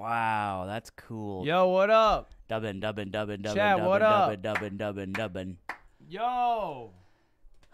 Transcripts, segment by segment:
Wow, that's cool. Yo, what up? Dubbin, dubbin, dubbin, dubbin, Chat, dubbin, what up? dubbin, dubbin, dubbin, dubbin. Yo.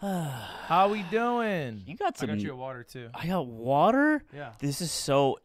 How we doing? You got I some. got you a water too. I got water. Yeah. This is so.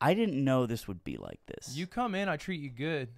I didn't know this would be like this. You come in, I treat you good.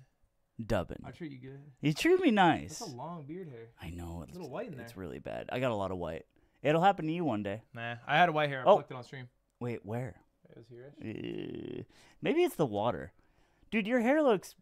dubbin. I treat you good. You treat me nice. That's a long beard hair. I know it's a little white in there. It's really bad. I got a lot of white. It'll happen to you one day. Nah, I had a white hair. I Oh. plucked it on stream. Wait, where? It was here. Uh, maybe it's the water. Dude, your hair looks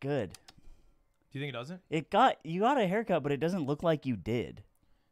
good. Do you think it doesn't? It got you got a haircut, but it doesn't look like you did.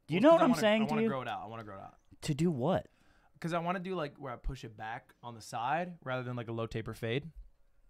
Do you know what I'm saying I want to grow it out. I want to grow it out. To do what? Because I want to do like where I push it back on the side rather than like a low taper fade.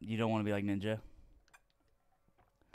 You don't want to be like Ninja.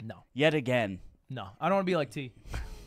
No, Yet again, no, I don't want to be like T.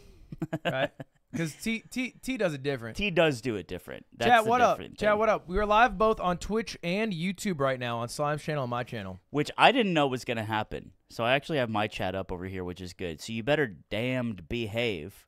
right? Because T T T does it different. T does do it different. That's Chat, what up? different Chat, what up? We are live both on Twitch and YouTube right now on Slime's channel and my channel. Which I didn't know was gonna happen. So I actually have my chat up over here, which is good. So you better damned behave.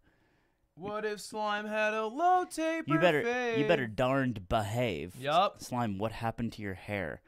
What if Slime had a low taper You better fade? you better darned behave. Yup. Slime, what happened to your hair?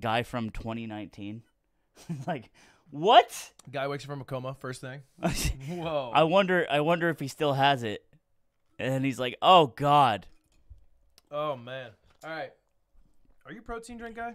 Guy from 2019. like, what? Guy wakes up from a coma, first thing. Whoa. I wonder I wonder if he still has it. And he's like, "Oh god." oh, man. All right. Are you a protein drink guy?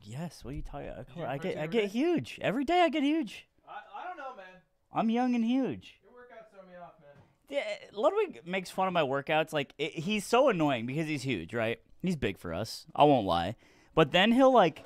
Yes, what are you talking about? you I get I get day? huge. Every day I get huge. I, I don't know, man. I'm young and huge. Your workouts throw me off, man. Yeah, Ludwig makes fun of my workouts. Like it, he's so annoying because he's huge, right? He's big for us. I won't lie. But then he'll like,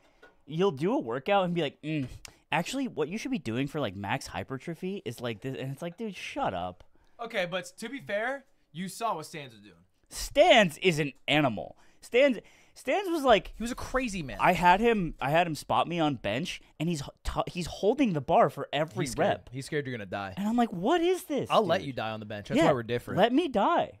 you'll do a workout and be like, mm, actually, what you should be doing for like max hypertrophy is like this, and it's like, dude, shut up. Okay, but to be fair, you saw what Stanz was doing. Stanz is an animal. Stanz, Stanz was like, He was a crazy man. I had him, I had him spot me on bench, and he's he's holding the bar for every He's scared. rep, He's scared you're gonna die. and I'm like, what is this? I'll let dude? you die on the bench. That's yeah, why we're different. Let me die.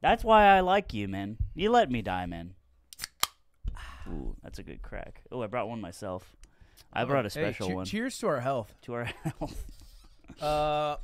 That's why I like you, man. You let me die, man. Ooh, that's a good crack. Oh, I brought one myself. I brought a Hey, special che- one Cheers to our health. to our health. Uh,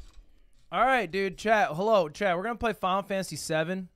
all right, dude. Chat. Hello, chat. We're gonna play Final Fantasy VII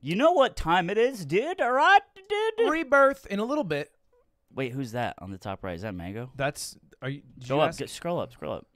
You know what time it is, dude? All right, dude. Rebirth in a little bit. Wait, who's that on the top right? Is that Mango? That's. Are you? Go you up. ask- scroll up. Scroll up.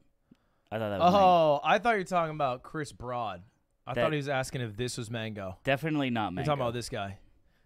I thought that was Mango. Oh, I thought you were talking about Chris Broad. I That- thought he was asking if this was Mango. Definitely not You're Mango. talking about this guy.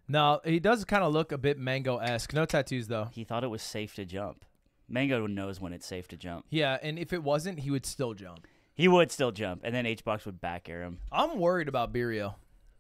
No, he does kind of look a bit Mango esque. No tattoos though. He thought it was safe to jump. Mango knows when it's safe to jump. Yeah, and if it wasn't, he would still jump. He would still jump, and then H box would back air him. I'm worried about Beerio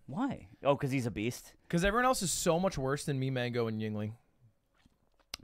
Why? Oh, because he's a beast. because everyone else is so much worse than me, Mango, and Yingling.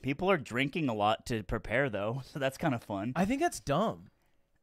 People are drinking a lot to prepare, though, so that's kind of fun. I think that's dumb.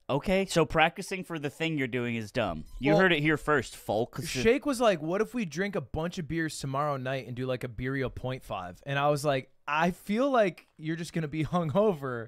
Okay, so practicing for the thing you're doing is dumb. You Well, heard it here first, folks. Shake was like, "What if we drink a bunch of beers tomorrow night and do like a Beerio point five? And I was like, "I feel like you're just gonna be hungover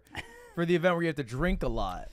for the event where you have to drink a lot."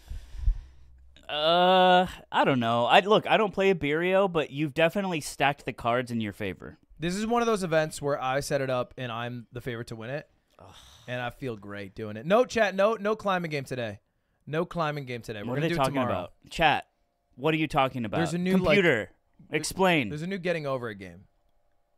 Uh, I don't know. I look. I don't play a Beerio, but you've definitely stacked the cards in your favor. This is one of those events where I set it up and I'm the favorite to win it, and I feel great doing it. No chat, no no climbing game today. No climbing game today. We're what are gonna they do talking it tomorrow. about? Chat. What are you talking about? There's a new, like- computer. Explain. There's a new Getting Over It game,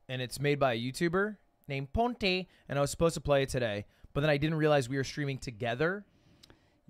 and it's made by a YouTuber named Ponte, and I was supposed to play it today, but then I didn't realize we were streaming together,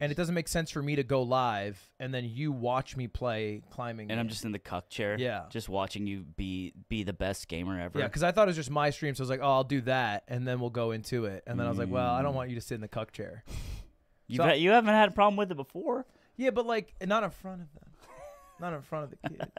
and it doesn't make sense for me to go live and then you watch me play climbing. and I'm just in the cuck chair. Yeah. Just watching you be be the best gamer ever. yeah, because I thought it was just my stream, so I was like, oh, I'll do that, and then we'll go into it, and then I was like, well, I don't mm. want you to sit in the cuck chair. You've So- had- you haven't had a problem with it before. Yeah, but like not in front of them, not in front of the kids.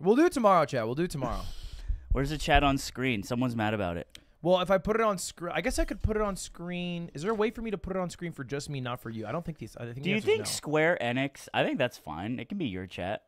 we'll do it tomorrow, chat. We'll do it tomorrow. Where's the chat on screen? Someone's mad about it. Well, if I put it on screen, I guess I could put it on screen. Is there a way for me to put it on screen for just me, not for you? I don't think these. I think Do you think no. Square Enix? I think that's fine. It can be your chat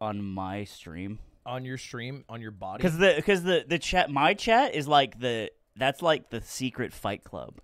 on my stream. on your stream on your body? Because the because the the chat my chat is like the that's like the secret Fight Club,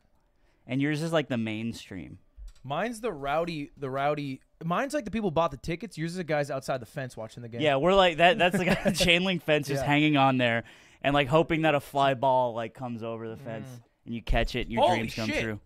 and yours is like the mainstream. mine's the rowdy, the rowdy. Mine's like the people who bought the tickets. Yours is the guys outside the fence watching the game. Yeah, we're like that. That's like a chain link fence just Yeah. hanging on there, and like hoping that a fly ball like comes over the fence and you catch it and your Mm. Holy dreams come shit. true.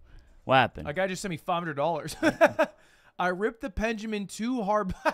What happened? a guy just sent me five hundred dollars. I ripped the Benjamin too hard.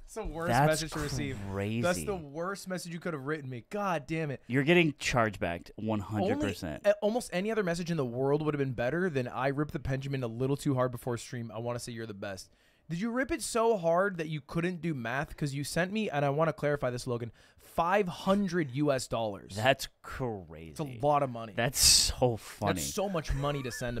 It's the worst That's message to receive. crazy. That's the worst message you could have written me. God damn it. You're getting chargebacked Only, 100%. a- almost any other message in the world would have been better than I ripped the Benjamin a little too hard before stream. I want to say you're the best. Did you rip it so hard that you couldn't do math? Because you sent me, and I want to clarify this, Logan, 500 US dollars. That's crazy. It's a lot of money. That's so funny. That's so much money to send a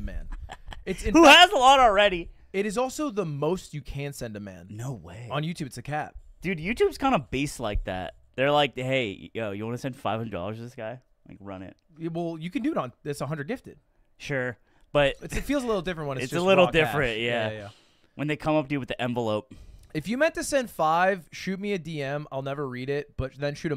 man. It's in Who fact, has a lot already? it is also the most you can send a man. No way. On YouTube, it's a cap. Dude, YouTube's kind of based like that. They're like, hey, yo, you want to send $500 to this guy? Like, run it. Well, you can do it on this 100 gifted. Sure. But It's, it feels a little different when it's, It's a little different, yeah. yeah, yeah. when they come up to you with the envelope, If you meant to send five, shoot me a DM. I'll never read it, but then shoot a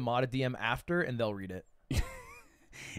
mod a DM after, and they'll read it.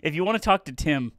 if you want to talk to Tim,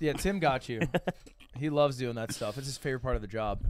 Yeah, Tim got you. he loves doing that stuff. It's his favorite part of the job.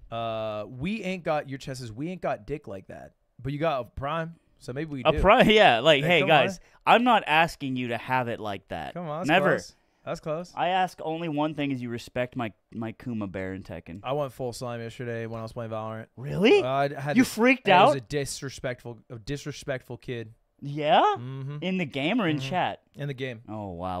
Uh, we ain't got your chest says we ain't got dick like that, but you got a prime, so maybe we a do. pri- yeah, like, Hey, hey, come guys, I'm not asking you to have it like that. Come on, that's Never. Close. That's close. I ask only one thing: is you respect my my Kuma bear in Tekken. I went full slime yesterday when I was playing Valorant. Really? Uh, I had you this- freaked I was a disrespectful, a disrespectful kid. yeah. Mm-hmm. In the game or in Mhm. chat? In the game, Oh wow,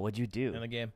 what'd you do? in the game.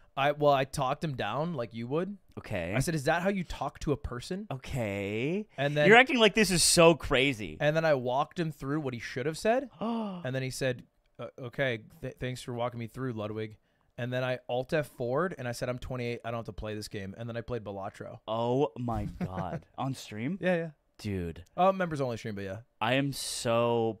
I well, I talked him down like you would. okay. I said, "Is that how you talk to a person?" okay. And then You're acting like this is so crazy. and then I walked him through what he should have said. oh And then he said, uh, "Okay, th- thanks for walking me through, Ludwig." And then I alt F forward and I said, "I'm 28. I don't have to play this game." And then I played Balatro. Oh my god. On stream? Yeah, yeah. Dude, Oh, members only stream, but yeah, I am so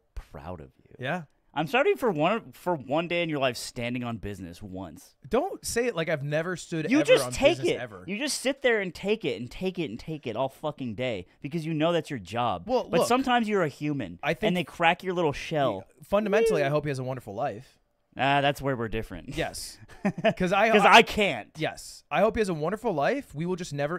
proud of you. yeah. I'm starting for one for one day in your life standing on business once. Don't say it like I've never stood. You ever just on take business it. Ever. You just sit there and take it and take it and take it all fucking day because you know that's your job. Well, but look, sometimes you're a human. I think- and they crack your little shell. Fundamentally, I hope he has a wonderful life. Ah, that's where we're different. Yes, because I Because I can't. Yes, I hope he has a wonderful life. We will just never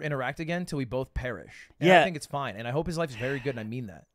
interact again till we both perish. And Yeah. I think it's fine, and I hope his life is very good, and I mean that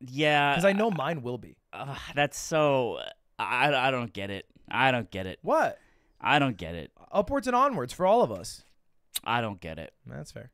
Yeah. because I know mine will be. uh, that's so. I, I don't get it. I don't get it. What? I don't get it. Upwards and onwards for all of us. I don't get it. That's fair.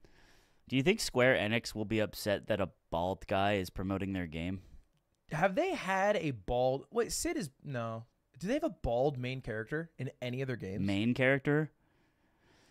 Do you think Square Enix will be upset that a bald guy is promoting their game? Have they had a bald? Wait, Sid is no. Do they have a bald main character in any of their games? Main character?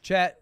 Chat,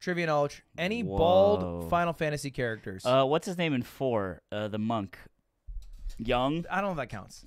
trivia knowledge. Any Whoa. bald Final Fantasy characters? Uh, what's his name in four? Uh, the monk. Yang. I don't know if that counts.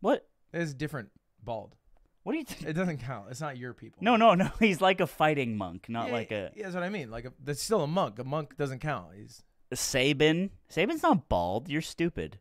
What? It's different bald. What do you? Th- It doesn't count. It's not your people. no, no, no. He's like a fighting monk, not Yeah, like a, Yeah, that's what I mean. Like a, that's still a monk. A monk doesn't count. He's Sabin. Sabin's not bald. You're stupid.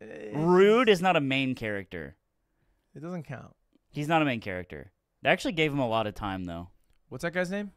eh, Rude is not a main character. It doesn't count. He's not a main character. They actually gave him a lot of time though. What's that guy's name?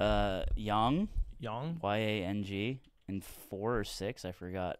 Uh, Yang. Yang. Y A N G in four or six, I forgot.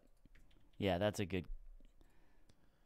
Yeah, that's a good.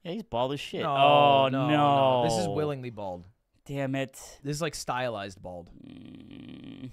Yeah, he's bald as shit. No, oh no, no, This is willingly bald. Damn it. This is like stylized bald. Mm.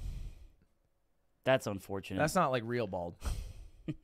That's unfortunate. That's not like real bald.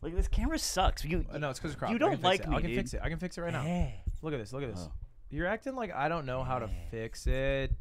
like this camera sucks. You, Uh, no, it's because of cropped. you don't like it. me, I can dude. fix it. I can fix it right now. Look at this. Look at this. Oh. You're acting like I don't know how to fix it.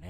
nah.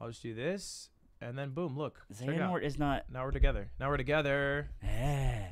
I'll just do this, and then boom. Look. Xehanort is not. Now we're together. Now we're together. Nah.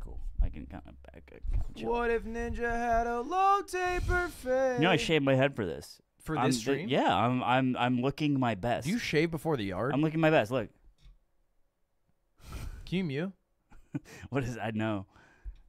Cool. I can kind of back. Kind of chill. What if Ninja had a low taper face? You know, I shaved my head for this. for I'm this th- stream. yeah, I'm. I'm. I'm looking my best. Do you shave before the yard? I'm looking my best. Look. Can you mew? What is? I know.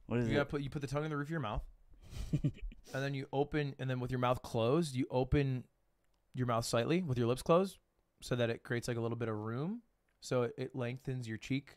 What is You it? gotta put you put the tongue in the roof of your mouth, and then you open, and then with your mouth closed, you open your mouth slightly with your lips closed, so that it creates like a little bit of room, so it, it lengthens your cheek.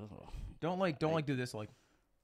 Oh, Don't like don't I- like do this like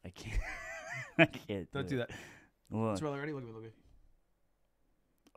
I can't. I can't. don't do it. that. What? It's really ready. Look at me, look at me.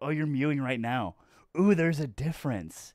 Oh, you're mewing right now. Ooh, there's a difference.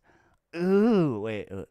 Ooh, wait. Uh,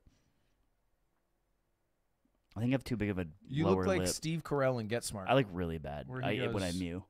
I think I have too big of a You lower look like lip. Steve Carell in Get Smart. I look really bad I, he when I mew.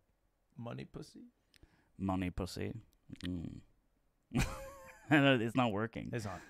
Money pussy. Money pussy. Mm. It's not working. It's not.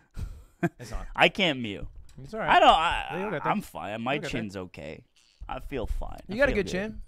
It's not. I can't mew. It's all right. I don't. I, Yeah, you'll get there. I'm fine. My chin's okay. I feel fine. You I got a feel good chin.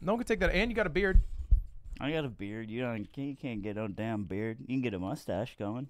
No one can take that, and you got a beard. I got a beard. You don't. You can't get no damn beard. You can get a mustache going.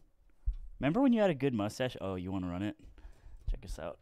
Remember when you had a good mustache? Oh, you want to run it? Check us out.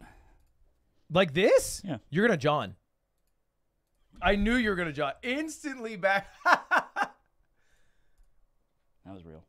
Like this? Yeah. You're gonna John. I knew you were gonna jog. Instantly back. That was real.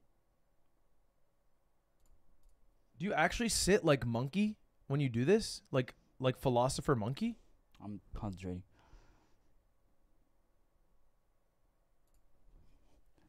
do you actually sit like monkey when you do this? Like like philosopher monkey? I'm concentrating.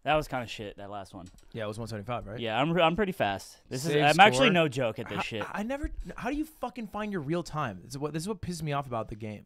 That was kind of shit. That last one. Yeah, it was 175, right? Yeah, I'm I'm pretty fast. This is I'm actually no joke at this How- shit. I never. How do you fucking find your real time? This is what this is what pisses me off about the game.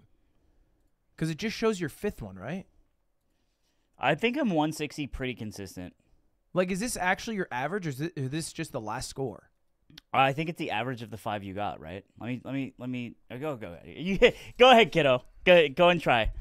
Because it just shows your fifth one, right? I think I'm 160 pretty consistent. Like, is this actually your average, or is this, just the last score? I think it's the average of the five you got, right? Let me let me let me uh, go go ahead. You, go ahead, kiddo. Go go and try.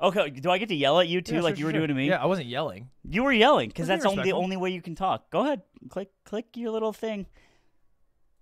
Okay, do I get to yell at you too, Yeah, like sure, you were sure, doing to me? Yeah, I wasn't yelling. You were yelling because that's only the only way you can talk. Go ahead, click click your little thing.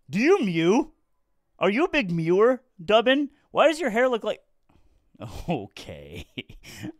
Do you mew? Are you a big mewer, Dubbin? Why does your hair look like? Okay.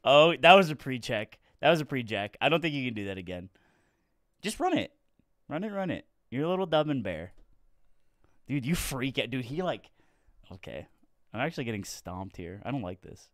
oh, that was a pre-check. That was a pre-check. I don't think you can do that again. Just run it, run it, run it. You're a little Dubbin bear, dude. You freak out, dude. He like, okay. I'm actually getting stomped here. I don't like this.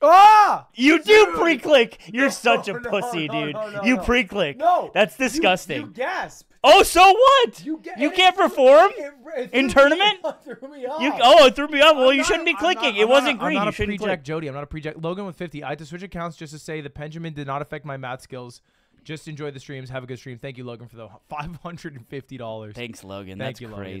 Ah! You do Dude! pre-click. You're No, such a no, pussy, no, dude. no, no, you pre-click. No, That's disgusting. You, gasp. oh, so what? You, ga- You can't perform it- it in threw me- tournament? it threw me off. You oh, it threw me up. Well, I'm you not shouldn't be clicking. not- it I'm wasn't not green. I'm you not a shouldn't pre-jack click. Jody. I'm not a pre-jack Logan with 50. I had to switch accounts just to say the Benjamin did not affect my math skills. Just enjoy the streams. Have a good stream. Thank you, Logan, for the five hundred and fifty dollars. Thanks, Logan. Thank That's you, crazy.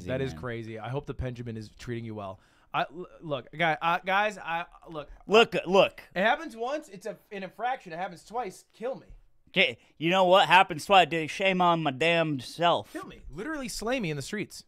Logan. That is man. crazy. I hope the Benjamin is treating you well. I look, guy, uh, guys. I look. Look, look. It happens once. It's a, an infraction. It happens twice. Kill me. Okay, you know what happens twice? Did shame on my damned self. Kill me. Literally slay me in the streets.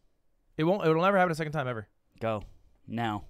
It won't. It will never happen a second time ever. Go now.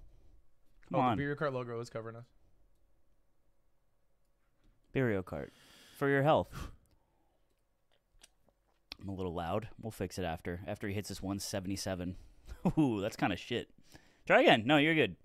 Come oh, on, the beer cart logo is covering us. Burial cart for your health. I'm a little loud. We'll fix it after. After he hits this 177. Ooh, that's kind of shit. Try again. No, you're good.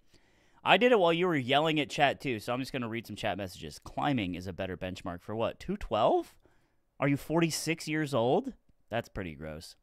I did it while you were yelling at chat too, so I'm just gonna read some chat messages. Climbing is a better benchmark for what? 212? Are you 46 years old? That's pretty gross.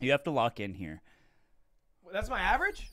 You have to lock in here. That's my average.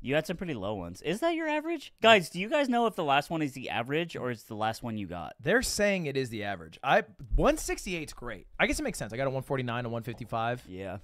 You had some pretty low ones. Is that your average? Guys, do you guys know if the last one is the average or it's the last one you got? They're saying it is the average. I 168 is great. I guess it makes sense. I got a 149, a 155, Yeah.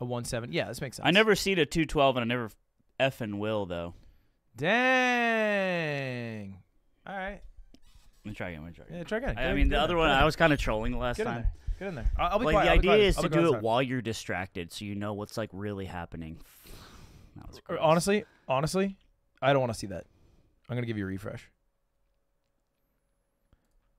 a 17. Yeah, this makes sense. I never seen a 212 and I never effing will though. Dang. All right. Let me try again. Let me try again. Yeah, try again. I, I mean, the other there. one, I was kind of trolling the last Get in time. there. Get in there. I'll, I'll be Like quiet. the I'll idea quiet. is I'll to do it while you're distracted, so you know what's like really happening. That was gross. Honestly, honestly, I don't want to see that. I'm gonna give you a refresh.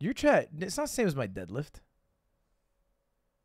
Your chat, it's not the same as my deadlift.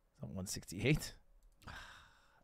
It's not 168.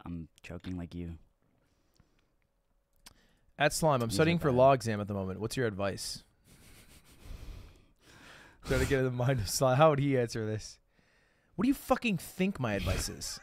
I'm choking like you. At Slime, I'm studying for law exam at the moment. What's your advice? Try to get in the mind of Slime. How would he answer this? What do you fucking think my advice is?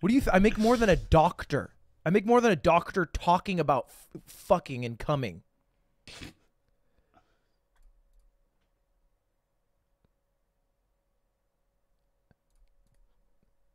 What do you? Th- I make more than a doctor. I make more than a doctor talking about f- fucking and coming.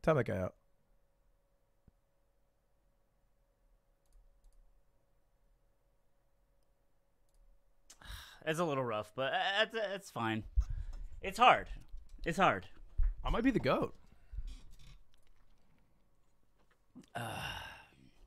Time that guy out. It's a little rough, but uh, it's, it's fine. It's hard. It's hard. I might be the goat.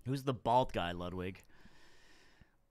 Who's the bald guy, Ludwig?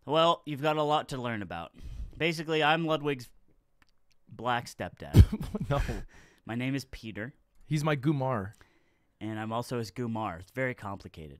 Well, you've got a lot to learn about. Basically, I'm Ludwig's black stepdad. no, My name is Peter, he's my Gumar. and I'm also his Gumar. It's very complicated.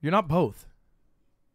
You're not both.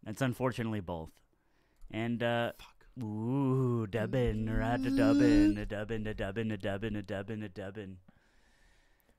It's unfortunately both. And uh Ooh, dubbin, right a dubbin, a dubbin, a dubbin, a dubbin, a dubbin, a dubbin.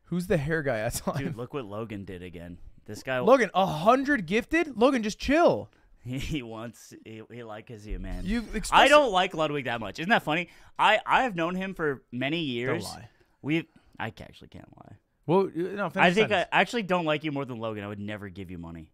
Who's the hair guy? That's all. Dude, look what Logan did again. This guy, Logan, a hundred gifted. Logan, just chill. he, wants, he, he likes you, man. You. I don't like Ludwig that much. Isn't that funny? I I have known him for many Don't years. lie. We, I ca- actually can't lie. Well, you- no. I think I sentence. actually don't like you more than Logan. I would never give you money,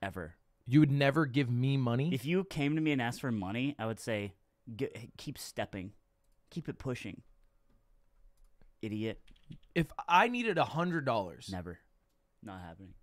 ever. You would never give me money. If you came to me and asked for money, I would say, "G- keep stepping, keep it pushing. Idiot. if I needed a hundred dollars, Never. Not happening.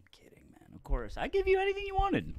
I'm kidding, man. Of course. I give you anything you wanted.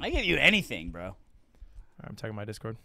I give you anything, bro. I'm tagging my Discord.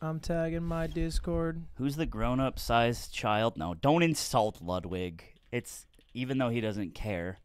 I'm tagging my Discord. Who's the grown-up sized child? No, don't insult Ludwig. It's even though he doesn't care,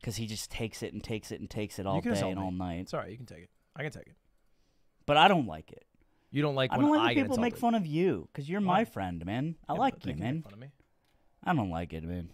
because he just takes it and takes it and takes it all day and all night. Sorry. You can take it. I can take it. But I don't like it. You don't like I don't like I when get people make insulted. fun of you, because you're Why? my friend, man. I Yeah, like they you, can make man. fun of me. I don't like it, man.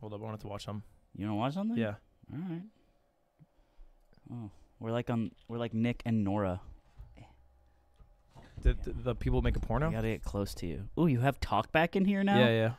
Hold up, I wanted to watch some. You don't watch something? Yeah. All right. Oh, we're like on. We're like Nick and Nora. The, the, the people make a porno. I gotta get close to you. Ooh, you have talkback in here now. Yeah, yeah.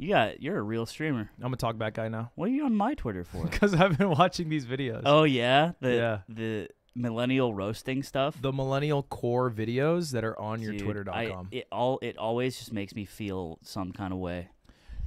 You got. You're a real streamer. I'm a talkback guy now What are you on my Twitter for? because I've been watching these videos. oh yeah, the Yeah. the millennial roasting stuff. The millennial core videos that are on Dude, your Twitter.com. I, it all it always just makes me feel some kind of way.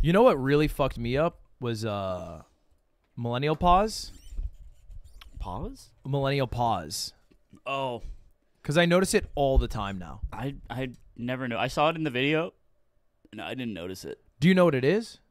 You know what really fucked me up was uh millennial pause. Pause. Millennial pause. Oh, Because I notice it all the time now. I I never know. I saw it in the video, and I didn't notice it. Do you know what it is?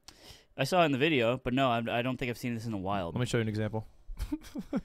I saw it in the video, but no, I, I don't think I've seen this in the wild. Let me show you an example.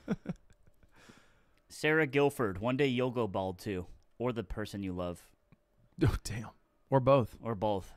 Sarah Guilford. One day you'll go bald too, or the person you love, Oh damn. Or both. or both.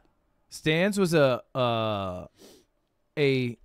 Stanz was a uh a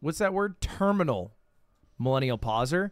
what's that word? Terminal millennial pauser.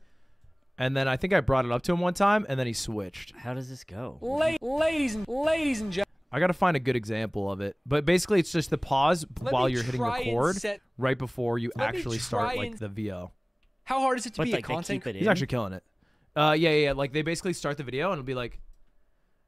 And then I think I brought it up to him one time and then he switched. How does this go? La- ladies and ladies and gentlemen, I got to find a good example of it. But basically it's just the pause let while you're hitting try and record set- right before you let actually start like and- the VO. how hard is it to But be like a content? keep it in. He's actually killing it. Uh yeah, yeah, yeah, like they basically start the video and it'll be like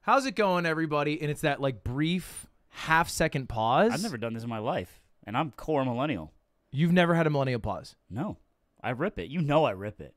How's it going everybody? And it's that like brief half second pause. I've never done this in my life, and I'm core millennial. You've never had a millennial pause. No, I rip it. You know I rip it.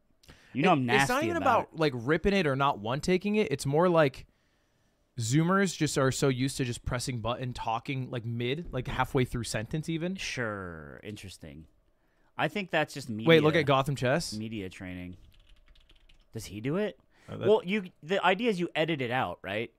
You know I'm It- nasty It's not even about, about, like ripping it or not one taking it. It's more like Zoomers just are so used to just pressing button, talking like mid, like halfway through sentence even. Sure, interesting. I think that's just media. Wait, look at Gotham Chess. media training. Does he do it? Oh, that- well, you. The idea is you edit it out, right?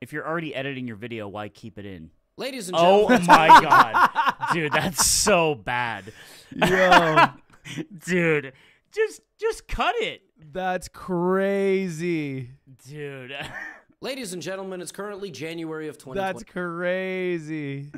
If you're already editing your video, why keep it in? Ladies and Oh gentlemen, Oh my god, dude, that's so bad, Yo, dude. Just, just cut it, that's crazy. dude. ladies and gentlemen, it's currently January of 2020. That's crazy.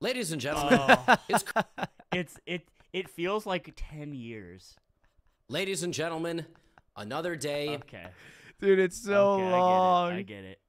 ladies and oh. gentlemen, Oh, it's it's it. It feels like ten years. ladies and gentlemen, another day. Okay. Dude, it's so okay, long. I get it. I get it.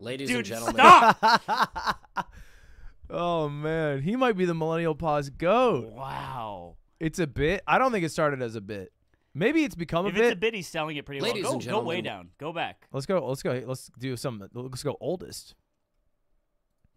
Ladies Dude, and gentlemen, stop! oh man, he might be the millennial pause goat. wow. It's a bit. I don't think it started as a bit. Maybe it's become If a it's a bit. bit, he's selling it pretty Ladies well. Go, and go way down. Go back Let's go. Let's go. Let's do some. Let's go oldest.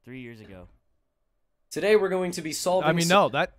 three years ago. today we're going to be solving. I mean, no, that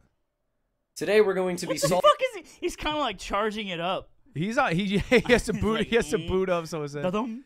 Today we're going to be solving. What the solving. fuck is he? He's kind of like charging it up. he's not. He, he has to boot. like, he has to boot up. So it's Da-dum.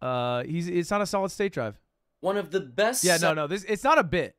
uh, he's it's not a solid state drive. One of the best. Yeah, no, no. This it's not a bit.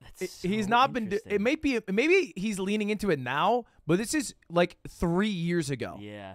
That's It- so he's not been. Do, it may be. Maybe he's leaning into it now, but this is like three years ago. Yeah.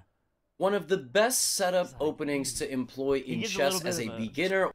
One of the best setup openings to employ in gives a chess as a a- beginner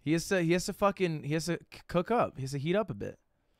He has to. He has to fucking. He has to cook up. He has to heat up a bit.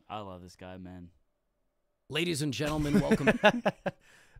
I love this guy, man. Ladies and gentlemen, welcome. all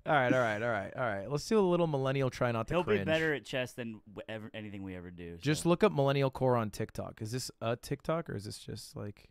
right, all right, all right, all right. Let's do a little millennial try not to He'll cringe. be better at chess than ever, anything we ever do. Just look up millennial core on TikTok. Is this a TikTok or is this just like?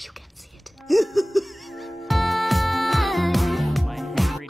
You can see it.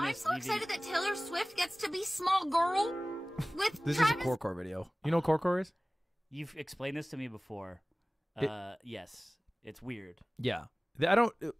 I'm so leaving- excited that Taylor Swift gets to be small girl with This Travis. is a core core video. You know what core core is? You've explained this to me before. It- Uh, yes, it's weird. Yeah. I don't. uh,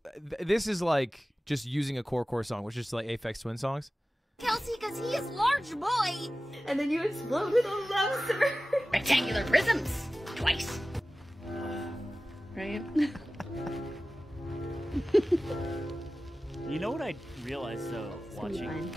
This is like just using a core core song, which is like Aphex Twin songs. Kelce, because he is large boy. And then you explode with a lobster. Rectangular prisms. Twice. Right? You know what I realized though, watching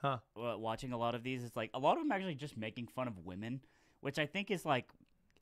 Huh. uh, watching a lot of these, it's like a lot of them actually just making fun of women, which I think is like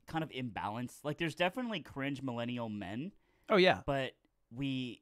kind of imbalanced. Like there's definitely cringe millennial men, Oh yeah. but we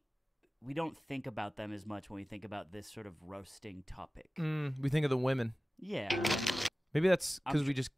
we don't think about them as much when we think about this sort of roasting topic. Mm, we think of the women. Yeah, Maybe that's because we just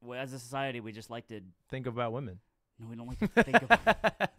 well, as a society, we just like to think about women. no, we don't like to think about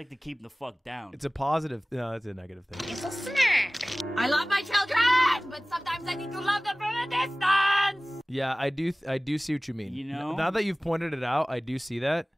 like to keep the fuck down. It's a positive. No, it's a negative thing. It's a snack. I love my children, but sometimes I need to love them from a distance. Yeah, I do. Th- I do see what you mean. You know? now that you've pointed it out, I do see that.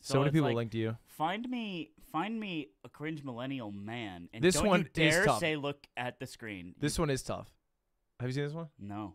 So, So many people like- link to you. Find me, find me a cringe millennial man, and This don't one you is dare tough. say look at the screen. This one is tough. Have you seen this one? No.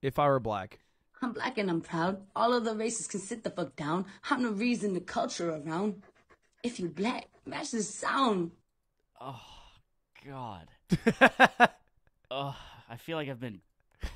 If I were black. I'm black and I'm proud. All other races can sit the fuck down. I'm the reason the culture around. If you black, match the sound. Oh God. oh, I feel like I've been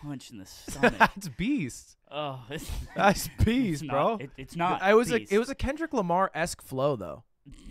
punched in the stomach. That's beast. oh, it's, That's beast, it's bro. Not, it, it's not. I was beast. a, it was a Kendrick Lamar esque flow though.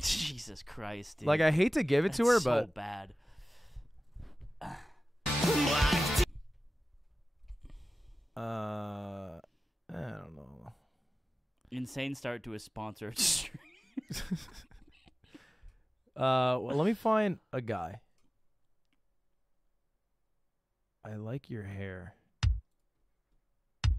Jesus Christ, dude. Like I hate to give it to her, so but so bad. uh, I don't know. Insane start to a sponsored stream. Uh, well, let me find a guy. I like your hair.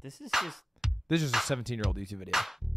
This is just This is a 17 year old YouTube video.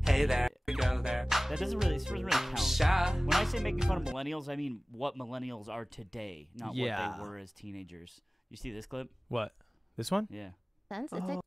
Hey there, go there. that doesn't really this doesn't really count. Sha. When I say making fun of millennials, I mean what millennials are today, not Yeah. what they were as teenagers. You see this clip? What? This one? Yeah. sense. It's like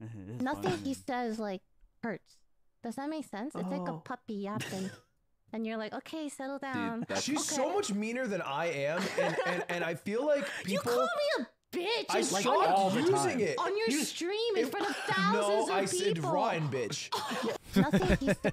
It's nothing funny. he says like hurts. Does that make sense? It's like a Oh. puppy yapping, and you're like, okay, settle down. She's Okay. so much meaner than I am, and, and, and I feel like You call me a bitch. I in stopped front of- using it. on your You- stream in it- front of thousands no, of I said people. rotten bitch. Nothing he said.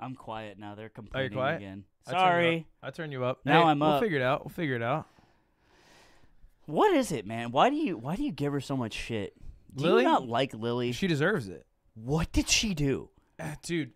I'm quiet now. They're Are you complaining quiet? again. I turn you up. Sorry. I turn you up. Now Hey, I'm up. We'll figure it out. We'll figure it out. What is it, man? Why do you why do you give her so much shit? Do Lily? you not like Lily? She deserves it. What did she do? Ah, dude.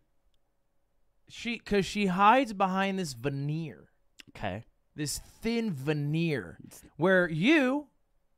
She, cause she hides behind this veneer, Okay. this thin veneer, where you,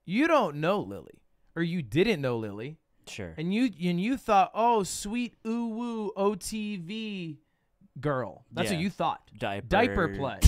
you don't know Lily, or you didn't know Lily, Sure. and you and you thought, oh, sweet ooh woo OTV girl. That's Yeah. what you thought. Diaper. Diaper play.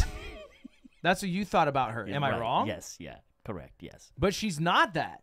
That's what you thought about her. Yeah, Am I right. wrong? Yes. Yeah. Correct. Yes. But she's not that.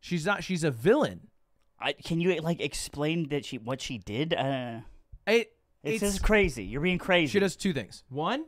She's not. She's a villain. I can you like explain that she what she did? Uh, It, it's, it's just crazy. You're being crazy. She does two things. One,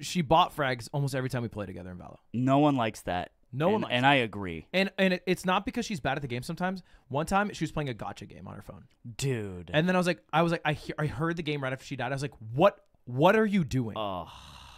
she bot frags almost every time we play together in Valo. No one likes that. No one and, likes and I agree, And and it, it's not because she's bad at the game sometimes. One time she was playing a gacha game on her phone. dude. And then I was like I was like I hear, I heard the game right after she died. I was like, "What what are you doing?" oh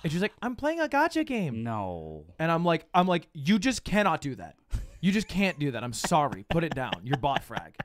and she's like, "I'm playing a gacha game." no. And I'm like I'm like, "You just cannot do that. You just can't do that. I'm sorry. Put it down. You're bot frag."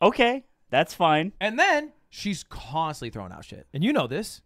Okay, that's fine. And then she's constantly throwing out shit. And you know this.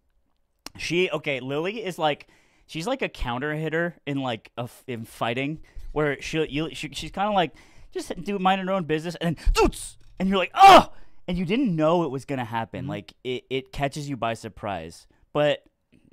She okay. Lily is like she's like a counter hitter in like a in fighting where she'll you she, she's kind of like just do mind her own business and then "Toots!" and you're like oh and you didn't know it was gonna happen Mm-hmm. like it, it catches you by surprise but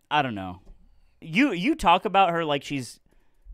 I don't know you you talk about her like she's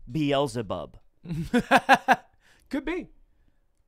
Beelzebub Could be.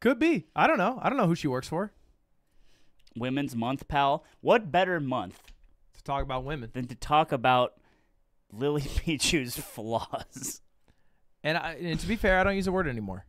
Could be. I don't know. I don't know who she works for. Women's Month pal what better month To talk about women. than to talk about Lily Pichu's flaws And, I, and to be fair, I don't use the word anymore.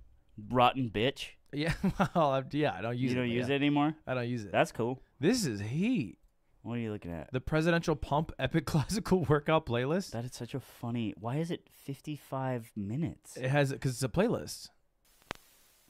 rotten bitch Yeah, well, I- yeah, I don't use you don't but use yeah. it anymore I don't use it. that's cool this is heat. What are you looking at The presidential pump epic classical workout playlist. That is such a funny. Why is it 55 minutes? It has because it's a playlist.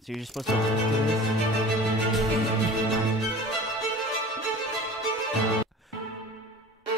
So you're just supposed to listen to this?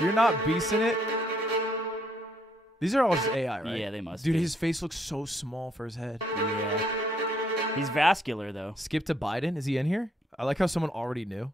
You're not beasting it. These are all just AI, right? Yeah, they must Dude, be. his face looks so small for his head. Yeah. He's vascular though. Skip to Biden. Is he in here? I like how someone already knew.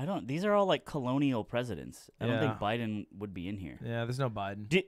I don't. These are all like colonial presidents. I don't think Biden would be in here. Yeah, there's no Biden. Di-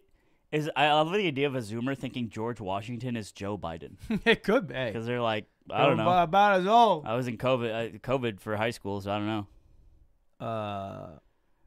is I love the idea of a Zoomer thinking George Washington is Joe Biden it could be. because they're like I don't know. About, about as old. I was in COVID uh, COVID for high school, so I don't know. Uh,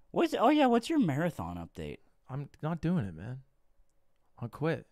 What's oh yeah? What's your marathon update? I'm not doing it, man. I'll quit.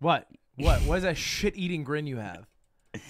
What? What? what is that shit-eating grin you have?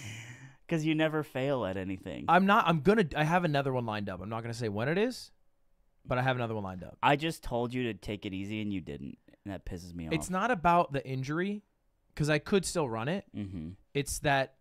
Because you never fail at anything. I'm not. I'm gonna. I have another one lined up. I'm not gonna say when it is, but I have another one lined up. I just told you to take it easy and you didn't, and that pisses me off. It's not about the injury, because I could still run it. Mm-hmm. It's that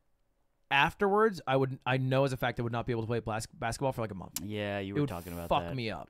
afterwards, I would I know as a fact I would not be able to play blas- basketball for like a month. Yeah, you it were talking about that. fuck that. me up.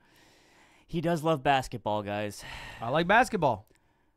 He does love basketball, guys. I like basketball.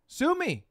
Sue me.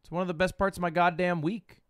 It's one of the best parts of my goddamn week.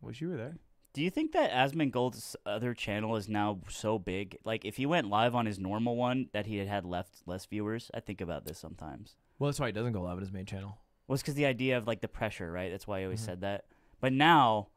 Wish you were there. Do you think that Asmongold's other channel is now so big? Like, if he went live on his normal one, that he had had left less viewers. I think about this sometimes. Well, that's why he doesn't go live on his main channel. Well, it's because the idea of like the pressure, right? That's why I always Mhm. said that. But now,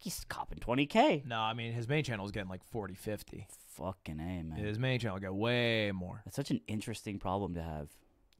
he's copping 20k. No, I mean his main channel is getting like 40, 50. Fucking a man. His main channel got way more. That's such an interesting problem to have.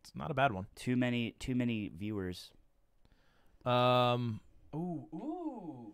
It's not a bad one. Too many, too many viewers. Um. Ooh, ooh.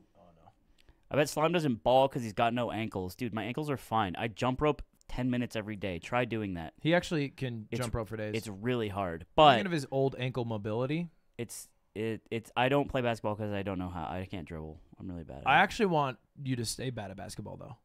I bet Slime doesn't ball because he's got no ankles, dude. My ankles are fine. I jump rope 10 minutes every day. Try doing that. He actually can It's- jump rope for days. It's really hard, Thinking but of his old ankle mobility. it's it it's. I don't play basketball because I don't know how. I can't dribble. I'm really bad. At I it. actually want you to stay bad at basketball though.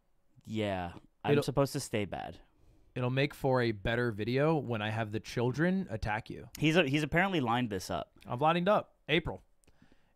Yeah, I'm It'll- supposed to stay bad. It'll make for a better video when I have the children attack you. He's a, he's apparently lined this up. I'm lining up. April.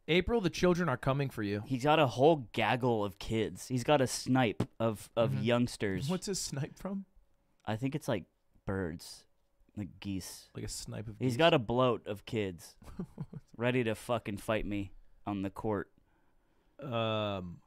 April, the children are coming for you. He's got a whole gaggle of kids. He's got a snipe of of Mhm. youngsters. What's a snipe from? I think it's like birds, like geese. Like a snipe of. He's got a bloat of kids ready to fucking fight me on the court. Um,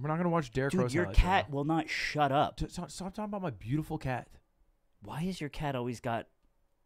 we're not gonna watch Derrick Dude, Rose your highlights right cat now. will not shut up. T- Stop, stop talking about my beautiful cat. Why is your cat always got?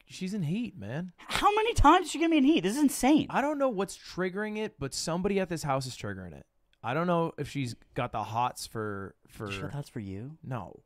She's in heat, man. How many times is she gonna be in heat? This is insane. I don't know what's triggering it, but somebody at this house is triggering it. I don't know if she's got the hots for for. Sure, that's for you, no,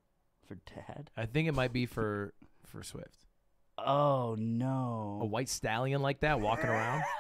for Dad. I think it might be for for Swift. Oh no, A white stallion like that walking around.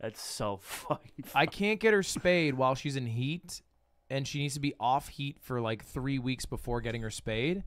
that's so fucking. I can't get her spayed while she's in heat, and she needs to be off heat for like three weeks before getting her spayed,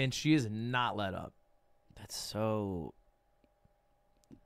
and she is not let up. That's so.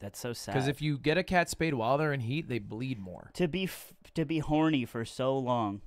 That's so sad. Because if you get a cat spayed while they're in heat, they bleed more. to be f- to be horny for so long,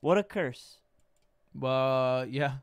what a curse. Uh, yeah.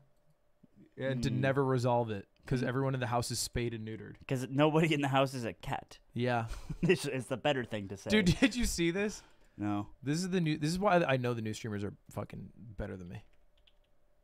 And to Mm. never resolve it because Mm. everyone in the house is spayed and neutered. Because nobody in the house is a cat. Yeah. this is the better thing to say. Dude, did you see this? no. This is the new. This is why I know the new streamers are fucking better than me.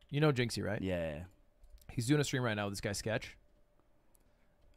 You know Jynxzi, right? Yeah, yeah. He's doing a stream right now with this guy Sketch.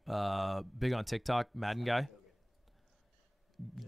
Uh, big on TikTok, Madden guy.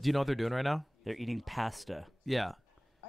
Do you know what they're doing right now? They're eating pasta. Yeah,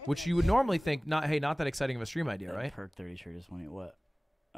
which you would normally think not. Hey, not that exciting of a stream idea, right? Perk thirty sure just wanted what?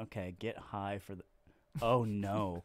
Okay, get high for the. Oh no.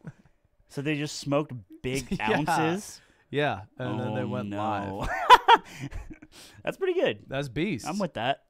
so they just smoked big Yeah. ounces. Yeah, and then they Oh, went live. no. That's pretty good. That's beast. I'm with that.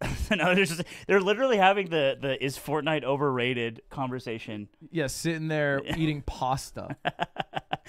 no, they're, just, they're literally having the, the is Fortnite overrated conversation. yeah, sitting there eating pasta.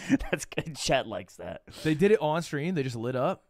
That's good. Chat likes that. They did it on stream. They just lit up.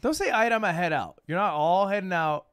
Don't say I I'm a head out. You're not all heading out.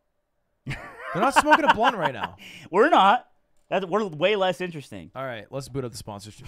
They're not smoking a blunt right now. We're not. That we're way less interesting. All right, let's boot up the sponsorship.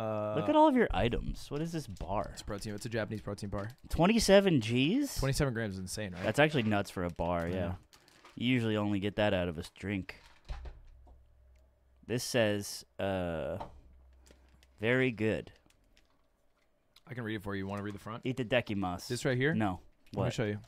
Uh, Look at all of your items. What is this bar? It's protein. It's a Japanese protein bar. 27 G's? 27 grams is insane, right? That's actually nuts for a bar, I yeah. You usually only get that out of a drink. This says, uh, very good. I can read it for you. You want to read the front? Eat the dekimasu. This right here? No. What? Let me show you.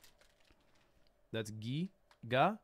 That's gi ga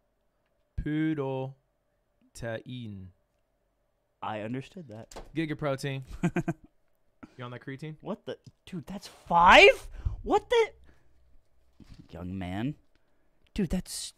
puro tain. I understood that. Giga protein. you on that creatine? What the? Dude, that's five? What the? Young man. Dude, that's.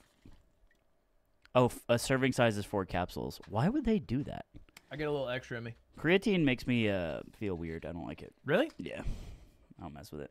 Oh, a serving size is four capsules. Why would they do that? I get a little extra in me. Creatine makes me uh, feel weird. I don't like it. Really? Yeah. I don't mess with it.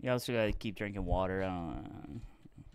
You also gotta keep drinking water. I don't,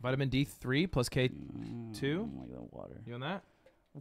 Vitamin D3 plus K2. I don't like the water. You on that?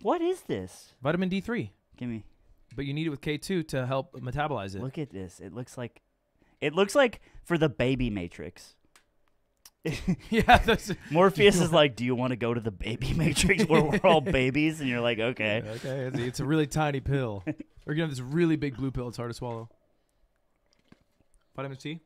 What is this? Vitamin D3. Give me. But you need it with K2 to help metabolize it. Look at this. It looks like. It looks like for the baby matrix. yeah, that's Morpheus is like, "Do you want to go to the baby matrix where we're all babies?" And you're like, "Okay." Okay, it's, it's a really tiny pill. Or you have this really big blue pill. It's hard to swallow. Vitamin C.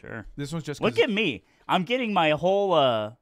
Sure. This one's just. Look at me. I'm getting my whole. uh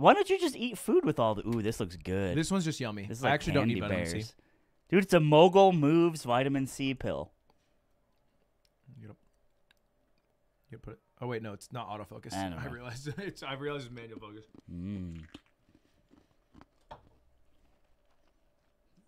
Why don't you just eat food with all the? Ooh, this looks good. This one's just yummy. This is I like actually don't need candy vitamin C. Dude, it's a mogul moves vitamin C pill. Yep. You put it. Oh wait, no, it's not autofocus. I don't I know. realized it's. I realized it's manual focus. Mm.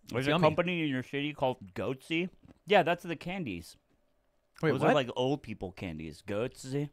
There's a yummy. company in your city called Goatsy. Yeah, that's the candies. Wait, Those what? are like old people candies. Goatsy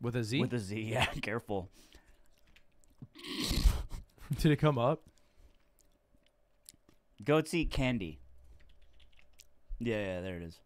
With a Z? with a Z. Yeah, careful. Did it come up? Goats eat candy. Yeah, yeah, there it is.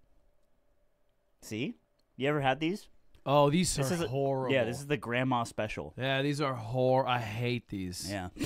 See? You ever had these? Oh, these This are is a- horrible. Yeah, this is the grandma special. Yeah, these are hor. I hate these. Yeah.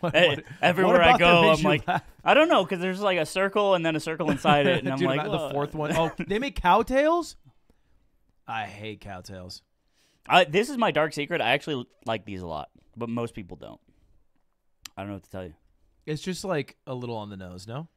What- what- Everywhere what I go, I'm like, laugh? I don't know, because there's like a circle and then a circle inside it, and I'm like, the fourth one. Oh, they make Cow Tales. I hate Cow Tales. I, this is my dark secret. I actually like these a lot, but most people don't. I don't know what to tell you. It's just like a little on the nose. No.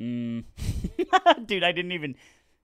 Mm. Dude, I didn't even.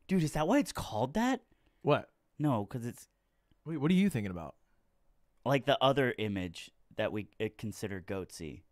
Dude, is that why it's called that? What? No, because it's Wait, what are you thinking about? like the other image that we consider goatsy.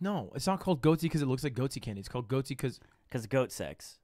No, it's not called goatsy because it looks like goatsy candy. It's called goatsy because Because goat sex.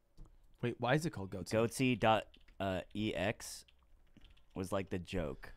wait, why is it called goatsy? Goatsy dot uh, ex was like the joke.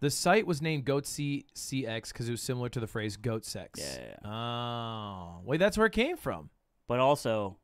The site was named Goatsy CX because it was similar to the phrase goat sex. Yeah, yeah, yeah. Oh, wait, that's where it came from. But also,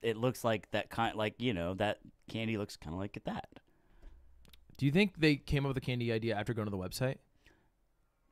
it looks like that kind, like you know, that candy looks kind of like that. Do you think they came up with the candy idea after going to the website?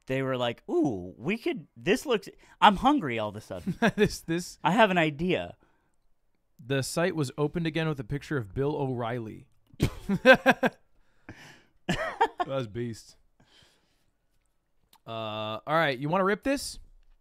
They were like, "Ooh, we could. This looks. I'm hungry all of a sudden. this this I have an idea." the site was opened again with a picture of Bill O'Reilly. That's beast. Uh, all right, you want to rip this?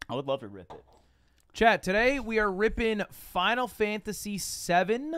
I would love to rip it. Chat, today we are ripping Final Fantasy VII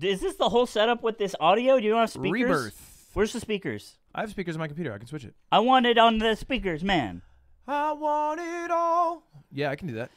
Is this the whole setup with this audio? Do you want speakers? Rebirth. Where's the speakers? I have speakers on my computer. I can switch it. I want it on the speakers, man. I want it all. Yeah, I can do that.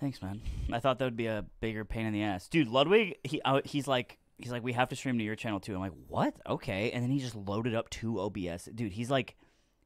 Thanks, man. I thought that would be a bigger pain in the ass, dude. Ludwig, he uh, he's like he's like we have to stream to your channel too. I'm like what? Okay, and then he just loaded up two OBS, dude. He's like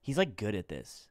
he's like good at this.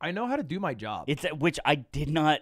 I know how to do my job. It's uh, which I did not.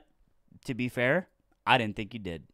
To be fair, I didn't think you did.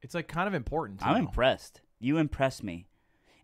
It's like kind of important. to I'm know. impressed. You impress me,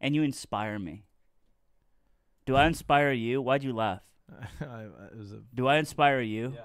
and you inspire me. Do I inspire you? Why'd you laugh? I, it was a Do I inspire you? yeah,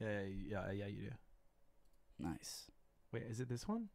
yeah, yeah, yeah, yeah, yeah. You do. Nice. Wait, is it this one?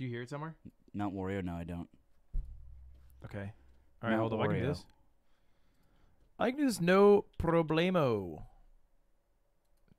Do you hear it somewhere? Not Wario. No, I don't. Okay. All right, Not hold on. I can do Oreo. this. I can do this. No problemo.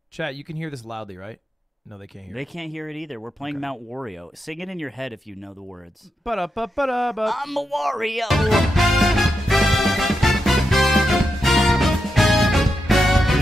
Chat, you can hear this loudly, right? No, they can't hear. They can't hear it either. We're playing Okay. Mount Wario. Sing it in your head if you know the words. Ba-da-ba-ba-da-ba. I'm a Wario.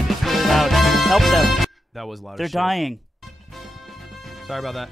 It's really loud. Help them. That was loud. as They're shit. dying. Sorry about that.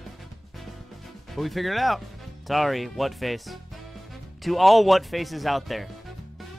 But we figured it out. Sorry, what face? To all what faces out there,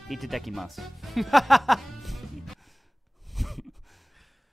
itadakimasu.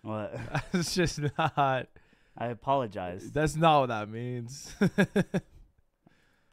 what? it's just not. I apologize. That's not what that means.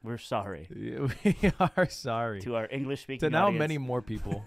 We're sorry we are sorry. to our English speaking. To now audience. many more people.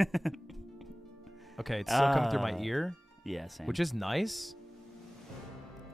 okay, it's still coming through my Ah. ear, Yeah, same. which is nice.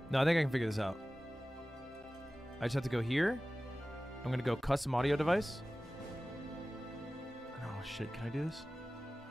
No, I think I can figure this out. I just have to go here. I'm gonna go custom audio device. Oh shit, can I do this?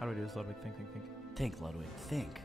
How do I do this? Ludwig, think, think, think. think, Ludwig. Think.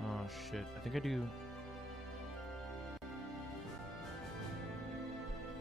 Oh shit, I think I do.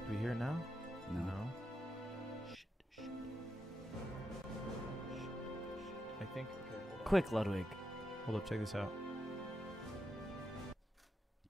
Do we hear it now? No. Shit, shit. I think. Quick, Ludwig. hold up, check this out.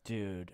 Dude.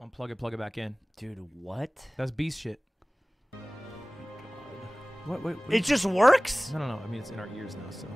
Unplug it, plug it back in. Dude, what? That's beast shit. What? Wait. what It just works? No, no, no. I mean, it's in our ears now, so.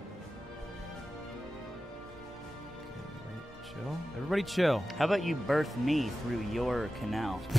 Okay, wait, chill. Everybody, chill. How about you birth me through your canal?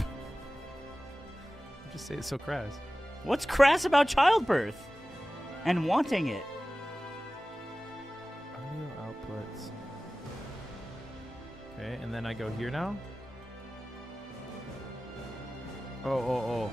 Just say it's so crass. What's crass about childbirth? And wanting it? Audio outputs. Okay, and then I go here now. Oh, oh, oh.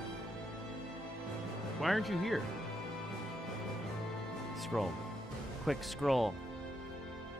Why aren't you here? Scroll. Quick scroll.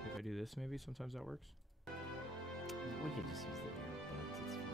If I do this, maybe sometimes that works. We could just use the earbuds. It's fine.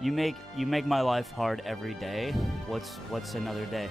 You make you make my life hard every day. What's what's another day?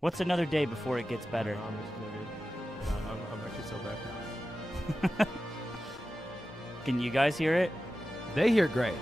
What's another day before it gets better? No, I'm just. No, I'm, I'm actually so back now. Can you guys hear it? They hear great.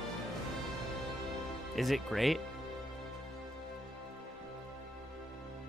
Is it great?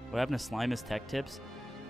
What happened to Slimus Tech Tips?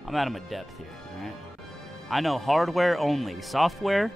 I'm out of my depth here, alright? I know hardware only. Software,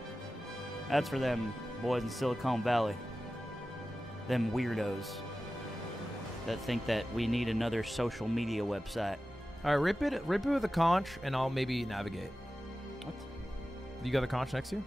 that's for them boys in Silicon Valley. Them weirdos that think that we need another social media website. All right, rip it, rip it with a conch, and I'll maybe navigate. What? You got the conch next to you?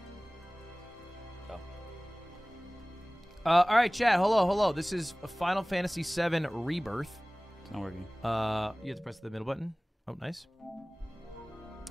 Uh, all right, chat. Hello, hello. This is Final Fantasy VII Rebirth. It's not working. Uh, you have to press the middle button. Oh, nice.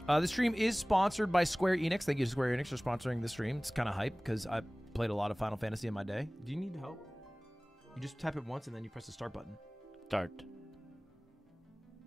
Uh, the stream is sponsored by Square Enix. Thank you, Square Enix, for sponsoring the stream. It's kind of hype because I played a lot of Final Fantasy in my day. Do you need help? You just tap it once and then you press the start button. Start.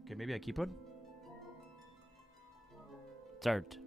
Okay, maybe I keep it. Start.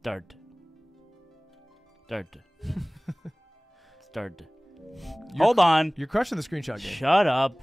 Start. Start. Start. Hold on. You're crushing the screenshot game. Shut up.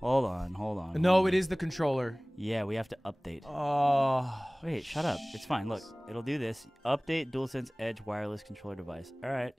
Hold on, hold on. no, hold it on. is the controller. Yeah, we have to update. Oh. Wait, shut up. It's fine. Look, it'll do this. Update DualSense Edge wireless controller device. All right.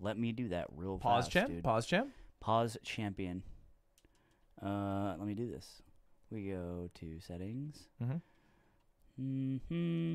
Let me do that real Pause fast, champ. dude. Pause champ. Pause champion. Uh, let me do this. We go to settings. Mhm. Mm-hmm.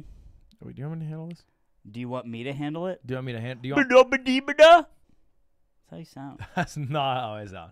Wait, do you want me to handle this? Do you want me to handle it? Do you want me to handle? Do you want? That's how you sound. That's not how I sound.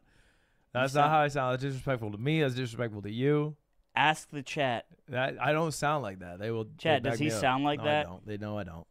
That's not sound- how I sound. That's disrespectful to me. That's disrespectful to you. Ask the chat. That I don't sound like that. They will. they'll Chad, does back he me up. sound like No, that? I don't. They know I don't.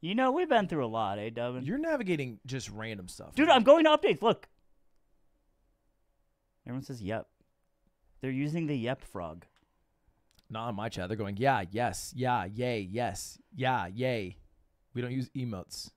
You know, we've been through a lot, eh, Devin? You're navigating just random stuff, Dude. I'm going to updates. Look. Everyone says yep. They're using the yep frog. not on my chat. They're going, yeah, yes, yeah, yay, yes, yeah, yay. We don't use emotes.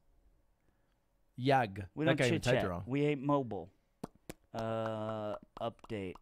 Yag. We don't chit chat. We ain't mobile. Uh, update.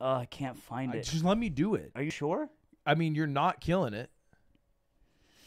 Oh, I can't find I- it. just let me do it. Are you sure? I mean, you're not killing it.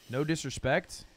No disrespect.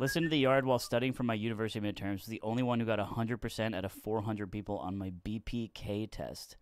Listen to the yard while studying for my university midterms. The only one who got 100% out of 400 people on my BPK test.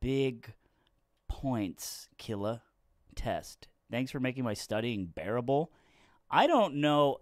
Big points, killer Test. Thanks for making my studying bearable. I don't know.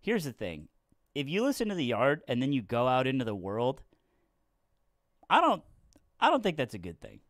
Here's the thing. If you listen to the yard and then you go out into the world, I don't I don't think that's a good thing.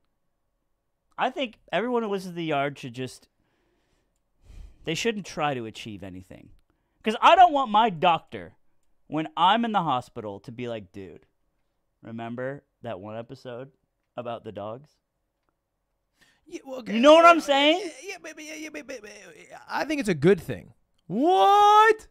I think everyone who listens to the yard should just they shouldn't try to achieve anything. Because I don't want my doctor, when I'm in the hospital, to be like, dude, remember that one episode about the dogs? Yeah, well, You know what I'm saying? Yeah, yeah, yeah, but, I think it's a good thing. What?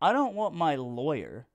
I don't want my lawyer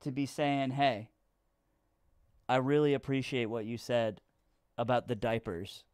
to be saying, hey, I really appreciate what you said about the diapers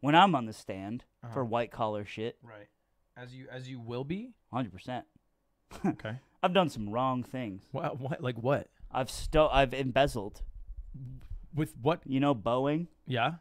when I'm on the stand for Uh-huh. white collar shit. Right. As you as you will be. 100%. Okay. I've done some wrong things. What? What? Like what? I've sto- I've embezzled. With what? You know Boeing? Yeah.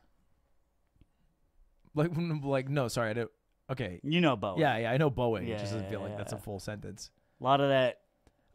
Like like no, sorry, I don't. Okay. You know Boeing. Yeah, yeah, I know Boeing. it Yeah, just doesn't feel like that's a full sentence. A lot of that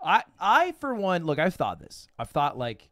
I I for one, look, I've thought this. I've thought like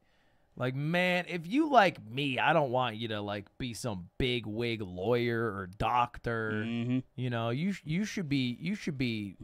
like man, if you like me, I don't want you to like be some big wig lawyer or doctor. Mhm. You know, you you should be you should be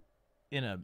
in a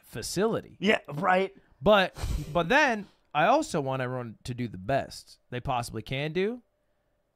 facility. Yeah, right. But but then I also want everyone to do the best they possibly can do.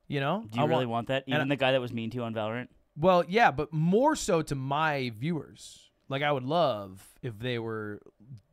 You know? Do you I really want that? Even I- the guy that was mean to you on Valorant? Well, yeah, but more so to my viewers. Like I would love if they were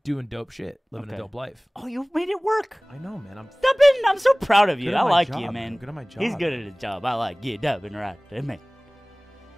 doing dope shit, living a dope life. Oh, you made it work. I know, man. I'm Stop it. I'm so proud of you. I like job, you, man. man. Good at my job. He's good at his job. I like you, Devin, right? Man.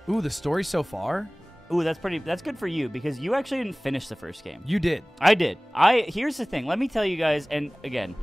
Ooh, the story so far? Ooh, that's pretty. That's good for you because you actually didn't finish the first game. You did. I did. I here's the thing. Let me tell you guys. And again,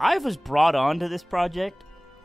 I was brought on to this project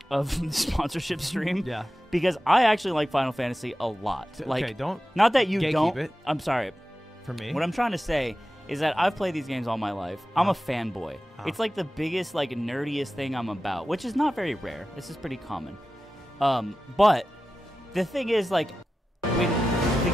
of the sponsorship stream. Yeah. Because I actually like Final Fantasy a lot. Like, okay, don't not that you don't. it. I'm sorry. for me. What I'm trying to say is that I've played these games all my life. I'm a Uh-huh. fanboy. Uh-huh. It's like the biggest, like nerdiest thing I'm about, which is not very rare. This is pretty common. Um, but the thing is, like, when the,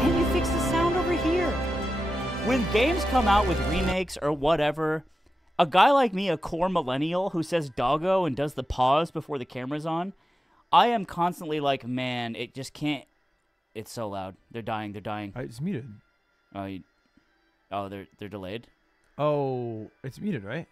and you fix the sound over here. When games come out with remakes or whatever, a guy like me, a core millennial who says doggo and does the pause before the camera's on, I am constantly like, man, it just can't. It's so loud. They're dying. They're dying. Uh, It's muted. Oh, you, oh, they're they're delayed. Oh, it's muted, right?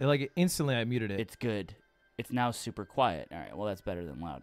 It, like instantly, I muted it. It's good. It's now super quiet. All right. Well, that's better than loud.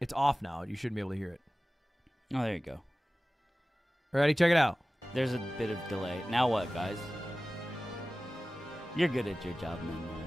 It's off now. You shouldn't be able to hear it. Oh, there you go. Ready? Check it out. There's a bit of delay. Now what, guys? You're good at your job, man.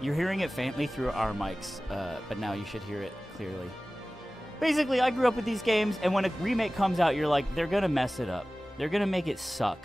You're hearing it faintly through our mics, uh, but now you should hear it clearly. Basically, I grew up with these games, and when a remake comes out, you're like, they're gonna mess it up. They're gonna make it suck.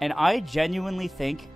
And I genuinely think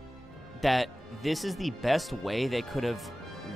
that this is the best way they could have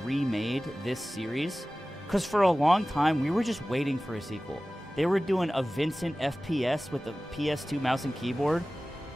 remade this series. Because for a long time, we were just waiting for a sequel. They were doing a Vincent FPS with a PS2 mouse and keyboard.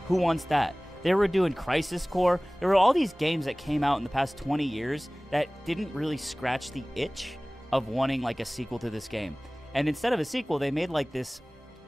Who wants that? They were doing Crisis Core. There were all these games that came out in the past 20 years that didn't really scratch the itch of wanting like a sequel to this game. And instead of a sequel, they made like this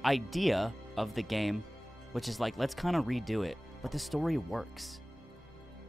idea of the game, which is like, let's kind of redo it. But the story works.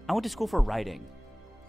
I went to school for writing,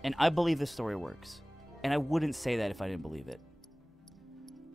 and I believe the story works. And I wouldn't say that if I didn't believe it.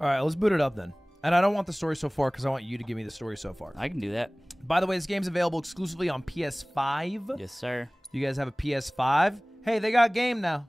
All right, let's boot it up then. And I don't want the story so far because I want you to give me the story so far. I can do that. By the way, this game's available exclusively on PS5. Yes, sir. You guys have a PS5? Hey, they got game now.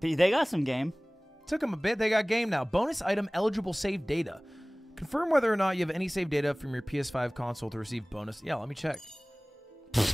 They got some game. Took them a bit. They got game now. Bonus item eligible save data. Confirm whether or not you have any save data from your PS5 console to receive bonus. Yeah, let me check.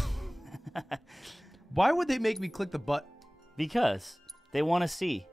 Why would they make me click the button? Because they want to see.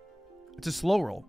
It's a slow roll.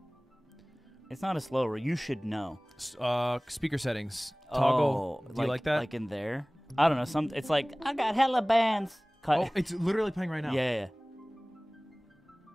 It's not a slow roll. You should know. Uh, speaker settings. Toggle. Oh, Do you like that? Like in there? I don't know. Some. It's like I got hella bands. Cut. oh, it's literally playing right now. yeah, yeah.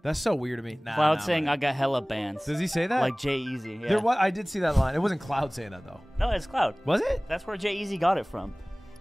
That's so weird to me. Nah, Cloud nah, saying man. I got hella bands. Does he say that? Like Jay-Z. Yeah. There was, I did see that line. It wasn't Cloud saying that though. no, it's Cloud. Was it? That's where Jay-Z got it from.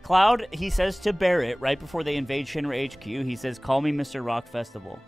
Cloud, he says to Barrett right before they invade Shinra HQ, he says, "Call me Mr. Rock Festival."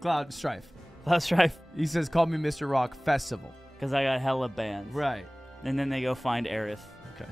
Cloud Strife. Cloud Strife. He says, "Call me Mr. Rock Festival." because I got hella bands. Right. And then they go find Aerith. Okay.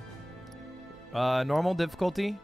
Uh, normal difficulty.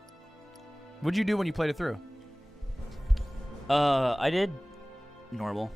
What'd you do when you played it through? Uh, I did normal.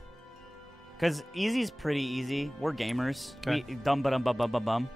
Cause easy's pretty easy. We're gamers. Okay. We dum ba dum bum bum bum bum.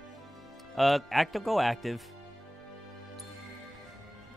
Uh, active go active.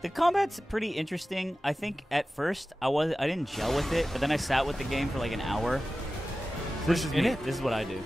The combat's pretty interesting. I think at first I was I didn't gel with it, but then I sat with the game for like an hour. This is in me. it? This is what I do.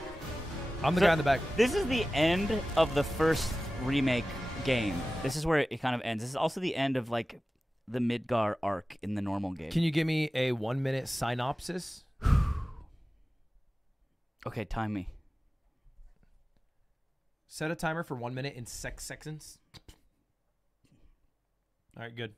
I'm the So- guy in the back. This is the end of the first remake game. This is where it kind of ends. This is also the end of like the Midgar arc in the normal game. Can you give me a one minute synopsis? okay, time me. Set a timer for one minute in six seconds. All right, good.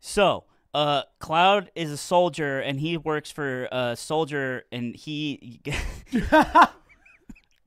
So, uh, Cloud is a soldier, and he works for a soldier, and he.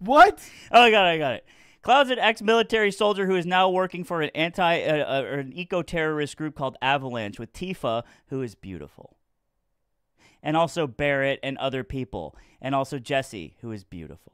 What? oh, I got it. I got it. Cloud's an ex-military soldier who is now working for an anti uh, uh, or an eco-terrorist group called Avalanche with Tifa, who is beautiful, and also Barrett and other people, and also Jesse, who is beautiful.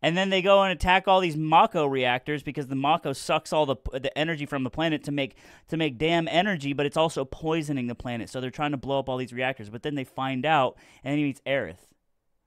And then they go and attack all these Mako reactors because the Mako sucks all the the energy from the planet to make to make damn energy, but it's also poisoning the planet. So they're trying to blow up all these reactors. But then they find out, and he meets Aerith,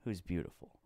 who's beautiful.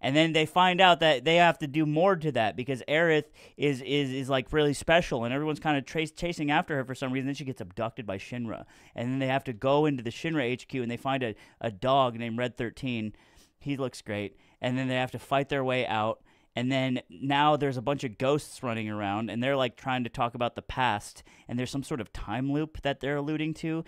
And then they find out that they have to do more to that because Aerith is is is like really special, and everyone's kind of trace, chasing after her for some reason. Then she gets abducted by Shinra, and then they have to go into the Shinra HQ, and they find a, a dog named Red Thirteen. He looks great, and then they have to fight their way out. And then now there's a bunch of ghosts running around, and they're like trying to talk about the past. And there's some sort of time loop that they're alluding to,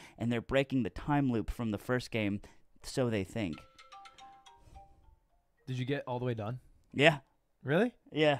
and they're breaking the time loop from the first game, so they think. Did you get all the way done? Yeah, Really? yeah.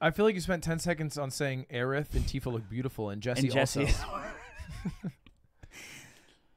I feel like you spent 10 seconds on saying Aerith and Tifa look beautiful and Jesse, and Jesse. also.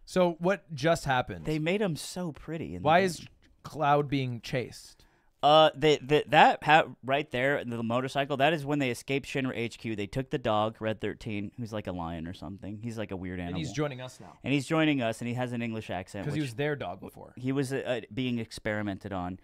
So what just happened? they made him so pretty. In Why is Cloud being chased? Uh, they, the, that ha- right there, in the motorcycle. That is when they escaped Shinra HQ. They took the dog, Red Thirteen, who's like a lion or something. He's like a weird animal. And he's joining us now And he's joining us, and he has an English accent. because he was their dog before. he was uh, being experimented on.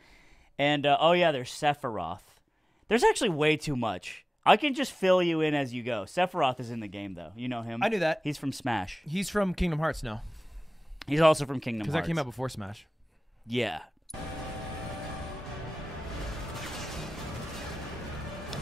And uh, oh yeah, there's Sephiroth. There's actually way too much. I can just fill you in as you go. Sephiroth is in the game though. You know him. I knew that. He's from Smash. He's from Kingdom Hearts now He's also from Kingdom Hearts. because that came out before Smash. Yeah.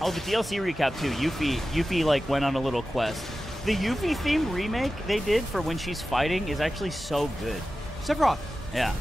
Oh, the DLC recap too. Yuffie, Yuffie like went on a little quest. The Yuffie theme remake they did for when she's fighting is actually so good. Sephiroth. Yeah.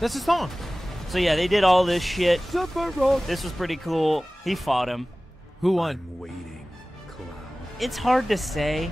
That's his song. So yeah, they did all this shit. This was pretty cool. He fought him. Who won? Waiting, Cloud. It's hard to say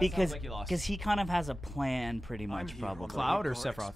because like he because he kind of has a plan, pretty much probably. Cloud or Sephiroth?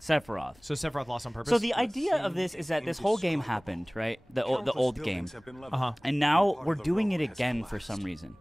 Sephiroth. So Sephiroth lost on purpose. So the idea of this is that this whole game happened, right? The o- the old game, Uh-huh. and now we're doing it again for some reason.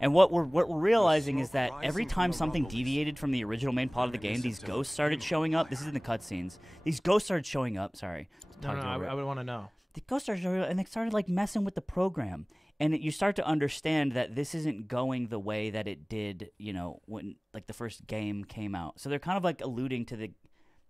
And what we're what we're realizing is that every time something deviated from the original main plot of the game, these ghosts started showing up. This is in the cutscenes. These ghosts started showing up. Sorry, no, no, I, I would want to know. the ghosts started showing up, and they started like messing with the program and it, you start to understand that this isn't going the way that it did you know when like the first game came out so they're kind of like alluding to the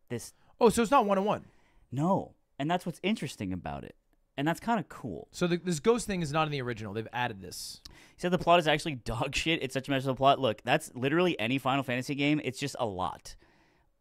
this Oh, so it's not one on one. no and that's what's interesting about it and that's kind of cool So the, this ghost thing is not in the original. They've added this. he said the plot is actually dog shit it's such a mess of a plot look that's literally any final fantasy game it's just a lot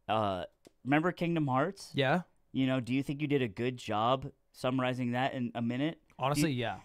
uh remember kingdom hearts Yeah. you know do you think you did a good job summarizing that in a minute Honestly, you- yeah.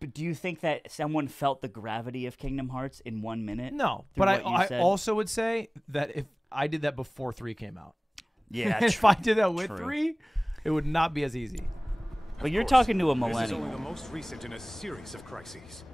But do you think that someone felt the gravity of Kingdom Hearts in one minute? No, but I, I also would say that if I did that before three came out, Yeah, if I did that with true. three, it would not be as easy. But you're talking to a This is only the millennial. most recent in a series of crises.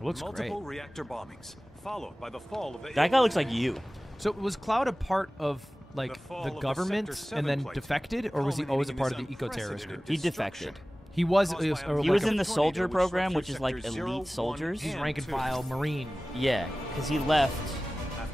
It looks great. Reactor bombings, followed by the fall of the. That guy looks like you. So was Cloud a part of like The the, of the government and then plate, defected, or was he always a part of the eco-terrorist group? He defected. He was. Caused It was or He like was in the soldier program, which is like sectors zero, elite soldiers. He's rank and file Marine. Yeah, because he left.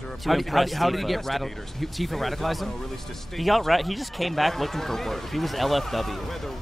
After a To How did, how, impress how did he get rattled? He, Tifa radicalized him. He got ra- He just came back looking for work. He was LFW.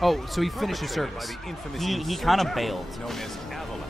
Oh, so he finished his service. He he kind of bailed. Avalanche.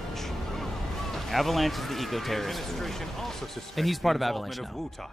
Avalanche is the eco terrorist. Administration And he's part of Avalanche now. of Wutai,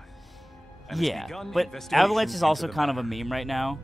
and has Yeah, but Avalanche is also kind of a meme right now.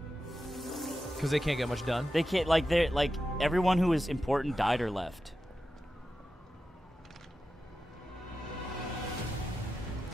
Because they can't get much done. They can't like they're like everyone who was important died or left.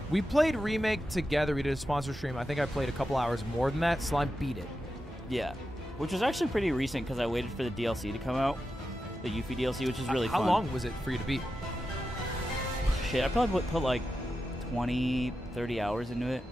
We played remake together. We did a sponsor stream. I think I played a couple hours more than that. Slime beat it. Yeah, which was actually pretty recent because I waited for the DLC to come out, the Yuffie DLC, which is really How fun. long was it for you to beat? Shit, I probably put, put like 20, 30 hours into it.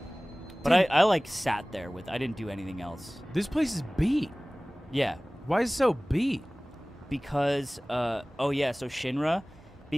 But I, I like sat there with. I didn't do anything else. This place is beat. Yeah, Why is it so beat? because uh oh yeah, so Shinra,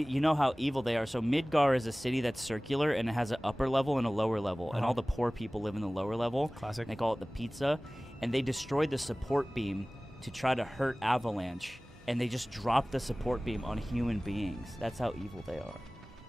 you know how evil they are. So Midgar is a city that's circular and it has an upper level and a lower level, and Uh-huh. all the poor people live in the lower level. Classic. They call it the pizza, and they destroyed the support beam to try to hurt Avalanche, and they just dropped the support beam on human beings. That's how evil they are.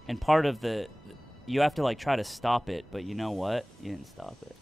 And part of the, you have to like try to stop it, but you know what? You didn't stop it.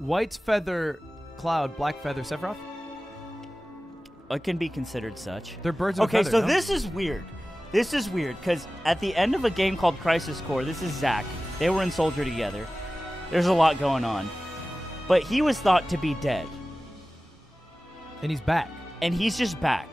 White's feather, cloud, black feather, Sephiroth. It can be considered such. They're birds of a Okay, feather, so no? this is weird. This is weird because at the end of a game called Crisis Core, this is Zack. They were in Soldier together. There's a lot going on, but he was thought to be dead, and he's back. and he's just back.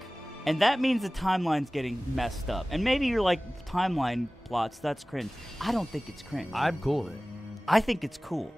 And that means the timeline's getting messed up. And maybe you're like timeline plots. That's cringe. I don't think it's cringe. I'm cool with it. I think it's cool.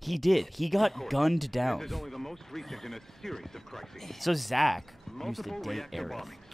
He did. He got gunned down. This is only the most recent in a series of crises. So Zack used to date reactor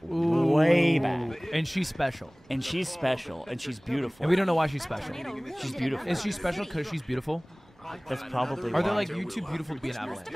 Aerith Ooh. way back, And she's special. and she's special, and she's beautiful. And we don't know why she's special. She's beautiful. Is she special because she's beautiful? That's probably. Are there why. like YouTube beautiful to be an avalanche?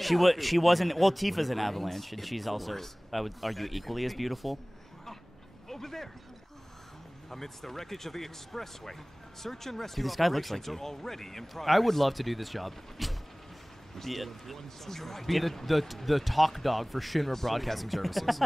She was. She wasn't. Well, Tifa's an avalanche, and she's also. I would argue equally as beautiful. Ah, over there. Amidst the wreckage of the expressway, search and rescue Dude, this guy looks like operations you. already. I would love to do this job. Yeah. Be the, the the talk dog for Shinra Broadcasting Services.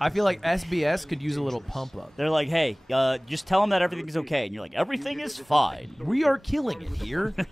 I feel like SBS could use a little pump up. They're like, hey, uh, just tell them that everything's okay, and you're like, everything is fine. We are killing it here.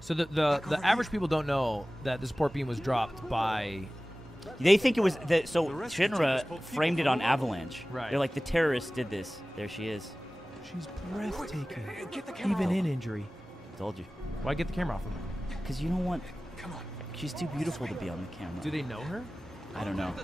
so the, the the average people don't know that the support beam was dropped by They think it was that. So Shinra framed it on Avalanche. Right. They're like, the terrorists did this. There she is. She's breathtaking, even in injury. Told you. Why get the camera off of her? Because you don't want. Come on. She's too beautiful to be on the camera. Do they know her? I don't know.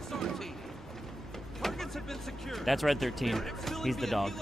Targets have been secured. That's Red 13. He's the dog.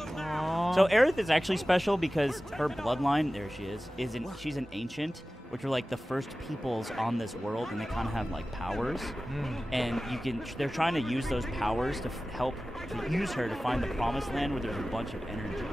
So Aerith is actually special because her bloodline, there she is, is an, she's an ancient, which are like the first peoples on this world, and they kind of have like powers. Hmm. And you can, they're trying to use those powers to f- help to use her to find the promised land where there's a bunch of energy.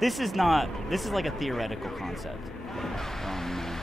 This is not. This is like a theoretical concept. Oh man.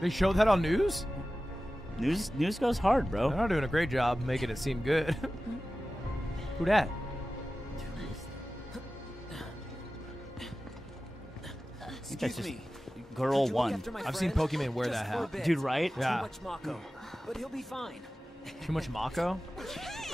They showed that on news. News news goes hard, bro. They're not doing a great job making it seem good. Who that? I think that's just girl one. I've seen Pokemon wear that hat. Dude, right? Yeah. Mako, but he'll be fine. Too much Mako.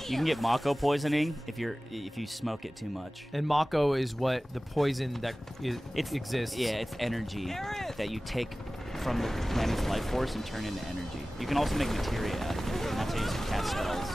You can get Mako poisoning if you're if you smoke it too much. And Mako is what the poison that is, It's exists. Yeah, it's energy that you take from the planet's life force and turn into energy. You can also make materia out of it, and that's how you cast spells.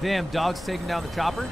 Damn, dog's taking down the chopper.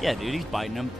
Yeah, dude, he's biting him.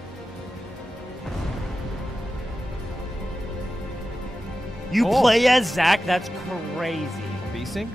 You Oh. play as Zack? That's crazy. Beasting.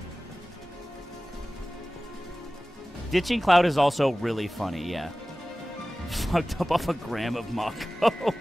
Ditching Cloud is also really funny, yeah. Fucked up off a gram of Mako.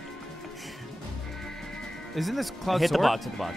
Isn't this Cloud hit the box, hit the box.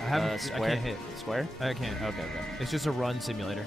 I haven't. Uh, I square. can't hit. Square? I can't. Okay, okay. It's just a run simulator.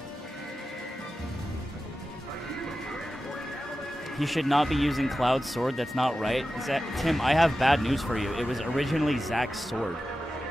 He should not be using Cloud's sword. That's not right. Tim, I have bad news for you. It was originally Zack's sword.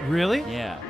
Really? Yeah.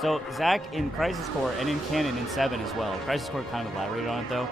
So Zack in Crisis Core and in canon in Seven as well. Crisis Core kind of elaborated on it though.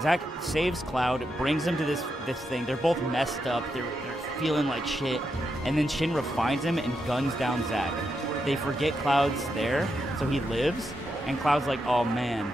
Zack saves Cloud, brings him to this this thing. They're both messed up. They're, they're feeling like shit. And then Shinra finds him and guns down Zack. They forget Cloud's there, so he lives. And Cloud's like, "Oh man,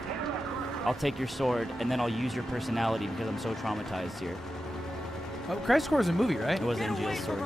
I'll take your sword, and then I'll use your personality because I'm so traumatized here." Oh, Crisis Core is a movie, right? It was Angeal's sword.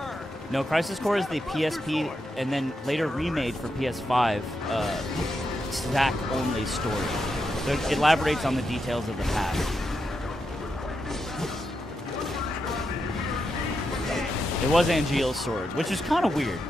No, Crisis Core is the PSP, and then later remade for PS5, uh, Zack only story. So it elaborates on the details of the past. It was Angeal's sword, which is kind of weird.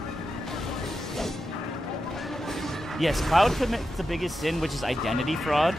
Yes, Cloud commits the biggest sin, which is identity fraud.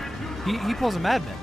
He, he pulls a madman.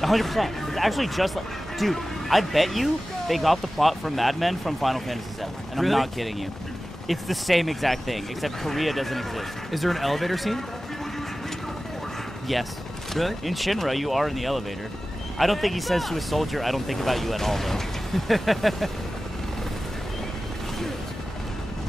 100%. It's actually just like, dude, I bet you they got the plot from Mad Men from Final Fantasy VII, and Really? I'm not kidding you. It's the same exact thing, except Korea doesn't exist. Is there an elevator scene? Yes. Really? In Shinra, you are in the elevator. I don't think he says to a soldier, I don't think about you at all, though.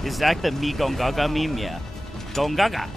Is that the Mi Gongaga meme? Yeah. Gongaga.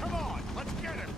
Come on, let's get him.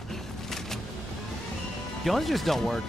Guns just don't work.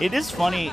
It is funny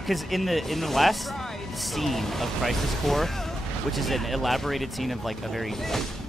because in the in the last scene of Crisis Core, which is an elaborated scene of like a very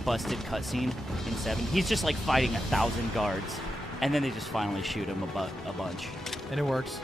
busted cutscene in Seven, he's just like fighting a thousand guards, and then they just finally shoot him a, bu- a bunch. And it works.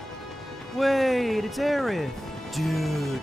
Wait, it's Aerith. Dude,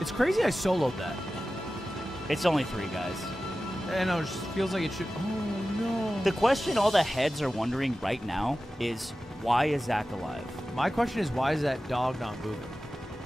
It's crazy I soloed that. It's only three guys. And it just feels like it should. Oh no. The question all the heads are wondering right now is why is Zack alive? My question is why is that dog not moving?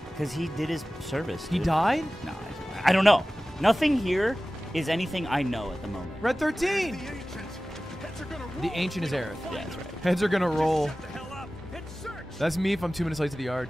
Because he did his service. He dude. died? No, I, I don't know. Nothing here is anything I know at the moment. Red 13! The ancients. Heads are gonna roll. The ancient is Aerith. Yeah, that's right. Heads are gonna roll. The hell up. Hit search. That's me if I'm two minutes late to the yard.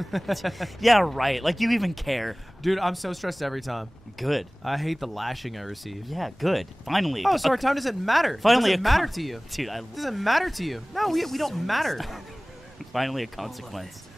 Yeah, right. Like you even care. Dude, I'm so stressed every time. Good. I hate the lashing I receive. Yeah, good. Finally. Oh, so our time doesn't matter. finally it doesn't matter to you. Dude, I It doesn't matter to you. No, we, we don't matter. finally a consequence.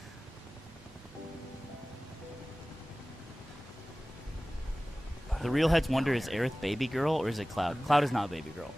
The real heads wonder is Aerith baby girl or is it Cloud? Cloud is not baby girl.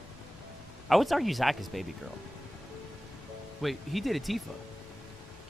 I would argue Zack is baby girl. Wait, he dated Tifa.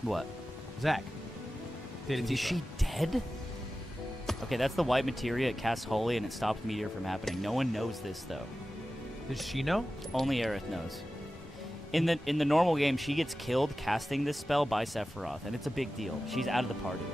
What? Zack. Dated Is she dead? Okay, that's the white materia. It casts holy and it stops meteor from happening. No one knows this though. Does she know? Only Aerith knows. In the in the normal game, she gets killed casting this spell by Sephiroth, and it's a big deal. She's out of the party.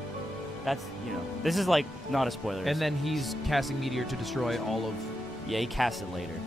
That's you know, this is like not a spoiler. And then he's casting meteor to destroy all of. yeah, he casts it later,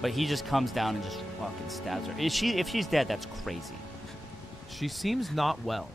but he just comes down and just fucking stabs her. If she if she's dead, that's crazy. She seems not well.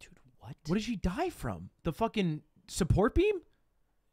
Dude, what? What did she die from? The fucking support beam?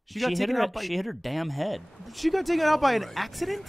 She, got hit taken her. out by. She hit her damn head. she got taken out by an accident.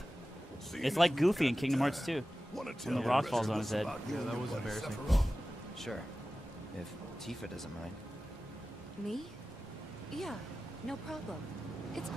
It's like Goofy in Kingdom Hearts 2 when the rock falls on his head. Yeah, that was embarrassing. Sure. If Tifa doesn't mind. Me? Yeah, no problem. It's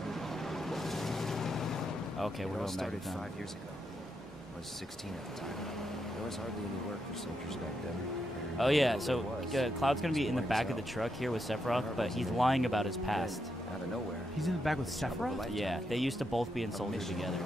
Okay, we're all going back started in time. five years ago. I was 16 at the time. There was hardly any work for soldiers back then. Oh yeah, so uh, Cloud's gonna be in the back as of the truck here with Sephiroth, but he's lying about his past. out of nowhere. He's in the back with Trouble of a Sephiroth. Yeah, they used to both be in soldiers together.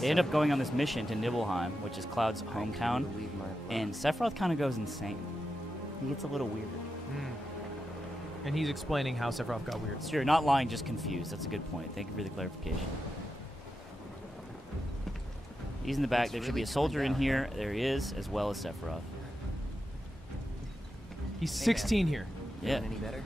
They end up going on this mission to Nibelheim, which is Cloud's hometown, believe my luck. and Sephiroth kind of goes insane. He gets a little weird. And he's explaining how Sephiroth got weird. Sure, not lying, just confused. That's a good point. Thank you for the clarification. He's in the back. It's there should be a soldier in here. There he is, as well as Sephiroth. He's Hey, man. 16 here. Yeah. Feeling any better?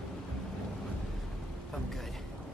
I'm good.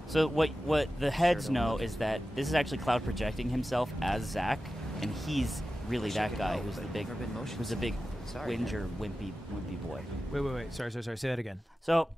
So what what the heads don't know is that this is actually Cloud projecting himself as Zack, and he's really that guy help, who's the big never been motion who's a big Sorry, man. whinger, wimpy, wimpy boy. Wait, wait, wait. Sorry, sorry, sorry. Say that again. So,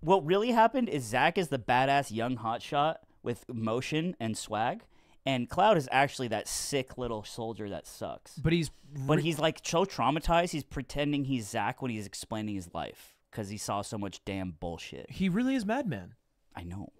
what really happened is Zack is the badass young hotshot with motion and swag, and Cloud is actually that sick little soldier that sucks. But he's. But he's like so traumatized, he's pretending he's Zack when he's explaining his life because he saw so much damn bullshit. He really is Madman. I know.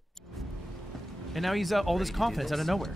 And now he's uh, all this Ready to do confidence out of nowhere.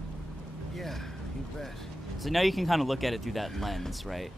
Yeah, you bet. So now you can kind of look at it through that lens, right?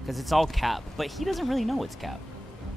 Because it's all Cap, but he doesn't really know it's Cap.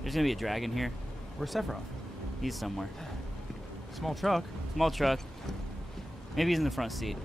There's gonna be a dragon here. Where's Sephiroth? He's somewhere. Small truck. Small truck. Maybe he's in the front seat.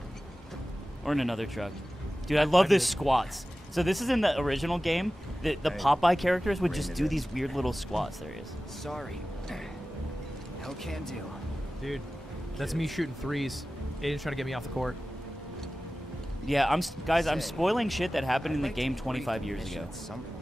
Or in another truck. Dude, I love I this squats. So this is in the original game. The, the Popeye characters would just do in. these weird little squats. There he is. Sorry. Hell can do. Dude, that's me shooting threes. Aiden's trying to get me off the court. Yeah, I'm guys. I'm spoiling shit that happened in I'd the like game 25 years ago. At some point.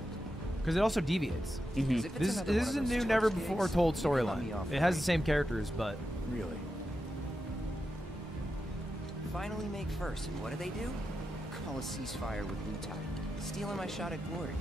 Because it also deviates. Mm-hmm. 'Cause if it's This, this is a new, never torch before gigs, told you can let storyline. It has the same characters, but Really? Finally make first, and what do they do? Call a ceasefire with Wutai, stealing my shot at glory.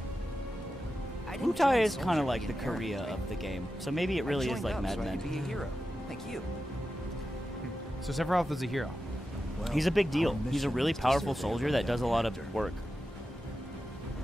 I Wutai is kind of like the Korea right? of the game. So maybe it really is like up Mad so Men. be a hero, like you. Hmm. so Sephiroth is a hero. He's a big deal. He's a really powerful soldier that does a lot of work.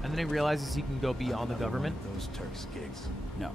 And then he realizes he can go beyond the Another one government. Those Turks gigs. No.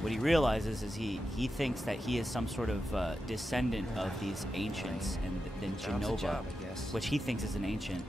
What he realizes is he, he thinks that he is some sort of uh, descendant of these ancients, and then Jenova, job, which he thinks is an ancient.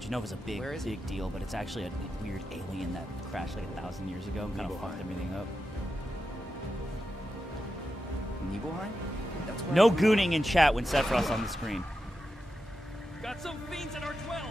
Jenova's a big, Where is big deal, but it's actually a weird alien that crashed like a thousand years ago and kind of fucked everything up. Nibelheim? That's No I grew gooning in chat when Sephiroth's on the screen. Got some fiends in our 12.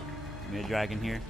Give me a dragon here.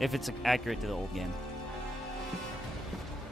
If it's accurate to the old game.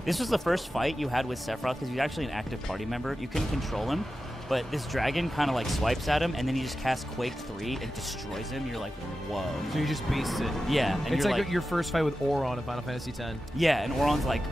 This was the first fight you had with Sephiroth because he's actually an active party member. You couldn't control him, but this dragon kind of like swipes at him and then he just casts Quake 3 and destroys him. You're like, whoa. So you just beast it. Yeah, and it's you're like, like, your first fight with Auron in Final Fantasy X. yeah, and Auron's like,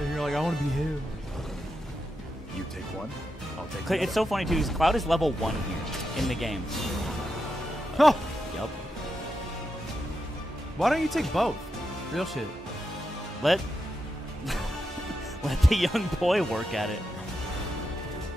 And you're like, I want to be him. You take one, I'll take Cl- the it's other. so funny too. Because Cloud is level one here in the game. Oh, Yup. why don't you take both? Real shit. Let let the young boy work at it.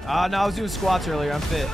Ah, no, I was doing squats earlier. I'm fit.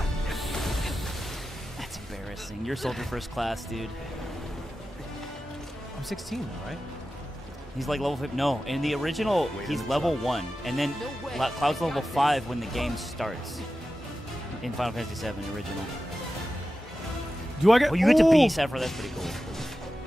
That's embarrassing. You're soldier first class, dude. I'm 16 though, right? He's like level 5. No, in the original, he's level 1. And then La- Cloud's level 5 when the game starts. In Final Fantasy VII original. Do I get? Well, you get to be Sephiroth. That's pretty cool.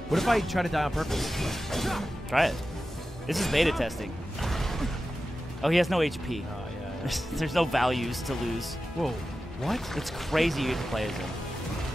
What if I try to die on purpose? Try it. This is beta testing. Oh, he has no HP. Oh yeah. There's, there's no values to lose. Whoa. What? It's crazy you get to play as him.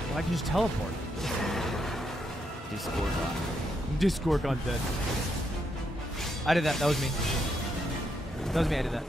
Well, I can just teleport. Discord on. Discord on dead. I did that. That was me. That was me. I did that.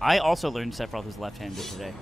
I also learned Sephiroth was left-handed today.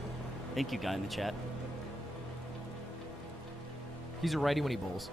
Thank you, guy in the chat. He's a righty when he bowls.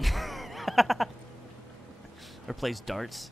Or plays darts.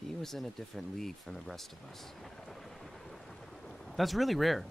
He was in a different league from the rest of us. That's really rare.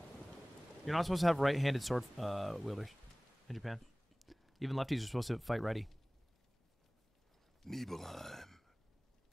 You're not supposed to have right-handed sword uh, wielders in Japan. Even lefties are supposed to fight righty. Nibelheim.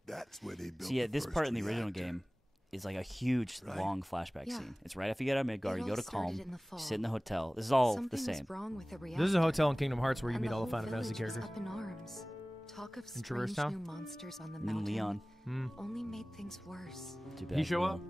That's where they built So yeah, the this first part in the original reactor. game is like a huge, Right? long flashback Yeah. scene. It's right after you get out of Midgar, you go to Kalm, in the you sit in the hotel. This is all Something the was same. wrong with the This is a hotel in Kingdom Hearts where you and meet all the whole Final Fantasy characters. Up in arms. Talk of In Traverse strange Town? new monsters on the I'm in mountain Leon. Hmm. only made things worse. Too He bad, show Leon. up?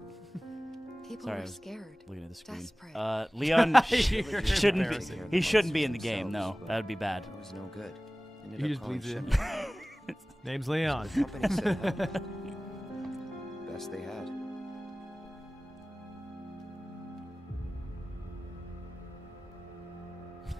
People Sorry, were scared. Looking at the screen. Desperate. Uh, Leon sh- shouldn't be. He shouldn't be in the game. No, that would be bad. It was no good. Ended He just calling bleeds in. Name's Leon. The company said that. Best they had.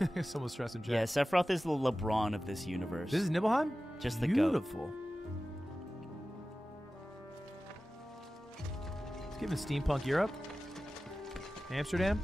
Someone's stressing chat. Yeah, Sephiroth is the LeBron of this universe. This is Nibelheim? Just the goat. Beautiful. It's giving steampunk Europe. Amsterdam.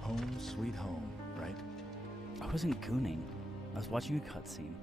Home sweet home, right? I wasn't gooning. I was watching a cutscene.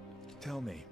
Tell me,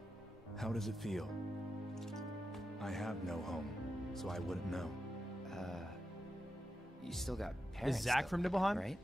how does it feel? I have no home, so I wouldn't know. Uh, you still got parents. Is Zack though, from Nibelheim? Right?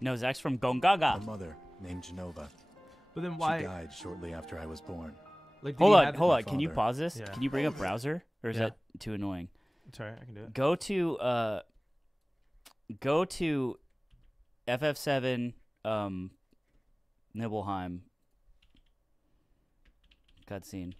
No, Zack's from Gongaga. A mother named Jenova. But then why? She died shortly after I was born. Like, Hold on, hold my on. Can you pause this? Yeah. Can you bring up browser, or is Yeah. that too annoying? Sorry, I can do it. Go to uh, go to FF7 um, Nibelheim cutscene.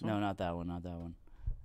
No, not that one. Not that one.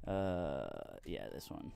Uh, yeah, this one.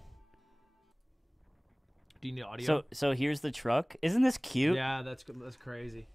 Do you need audio? So, so here's the truck. Isn't this cute? yeah, that's that's crazy.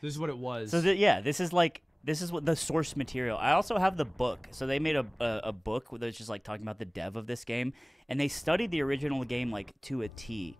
This is what it was. So th- yeah, this is like this is what the source material. I also have the book. So they made a, a a book that's just like talking about the dev of this game, and they studied the original game like to a T.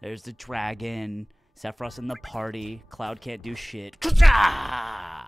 There's the dragon, Sephiroth in the party. Cloud can't do shit. Ka-cha!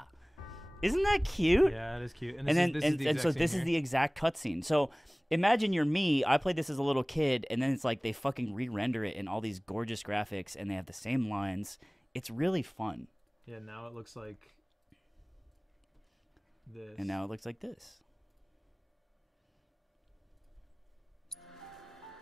Isn't that cute? yeah, it is cute. And, And, then is, this and, is the and so this same is the exact cutscene. So imagine you're me. I played this as a little kid, and then it's like they fucking re-render it in all these gorgeous graphics, and they have the same lines. It's really fun. Yeah, now it looks like this. And now it looks like this.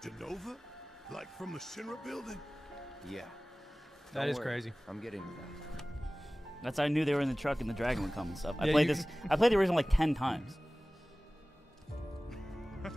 Jenova? Like from the Shinra building? Yeah. That Don't is worry, crazy. I'm getting to that. That's how I knew they were in the truck and the dragon would come and stuff. I Yeah, played you- this. I played the original like ten times.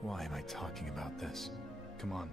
Why am I talking about this? Come on,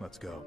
let's go.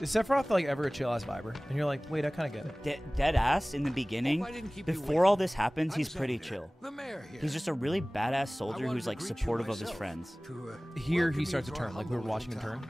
Is Sephiroth like ever a chill ass viber? And you're like, wait, I kind of get it. De- dead ass in the beginning. Hope I didn't keep you Before all this happens, I'm he's pretty Xander, chill. The mayor here. He's just a really badass soldier who's like supportive of his friends. to, uh, Here he starts to to turn, like we were humble watching him little turn.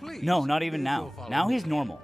Town. Please, No, not even now. Now he's normal.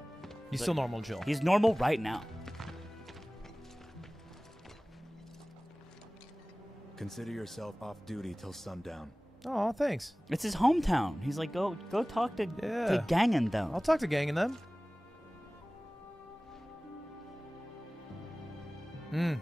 He's Like- still normal Jill. He's normal right now. Consider yourself off duty till sundown. Oh, thanks. It's his hometown. He's like, go go talk to Yeah. to gang and them. I'll talk to Gang and them. Hmm.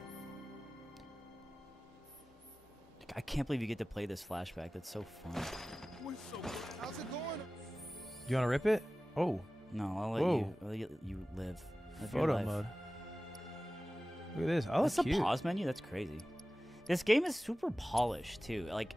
I can't believe you get to play this flashback. That's so fun. You want to rip it? Oh, No, I'll let Whoa. you I'll let you, live. Live photo mode. Look at this. Oh, That's that's the pause menu. That's crazy. This game is super polished too. Like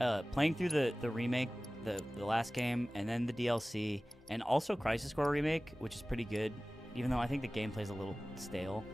uh, playing through the the remake, the the last game, and then the DLC, and also Crisis Core remake, which is pretty good. Even though I think the gameplay's a little stale,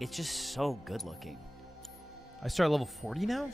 it's just so good looking. I start level 40 now?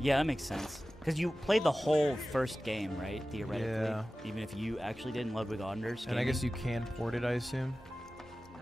Yeah, that makes sense. Because you played the whole first game, right? Theoretically, Yeah. even if you actually didn't Ludwig Anders. And I guess you can port it, I assume.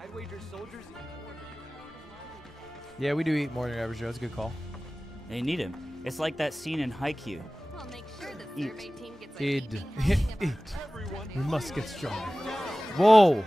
I'd wager soldiers eat more Yeah, we do eat more than average Joe. It's a good call. they need him. It's like that scene in Haikyuu. We'll make sure the Eat. survey team gets a Id. Eat. We must get stronger. Whoa.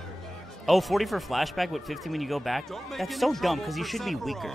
Oh, 40 for flashback with 50 when you go back? That's so dumb because you should be weaker.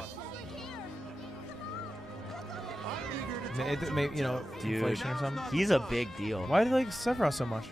It, may, you know, Dude. inflation or something. He's a big deal. Why do you like Sephiroth so much?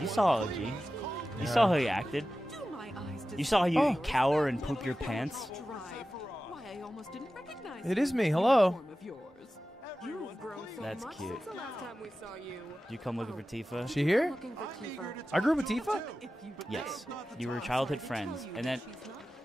You saw OG. You saw how he acted. You saw how you Oh. cower and poop your pants. It is me. Hello. That's cute. You come looking for Tifa? She here? I grew up with Tifa. Yes. You were childhood friends, and then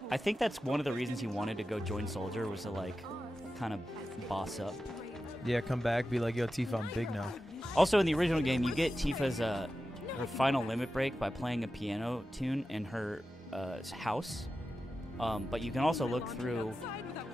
I think that's one of the reasons he wanted to go join Soldier was to like kind of boss up. Yeah, come back. Be like, yo, Tifa, I'm big now. Also, in the original game, you get Tifa's uh, her final limit break by playing a piano tune in her uh, house. Um, but you can also look through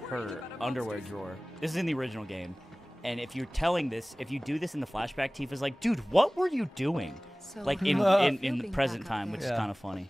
her underwear drawer. This is in the original game. And if you're telling this, if you do this in the flashback, Tifa's like, dude, what were you doing? So like in, in, in the present time, which is kind of funny.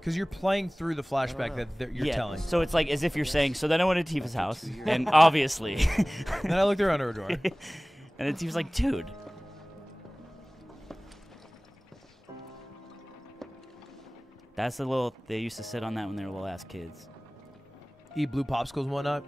Because you're playing through the flashback that they're- you're yeah. telling. So it's like as if you're saying, so then I went to Tifa's house, and obviously. then I looked through her underwear drawer. and then Tifa's like, dude. That's the little. They used to sit on that when they were little ass kids. Eat blue popsicles and whatnot.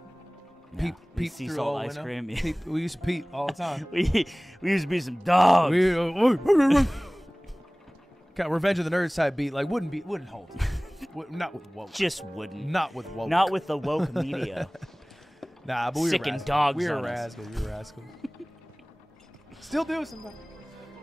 Yeah. Peep, We peep sea through salt all ice window. cream. Peep, we used to peep all the time. we we used to be some dogs. We, uh, uh, kind of Revenge of the Nerds type beat, like wouldn't be, wouldn't hold. Not with woke. Just wouldn't. Not with woke. Not with the woke media. Nah, but we Sicking were rascals. dogs We were rascals. We were rascals. Still do sometimes.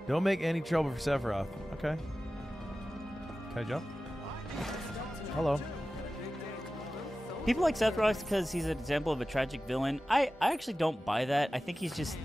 Don't make any trouble for Sephiroth. Okay. Can I jump? Hello. People like Seth Rollins because he's an example of a tragic villain. I, I actually don't buy that. I think he's just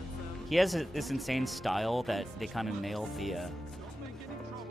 he has a, this insane style that they kind of nailed the. Uh,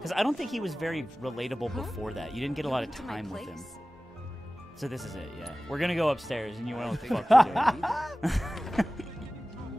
Because I don't think he was very relatable before that. You didn't get a lot of time with him. So this is it. Yeah, we're gonna go upstairs, and you want to what the fuck we're.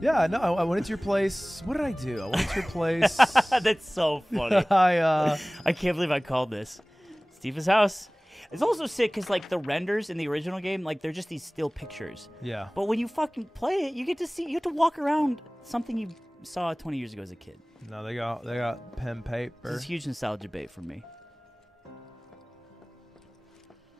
Yeah, no, I, I went into your place. What did I do? I went to your place. That's so funny. I uh I can't believe I called this. Steve's house. It's also sick because like the renders in the original game, like they're just these still pictures. Yeah. But when you fucking play it, you get to see. You get to walk around something you saw 20 years ago as a kid. No, they got they got pen paper. This is huge nostalgia bait for me.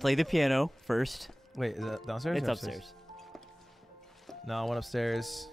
Play the piano first. Wait, is that downstairs? It's or upstairs. No, I went upstairs.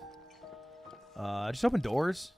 Uh, I just opened doors.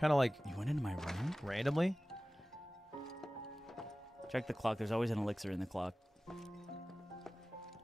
Kind of like You went into my room. randomly. Check the clock. There's always an elixir in the clock.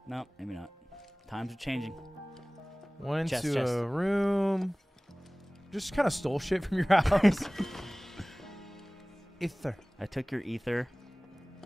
No, maybe not. Times are changing. Went Chest, into chest. a room. Just kind of stole shit from your house. Ether. I took your ether.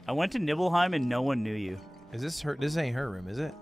I went to Nibelheim and no one knew you. Is this her? This ain't her room, is it?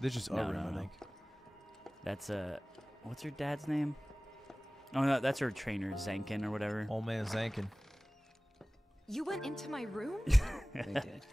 This is just No, our room, no, I no. think. That's uh, what's your dad's name? Oh no, that's her trainer, Zankin or whatever. Old man Zankin. You went into my room? They did.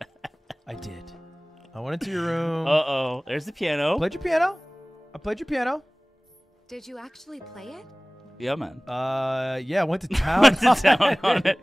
I did. I went into your room. Uh oh, there's the piano. Played your piano. I played your piano. Did you actually play it? Yeah, man. Uh, yeah, I went to town. Went to town on it.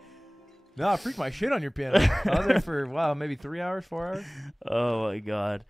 No, I freaked my shit on your piano. I was there for wow, maybe three hours, four hours. Oh my god.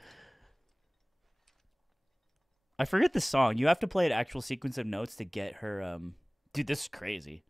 I forget the song. You have to play an actual sequence of notes to get her. Um, dude, this is crazy.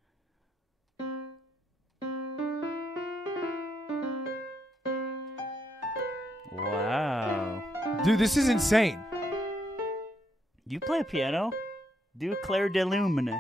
Wow. Dude, this is insane. You play piano? Do Clair de Lune.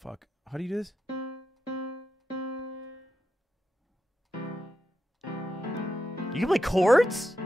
Fuck. How do you do this? You can play chords?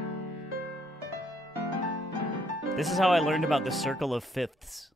This is how I learned about the circle of fifths.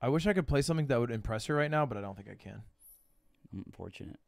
I wish I could play something that would impress her right now, but I don't think I can. Unfortunate.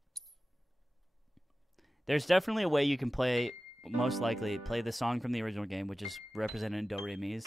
There's definitely a way you can play, most likely, play the song from the original game, which is represented in Do Re Mi's,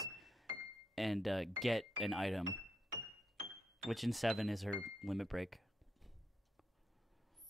and uh, get an item, which in 7 is her limit break.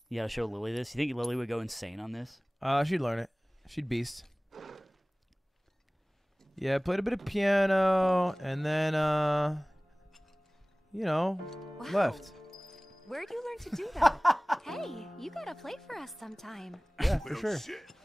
You gotta show Lily this. You think Lily would go insane on this? Uh, she'd learn it. She'd beast. Yeah, played a bit of piano, and then uh, you know, left. Where'd you learn to do that? hey, you gotta play for us sometime. Yeah, for sure.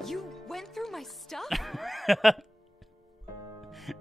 You went through my stuff?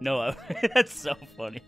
no, I- that's so funny.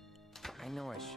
I know I shouldn't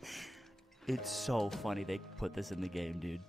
have. It's so funny they put this in the game, dude.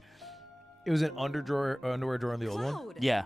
It was an under drawer, underwear drawer in the old one. Yeah.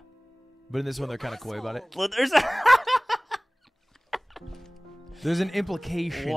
But in this one, they're kind of coy about it. Well, there's There's an implication. here.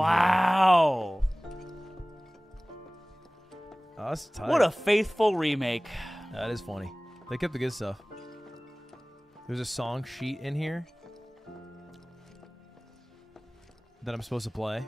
Wow. Oh, that's tight. What a faithful remake. That is funny. They kept the good stuff. There's a song sheet in here that I'm supposed to play.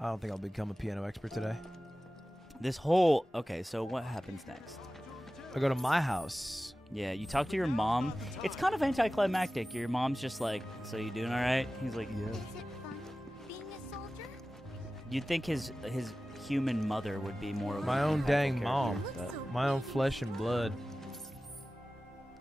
I don't think I'll become a piano expert today. This whole okay. So what happens next? I go to my house. Yeah, you talk to your mom. It's kind of anticlimactic. Your mom's just like, "So you doing all right?" He's like, "Yeah." You'd think his his human mother would be more of a My own dang character, mom. but- My own flesh and blood.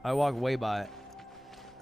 I walk way by it.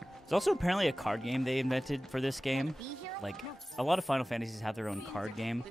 There's also apparently a card game they invented for this game. Like a lot of Final Fantasies have their own card game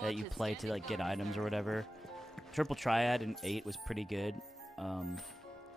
that you play to like get items or whatever. Triple Triad in eight was pretty good. Um,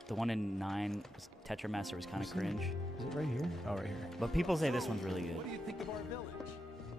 the one in nine, was- Tetramaster, was kind of cringe. Is it right here? Oh, right here. But people say this one's really good. What do you think of our village?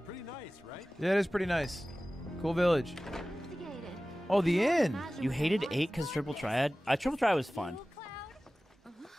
Pretty nice, right? Yeah, it is pretty nice. Cool village. Oh, the inn. You hated eight because Triple Triad. Uh, Triple Triad was fun.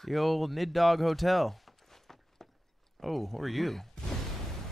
The old Nid Dog Hotel. Oh, who are you?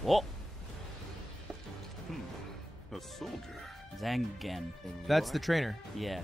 Whoa, A soldier. Zangan. That's the trainer. Yeah.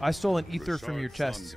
I stole an ether from your chest.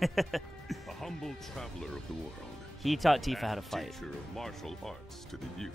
Zangan, a humble traveler of the world. He taught Tifa how to fight. Teacher of martial arts to the youth.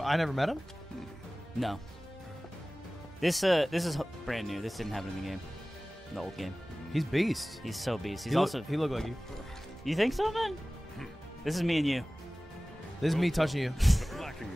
I never met him. No. This uh this is brand new. This didn't happen in the game. In the old game. He's beast. He's so beast. He's he look- also. he looked like you. You think so, man? This is me and you. This is me touching you.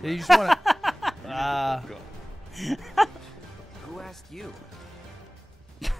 Yeah, you just want to. Ah. Who asked you?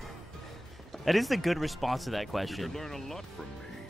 That is the good response to that You question. could learn a lot from me.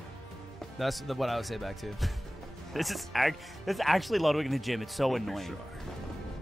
That's the, what I would say back to. This is ac- this is actually Ludwig in the gym. It's so Don't be annoying.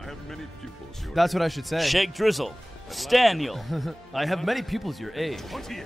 Shy. I have many pupils. Your That's age. what I should say. Shake Drizzle, Staniel. I have many pupils your age. 28.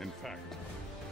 In fact,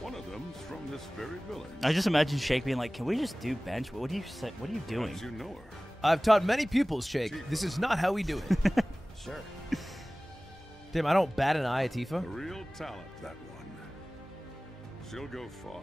one of them's from this very village. I just imagine Shake being like, "Can we just do bench? What are you say? What are you doing?" Perhaps you know her. I've taught many pupils, Shake. This is not how we do it. Sure. Damn, I don't bat an eye at A Tifa. real talent, that one. She'll go far.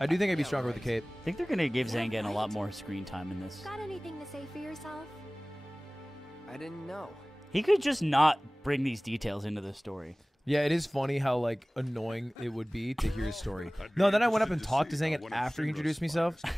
I do think I'd be stronger with the cape. I think they're gonna give Zangan a lot more screen time in this. Got anything to say for yourself? I didn't know. He could just not bring these details into the story. Yeah, it is funny how like annoying it would be to hear his story. No, then I went up interested and talked to to Zangan after he introduced himself.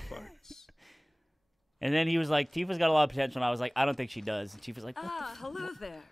And then he was like, "Tifa's got a lot of potential," and I was like, "I don't think she does." And Tifa's like, "What Ah, the hello there.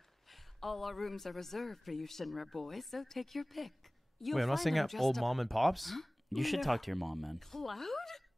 All our rooms are reserved for you Shinra boys, so take your pick. You'll Wait, I'm not saying them out just old mom and pops. You should talk to your mom, man." Cloud?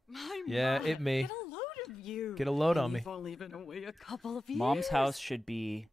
My Yeah, my, it me. Get a load of you. Get a load And on me. You've only been away a couple of years. Mom's house should be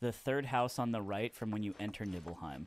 the third house on the right from when you enter Nibelheim.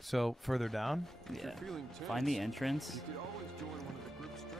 So further down. Yeah. Find the entrance.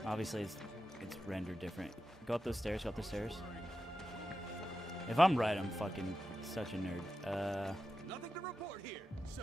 Obviously, it's it's rendered different. Go up those stairs. Go up the stairs. If I'm right, I'm fucking such a nerd. Uh, Nothing to report here, sir.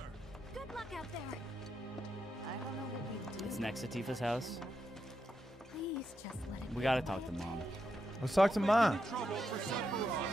Good luck out there. It's next to Tifa's house. Please just let it We gotta talk to mom. Let's talk to mom.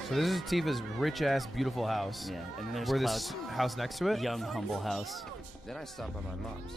So this is Tifa's rich ass beautiful house. Yeah, and then there's Where this house next to it. young humble house. Then I stop by my mom's.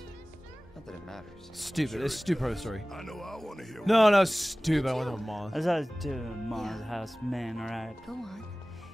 Not that it matters. Stupid. It's stupid story. I know I want to hear. No, no, stupid. I want to mom. That's how to mom's house, man. All right. Go on.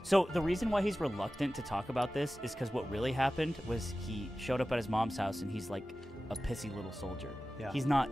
So the reason why he's reluctant to talk about this is because what really happened was he showed up at his mom's house and he's like a pissy little soldier. Yeah. He's not.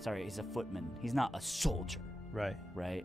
Sorry, he's a footman. He's not a soldier, Right. right?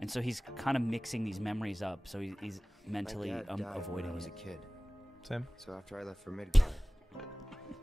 And so he's kind of mixing these memories up. So he, he's mentally my dad um, died when avoiding I was it. a kid. Same. So after I left for Midgar,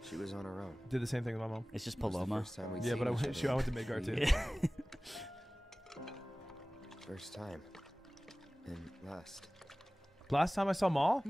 she was on her own. Did the same thing with my mom. It's just It was the Paloma. first time we'd Yeah, but I went, other. shoot, I went to Midgar too. Yeah. First time. And last. Last time I saw Maul.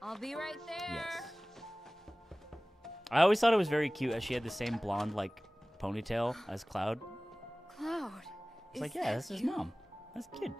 I'll be right there. yes. I always thought it was very cute as she had the same blonde like ponytail as Cloud. Cloud. It's is like, yeah, that that's his mom. That's good.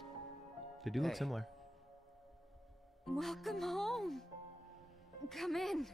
They do look Hey. similar. Welcome home. Come in.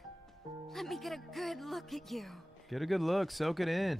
Let me get a good look at you. Get a good look. Soak it in.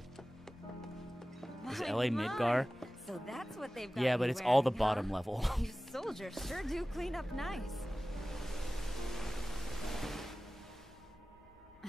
Is LA my. Midgar? So that's what they've got Yeah, but it's all the wearing, huh? bottom level. You soldiers sure do clean up nice.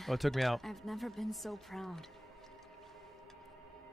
Oh, it took me out. I've never been so proud.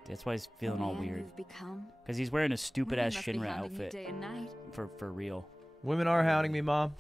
That's why he's feeling all weird. Because he's wearing a stupid ass Shinra outfit day and night. for for real. Women are hounding me, mom,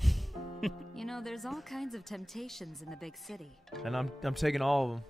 You know, there's all kinds of temptations in the big city. and I'm I'm taking all of them.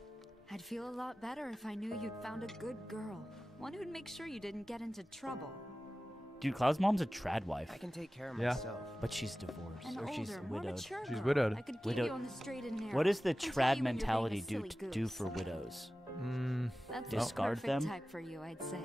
I'd feel a lot better if I knew you'd found a good girl. One who'd make sure you didn't get into trouble. Dude, Cloud's mom's a trad wife. I can take care of Yeah. myself. But she's divorced An or she's older, more widowed. She's widowed. I could Widowed. you on the straight and. What does the and tell trad you when you're being a mentality do silly do for widows? Mm, That's Discard the them? type for you, I'd say.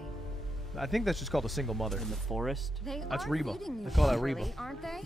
I think that's just called a single mother. In the forest? They That's Reba. They call that Reba. aren't they?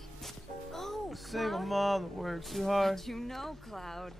Oh, single mom that works too hard. How'd you know, Cloud?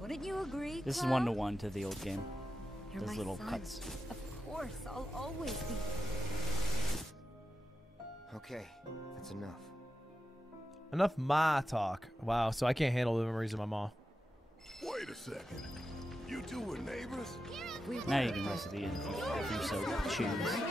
Wouldn't you agree? This is one to one to the old game. You're Those little son. cuts. Of course, I'll always be. Okay, that's enough. Enough ma talk. Wow, so I can't handle the memories of my mom. Wait a second. You two were neighbors? Now you can rest at the end if you, if you so choose.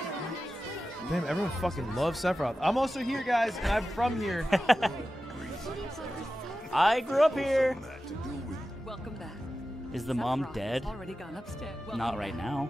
Damn, everyone fucking loves Sephiroth. I'm also here, guys, and I'm from here. I grew up here. Welcome back. Is the mom dead? has already gone upstairs. Not right now.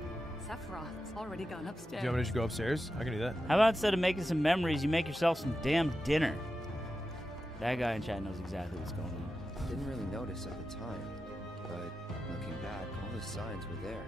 Sephiroth's already gone upstairs. Do you want me to just go upstairs? I can do that. How about instead of making some memories, you make yourself some damn dinner? That guy in chat knows exactly what's going on. Didn't really notice at the time, but looking back, all the signs were there.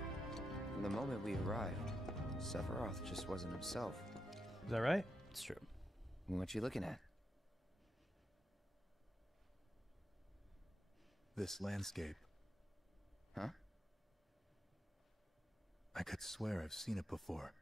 From the moment we arrived, Sephiroth just wasn't himself. Is that right? It's true. What you looking at? This landscape. I could swear I've seen it before.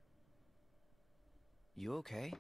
You okay?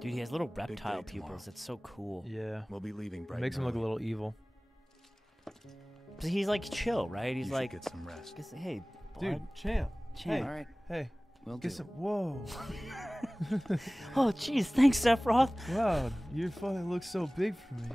Dude, he has little reptile pupils. That's so cool. Yeah. We'll be leaving It makes him look a little evil. But he's like chill, right? He's You like, get some rest. just, hey, Dude, champ. Champ. Hey, Alright. hey. Will Get do. some. Whoa. Oh, jeez, thanks, Sephiroth. wow, you fucking look so big for me.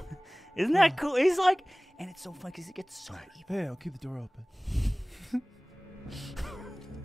Isn't that cool? He's like, and it's so fun because it gets so evil. Hey, I'll keep the door open.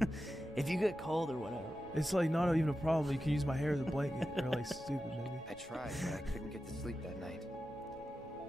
If you get cold or whatever. It's like not even a problem. You can use my hair as a blanket. You're like stupid, maybe. I tried, but I couldn't get to sleep that night.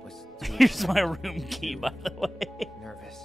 Was Here's my room key, by the way. nervous.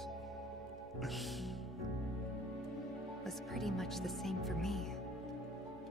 Was pretty much the same for me.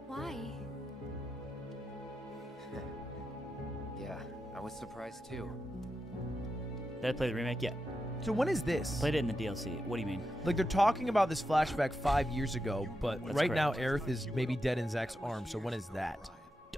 Why? Yeah, I was surprised too. Did I play the remake? Yeah. So when is this? Played it in the DLC. What do you mean? Like they're talking about this flashback five years ago, but That's right now Aerith is maybe dead in Zack's arm. So when is that?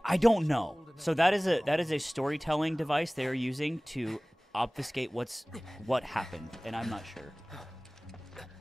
I don't know. So that is a that is a storytelling device they are using to obfuscate what's what happened, and I'm not sure.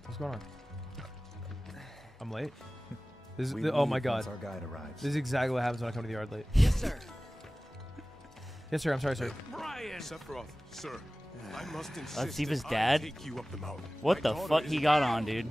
What's going on? I'm late. This is the, oh my god. our guide arrives. This is exactly what happens when I come to the yard late. Yes, sir. Yes, sir. I'm sorry, sir. Brian! Sephiroth, sir. I must Let's see if his that dad. take you up the mountain. What the fuck he got on, dude?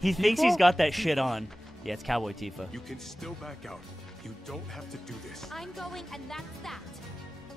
He thinks he's got that shit on. Yeah, it's Cowboy Tifa. You can still back out. You don't have to do this. I'm going, and that's that.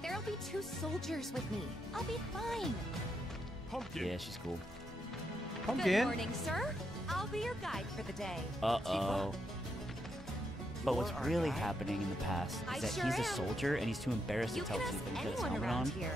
There'll be two soldiers with me. I'll be fine. Pumpkin. Yeah, she's cool. Pumpkin. Good morning, sir. I'll be your guide for the day. Uh oh. But what's You're really guy? happening in the past I is that sure he's a am. soldier and he's too embarrassed You to tell can ask Tifa to put his helmet around on. here.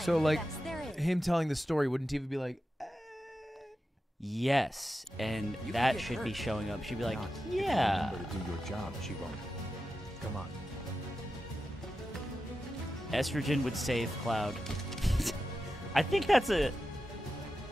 I'm So like best there is. him telling the story, wouldn't even be like, eh? Yes, and You that get should be showing up. She'd be like, Not if you yeah. to do your job, she won't. Come on. Estrogen would save Cloud. I think that's a.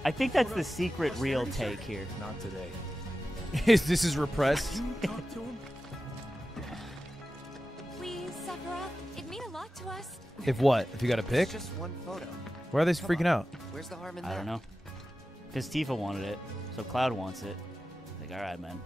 I think that's the secret real take here. Not today. "Is this is repressed?" To us. if what? If you got a pick? It's just one photo. Why are they Come freaking on. out? Where's the harm in I that? don't know. Because Tifa wanted it, so Cloud wants it. Like, all right, man.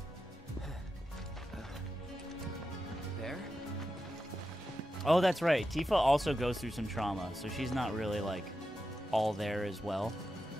There? Oh, that's right. Tifa also goes through some trauma, so she's not really like all there as well.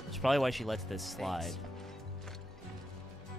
It's probably why she lets this slide. Thanks.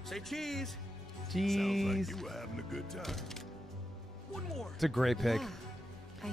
Say cheese. Jeez. Sounds like you were having a good time. One more. It's a great pick.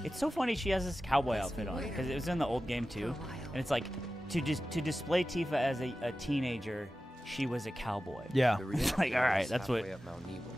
It's so funny she has this cowboy outfit on because it was in the old game too, and it's like to just to display Tifa as a, a teenager, she was a cowboy. Yeah. It's like, all right, that's what- halfway Up Mount Evil.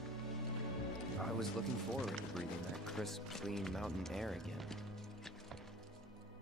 I was looking forward to breathing that crisp, clean mountain air again.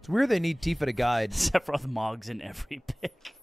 It's weird they need Tifa to guide. Sephiroth Moggs in every pick.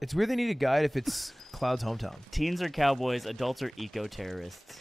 It's weird they need a guide if it's Cloud's hometown. Teens are cowboys, adults are eco terrorists.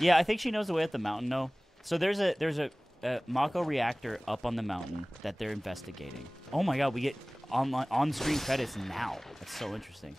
Yeah, I think she knows the way up the mountain. No, so there's a there's a, a Mako reactor up on the mountain that they're investigating. Oh my god, we get online on screen credits now. That's so interesting.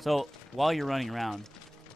So while you're running around,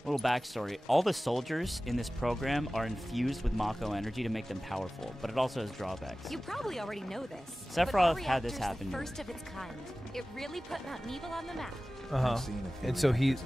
little backstory: all the soldiers in this program are infused with Mako energy to make them powerful, but it also has drawbacks. You probably already know this. Sephiroth had this happen. First of its kind. It really put Mount Nibel on the map. Uh huh. And so he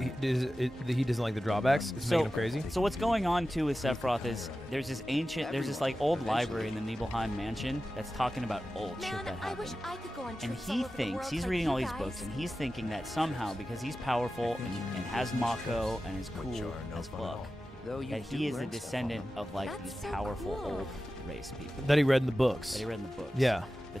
he, does it, he doesn't like the drawbacks. It's so, making him crazy. So what's going on too with Sephiroth is there's this ancient, there's this like old library in the Nibelheim mansion that's talking about old shit Man, that I wish happened. I could go on And he thinks he's like reading all these books, and he's thinking that somehow because he's powerful and, and has Mako and is cool as fuck, Though that he is a descendant of like That's these so powerful cool. old race people That he read in the books. that he read in the books. Yeah. The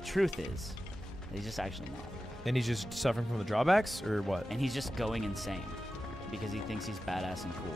truth is, he's just actually not, And he's just suffering from the drawbacks, or what? and he's just going insane because he thinks he's badass and cool.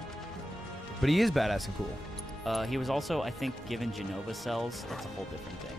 But he is badass and cool. Uh, he was also, I think, given Jenova cells. That's a whole different thing.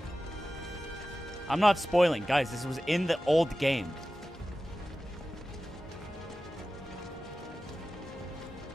I'm not spoiling, guys. This was in the old game.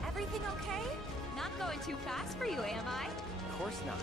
Everything okay? Not going too fast for you, am I? Of course not.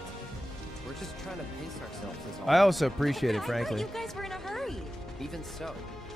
We're just trying to pace ourselves as all. I also appreciate it, I thought frankly. you guys were in a hurry. Even so,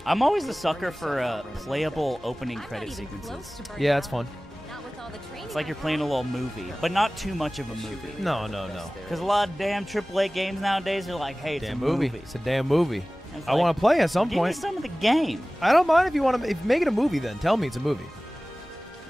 I'm always the sucker for uh, playable opening credit sequences. close to burnt Yeah, it's out. fun. Not with all the training It's like you're playing a little movie, but not too much of a movie. No, no, no. Because a lot of damn AAA games nowadays are like, hey, it's Damn a movie. movie. It's a damn movie. I like, want to play at some Give point. me some of the game. I don't mind if you want to if make it a movie. Then tell me it's a movie.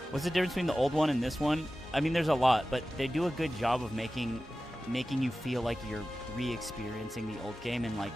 What's the difference between the old one and this one? I mean, there's a lot, but they do a good job of making making you feel like you're re-experiencing the old game in like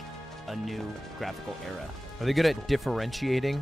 a new graphical era. Are they good at differentiating?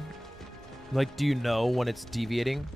Like, do you know when it's deviating,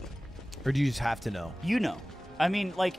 or do you just have to know? You know, I mean, like,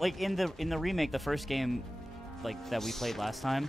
like in the in the remake, the first game, like that we played last time.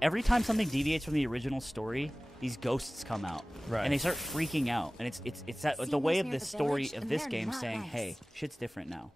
Every time something deviates from the original story, these ghosts come out, Right. and they start freaking out, and it's it's it's that, Seen the way of near the the story village, of this game saying, nice. "Hey, shit's different now,"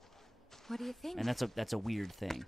What do you think? and that's a that's a weird thing.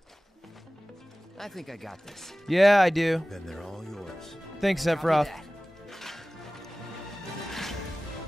I think I got this. Yeah, I do. Then they're all yours. Thanks, Copy Sephiroth.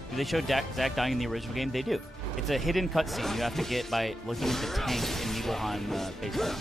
That. Do they show Dak, Zack dying in the original game? They do. It's a hidden cutscene you have to get by looking at the tank in Nibelheim uh, basement.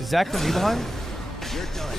Is Zack from Nibelheim? You're done.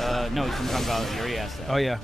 Uh, no, he's from Gongaga. You already asked that. Oh yeah,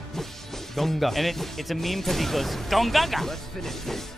Gunga. And it, it's a meme because he goes Gongaga Let's finish this.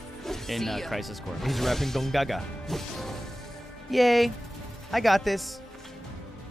in uh, Crisis Core. He's rapping Gungaga. Yay! I got this.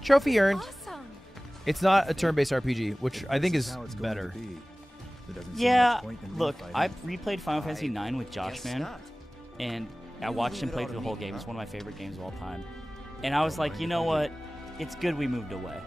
Trophy earned. Awesome. It's not a turn-based RPG, which I think is it's better. be. There doesn't seem Yeah, much point in me look, I replayed Final Fantasy I IX with Josh, man, not. and I watched him play through the whole game. It's one of my favorite games of all time. And I was like, you know what? It's good we moved away.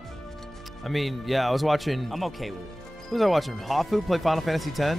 I mean, yeah, I was watching. I'm okay with it. Who was I watching? Hafu play Final Fantasy X.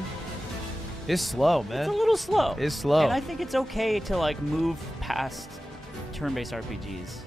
It's slow, man. It's a little slow. It's slow. And I think it's okay to like move past turn-based RPGs.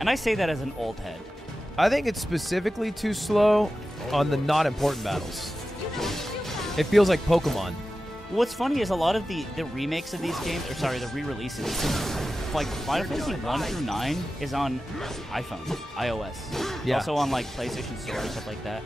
And I say that as an old head. I think it's specifically too slow on the not important battles. It feels like Pokemon. What's funny is a lot of the, the remakes of these games, or sorry, the re-releases, like Final Fantasy 1 through 9 is on iPhone, iOS. Yeah. Also on like PlayStation Store and stuff like that.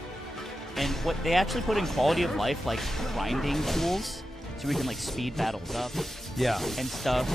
And what they actually put in quality of life, like grinding tools, so we can like speed battles up Yeah. and stuff.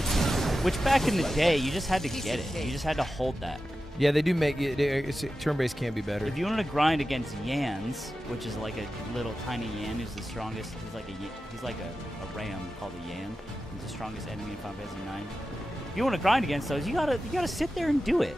Which back in the day, you just had to get it. You just had to hold that. Yeah, they do make it. Turn-based can be better. If you wanted to grind against Yans, which is like a little tiny Yan who's the strongest, he's like a he's like a, a ram called a Yan. He's the strongest enemy in Final Fantasy 9. If you want to grind against those, you gotta you gotta sit there and do it.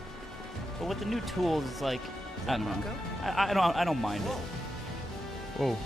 But with the new tools, it's like I don't know. I, I don't I don't mind it. Whoa.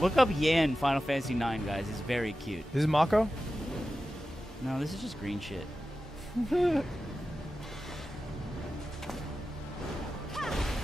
Look up Yan Final Fantasy 9, guys. It's very cute. This is Mako. No, this is just green shit.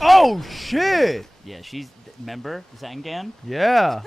Oh shit! Yeah, she's member Zangan. Yeah.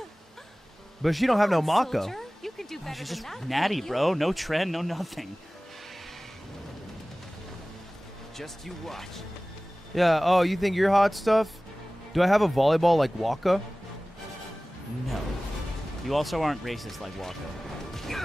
But she don't have no Mako. Soldier, you can do oh, better She's than just that. natty, can't you? bro. No trend, no nothing. Just you watch. Yeah. Oh, you think you're hot stuff? Do I have a volleyball like Wakka? No. You also aren't racist like Wako.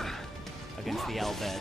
Against the Al Bhed.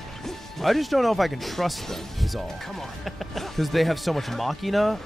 I just don't know if I can trust them. Is all. Come on. Because they have so much Machina.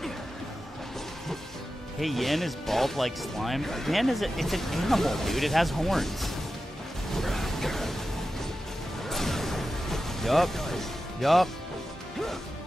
Hey, Yen is bald like slime. Yen is a, it's an animal, dude. It has horns. Yup. Yup.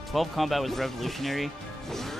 12 combat was revolutionary.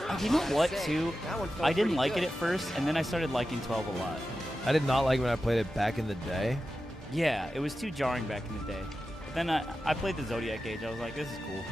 Uh, You know what, too? I didn't like it at first, and then I started liking 12 a lot. I did not like when I played it back in the day. Yeah, it was too jarring back in the day. Then I, I played the Zodiac Age. I was like, this is cool.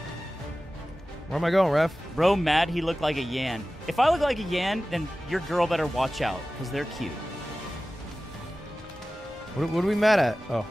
Where am I going, ref? Bro, mad he looked like a Yan. If I look like a Yan, then your girl better watch out, because they're cute. What, what are we mad at? Oh.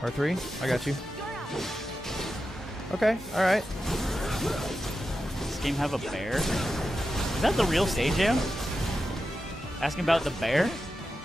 R3? I got you. Okay, alright. Does this game have a bear? Is that the real Sage Sajam? Asking about the bear?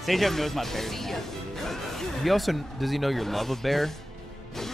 Sajam knows my dude. He also, does he know your love of bear?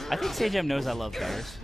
I think Sajam knows I love bears.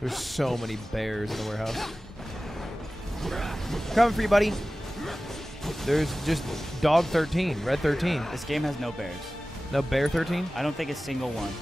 There's so many bears in the warehouse. Coming for you, buddy. There's just dog 13, red 13. This game has no bears. No bear 13? I don't think a single one.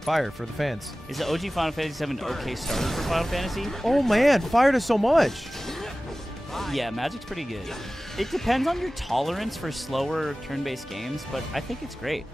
Fire for the fans. Is the OG Final Fantasy VII okay starter for Final Fantasy? Oh man, fire does so much. Yeah, Magic's pretty good. It depends on your tolerance for slower turn-based games, but I think it's great.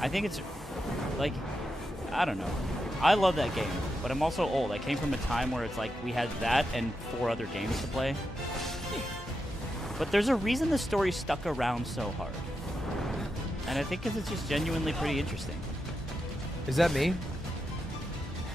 I think it's like I don't know. I love that game, but I'm also old. I came from a time where it's like we had that and four other games to play. But there's a reason the story stuck around so hard. And I think 'cause it's just genuinely pretty interesting. Is that me?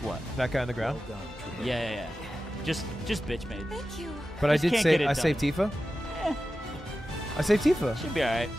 What? That guy on the ground? Yeah, yeah, yeah. Just just bitch made. Thank you. But I did can't save. get it I saved done. Tifa. Eh. I saved Tifa. Should be alright.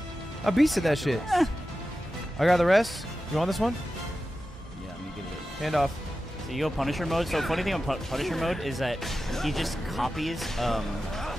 I beasted that shit. Eh. I got the rest. You want this one? Hand off. So you go Punisher mode. So funny thing on Pu- Punisher mode is that he just copies um,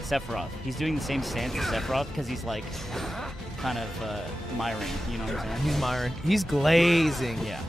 Sephiroth. He's doing the same stance as Sephiroth because he's like kind of uh, Myring. You know what I'm saying? He's Myron. He's glazing. Yeah.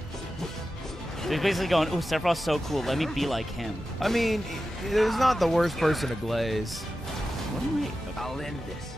So he's basically going, "Oh, Sephiroth's so cool. Let me be like him." I mean, he's not the worst person to glaze. What am I? I'll end this.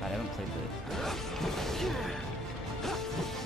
God, I haven't played the.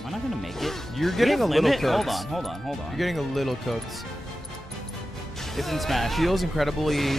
Am I not gonna make it? You're getting a little limit? Hold on, hold on, hold on. You're getting a little cooked. It's in Smash. Feels incredibly.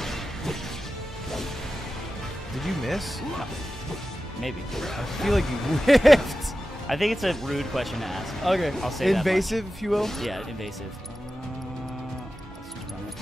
Did you miss? No. Maybe. I feel like you whiffed. I think it's a rude question to ask. Okay. I'll say. Invasive, if you will. Yeah, invasive. Uh, let's just run it.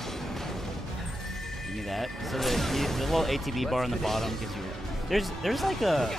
Give me that. So the, the, the little ATB bar on the bottom gives you. There's there's like a.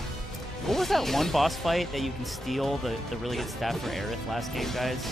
What was that one boss fight that you can steal the, the really good staff for Aerith last game, guys?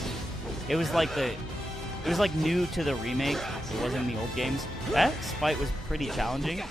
It was like the. It was like new to the remake. It wasn't in the old games. That fight was pretty challenging,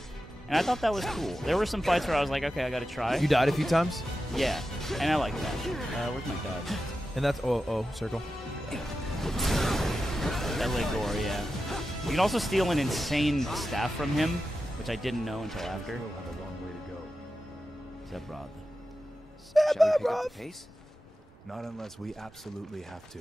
and I thought that was cool. There were some fights where I was like, okay, I got to try. You died a few times, Yeah, and I like that. Uh, where's my dodge? and that's oh oh circle. That Ligor, yeah. You can also steal an insane staff from him, which I didn't know until after. Still have a long way to go. Zebrod. Shall we pick up the pace? Not unless we absolutely have to.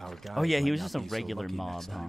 Our oh, guys Oh yeah, he was just a be so regular mob, huh?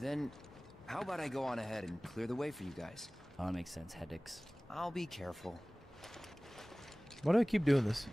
Then, how about I go on ahead and clear the way for you guys? Oh, that makes sense. Headaches. I'll be careful. Why do I keep doing this?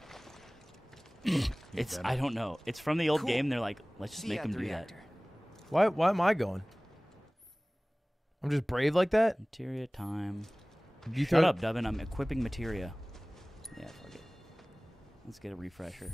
It's better. I don't know. It's from the old Cool. game. They're like, let's just See make you him do reactor. Why why am I going? I'm just brave like that. that. Materia time. You Shut throw- up, Dubbin. I'm equipping materia. Yeah, fuck it. Let's get a refresher.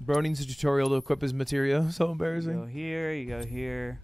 Bro needs a tutorial to equip his materia. So embarrassing. You go here. You go here.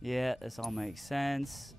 Yeah, this all makes sense.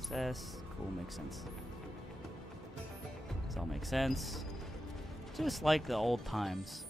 Success. Cool, makes sense. This all makes sense. Just like the old times.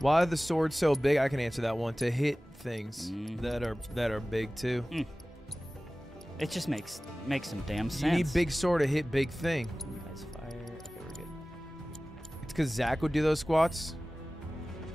Why the sword so big? I can answer that one. To hit things Mhm. that are that are big too. It just makes makes some damn sense. You need big sword to hit big thing. Because Zack would do those squats.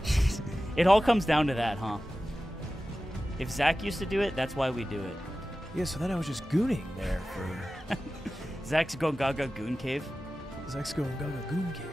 It all comes down to that, huh? If Zack used to do it, that's why we do it. Yeah, so then I was just gooning there for Zack's Gongaga Goon Cave. Zack's going Gaga Goon Cave.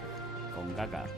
Gongaga.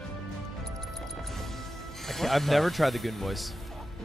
I can't- I've never tried the goon voice.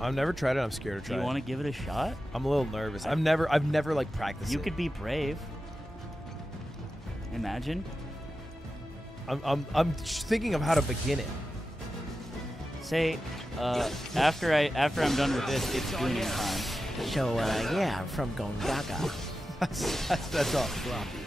I've never tried it. I'm scared to Do try. you want to give it a shot? I'm a little nervous. I've never I've never like practiced. You it. could be brave. Imagine. I'm I'm I'm thinking of how to begin it. Say, uh, after I after I'm done with this, it's gooning time. So, uh, yeah, I'm from Gongaga. that's, that's, that's all.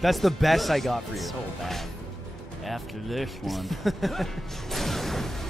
That's the best I got for you. So bad. After this one.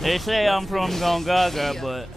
they say I'm from Gongaga, but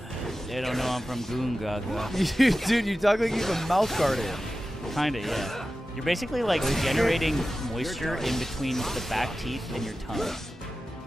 they don't know I'm from Goongaga. You- Dude, you talk like you have a mouth guard in. Kinda, yeah. You're basically like generating moisture in between the back teeth and your tongue.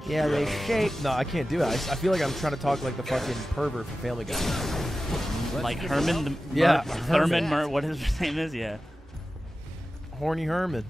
Yeah, they shake. No, I can't do it. I, I feel like I'm trying to talk like the fucking pervert from Family Guy. Like Herman the Mer- Yeah, Herman Herman. Mer- what his name is, yeah. Horny Herman.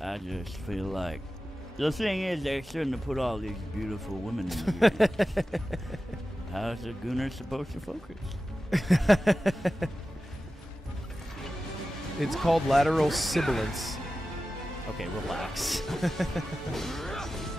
I just feel like the thing is they're starting to put all these beautiful women in the game. How's the gooner supposed to focus? It's called lateral sibilance. Okay, relax.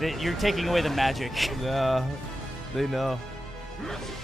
You're taking away the magic. Nah, they know.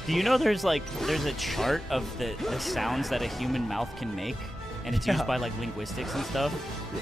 Do you know there's like there's a chart of the, the sounds that a human mouth can make, and it's Yeah. used by like linguistics and stuff.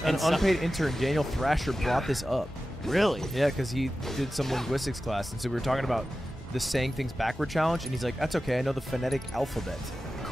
An And so- unpaid intern, Daniel Thrasher, brought this up. Really? Yeah, because he did some linguistics class, and so we were talking about the saying things backward challenge, and he's like, "That's okay. I know the phonetic alphabet."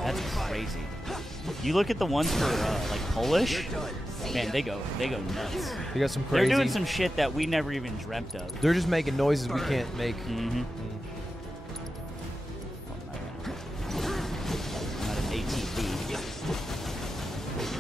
That's crazy. You look at the ones for uh, like Polish, man, they go they go nuts. They got some crazy. They're doing some shit that we never even dreamt of. They're just making noises we can't make. Mm-hmm. I'm an ATB.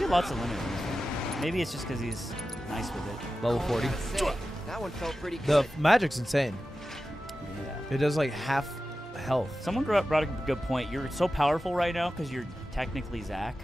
You lots of limit. in this one. Maybe it's just because he's nice with it. Level 40. That one felt pretty The magic's insane. Yeah. It does like half health. Someone brought brought a good point. You're so powerful right now because you're technically Zack,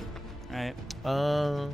right? Uh,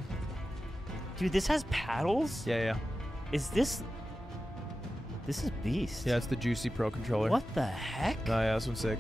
Dude, this has paddles. yeah, yeah, Is this? This is beast. yeah. It's the Juicy Pro controller. What the heck? Oh yeah, this one's sick.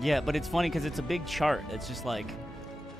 Yeah, but it's funny because it's a big chart. It's just like,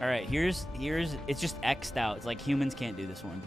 all right, here's here's it's just xed out. It's like humans can't do this one.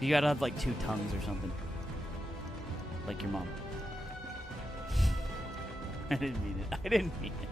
You gotta have like two tongues or something, like your mom. I didn't mean it. I didn't mean it.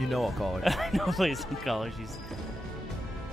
You know I'll call her. I know, please don't call her. She's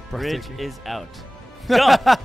bridge Breathtaking. is out. Jump.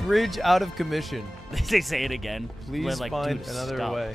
Bridge out of commission. they say it again. Please We're like, find "Dude, another stop." way.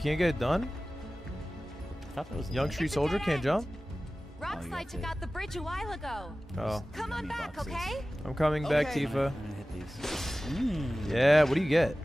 Can't get it done. I thought that was Young Tree Soldier can't jump. Rockslide took out the bridge a while ago. Oh, Come on back, okay? I'm coming back, Okay. Tifa. I'm gonna hit these. Mm. Yeah, what do you get?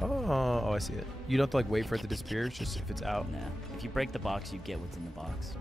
Mega potion. Oh, oh, I see it. You don't have to like wait for it to disappear. It's just if it's out. Nah. If you break the box, you get what's in the box.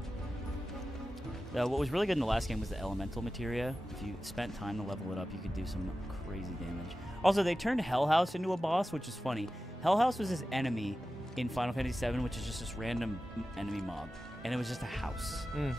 Uh, what was really good in the last game was the elemental materia. If you spent time to level it up, you could do some crazy damage. Also, they turned Hell House into a boss, which is funny. Hell House was this enemy in Final Fantasy VII, which is just this random enemy mob, and it was just a house. Mm.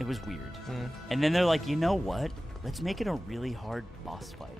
It was weird. Mm. And then they're like, you know what? Let's make it a really hard boss fight.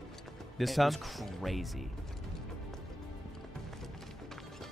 This it time? was crazy.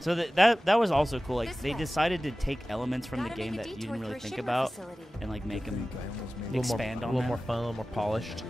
So that that that was also cool. Like This they way. decided to take elements from the Gotta game that you didn't really think Shinra about facility. and like make them A little more, expand a little that. more fun, a little more polished.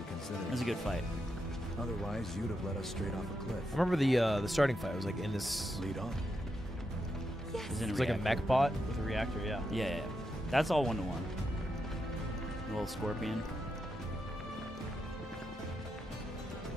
It was a good fight. Otherwise, you'd have let us straight off a cliff. I remember the uh, the starting fight was like in this. Lead on. It was, It was like a reactor. mech bot with a reactor. Yeah. Yeah, yeah, yeah. That's all one to one. little scorpion.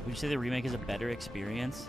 Would you say the remake is a better experience?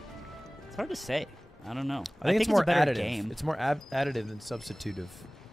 It's hard to say. I don't know. I think, it's more a additive. game. It's more additive than substitutive,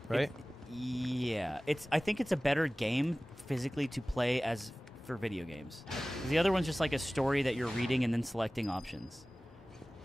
right? Yeah, it's. I think it's a better game physically to play as for video games. The other one's just like a story that you're reading and then selecting options,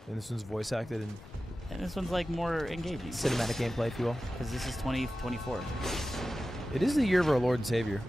and this one's voice acted and and this one's like more engaging. cinematic gameplay, if you will. Because this is 2024. It is the year of our Lord and Savior.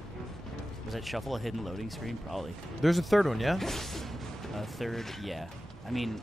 Was that shuffle a hidden loading screen? Probably. There's a third one, yeah. A third, yeah. I mean,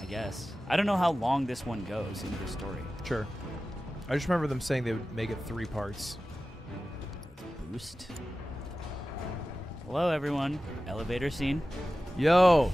I guess. I don't know how long this one goes in the story. Sure. I just remember them saying they would make it three parts. Boost. Hello, everyone. Elevator scene. Yo,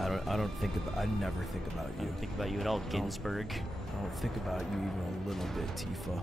I don't. I don't think about. I never think about you. I don't think about you at all, Ginsburg. I don't think about you even a little bit, Tifa.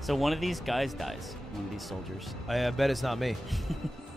So one of these guys dies. One of these soldiers. I, I bet it's not me.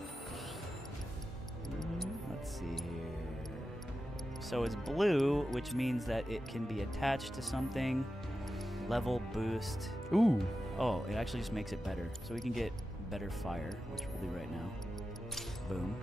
So it's blue, which means that it can be attached to something. Level boost. Ooh. Oh, it actually just makes it better. So we can get better fire, which we'll do right now. Boom.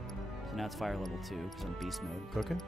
So now it's fire level 2 because I'm beast mode. Cooking.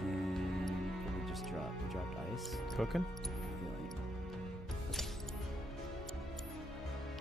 And we just dropped? We dropped ice. Cooking.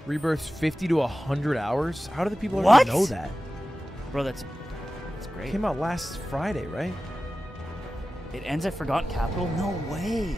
Rebirth's 50 to 100 hours. How do the people What? know that? Bro, that's that's great. Came out last Friday, right? It ends at Forgotten Capital? No way.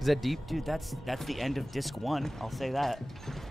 Is that deep? Dude, that's that's the end of disc one. I'll say that.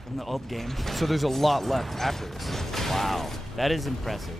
From the old game. So there's a lot left after this. Wow. That is impressive.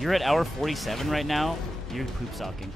You're at hour 47 right now. You're poop socking.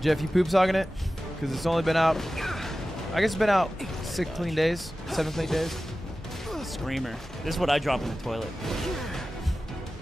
Jeff, you poop sogging it? Because it's only been out. I guess it's been out six clean days, seven clean days. Screamer. This is what I drop in the toilet. You know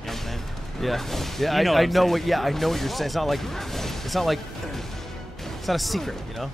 what I'm saying? Yeah, yeah. You know I, I know saying. what. Yeah, I know what you're saying. It's not like, it's not like, it's not a secret, you know.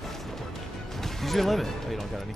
Use your limit. Oh, you don't got any.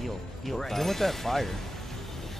Heal. Heal. Right. Then with that fire.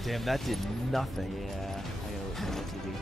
Damn, that did nothing. Yeah, I owe it from the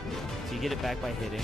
So you get it back by hitting.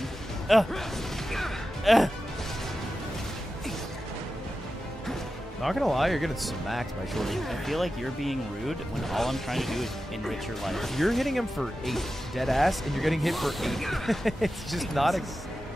Not gonna lie, you're getting smacked by Shorty. I feel like you're being rude when all I'm trying to do is enrich your life. You're hitting him for eight, dead ass, and you're getting hit for eight. it's just not a.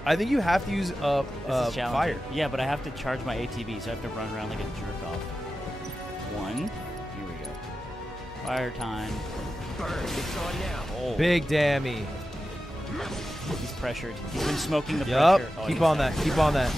I think you have to use uh, This uh fire. Yeah, but I have to charge my ATB, so I have to run around like a jerk off. One. Here we go. Fire time. Burn! It's on Oh. Big dammy. He's pressured. He's been smoking the Yup. pressure. Oh, Keep on that. Keep on that.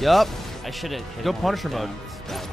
Yup. I should have hit Go him Punisher mode. down. This is bad.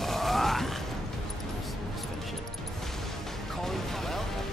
Ah. Just, just finish it.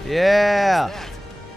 Yeah.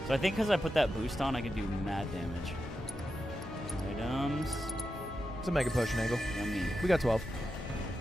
So I think because I put that boost on, I can do mad damage. Items. It's a mega potion angle. Yummy. We got 12.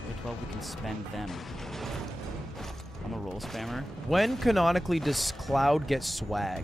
With 12, we can spend them. I'm a roll spammer. When canonically does Cloud get swag?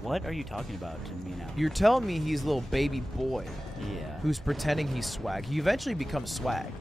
What are you talking about to me now? You're telling me he's a little baby boy Yeah. who's pretending he's swag. He eventually becomes swag.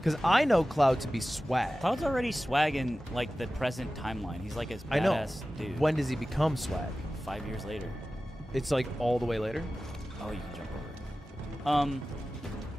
Because I know Cloud to be swag. Cloud's already swag in like the present timeline. He's like a I know. badass dude. When does he become swag? Five years later. It's like all the way later. Oh, you can jump over. Um,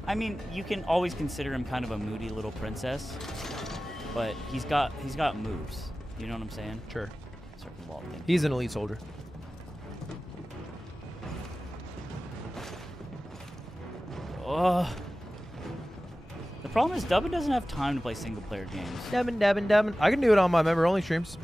I mean, you can always consider him kind of a moody little princess, but he's got he's got moves. You know what I'm saying? Sure. Circle wall thing. He's an elite soldier. Oh. The problem is Dubbin doesn't have time to play single player games. Dubbin, dubbin, dubbin. I can do it on my member only streams.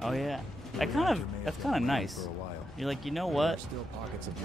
Oh yeah, that kind of that's kind of nice. You're like, you know what?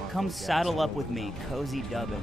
Come saddle up with me, cozy Dubbin,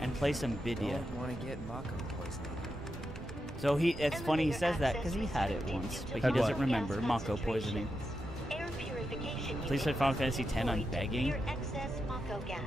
and play some Bidya. want to get Mako poisoning. So he, it's funny he says that because he had it once, but he doesn't remember Mako poisoning. Please play Final Fantasy X. I'm begging.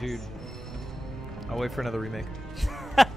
Dude. I'll wait for another remake.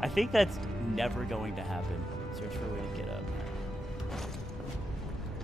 I think that's never going to happen. Search for a way to get up.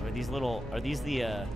Are these little? Are these the uh,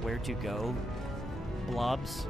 where to go blobs?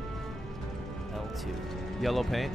L two. Yellow paint.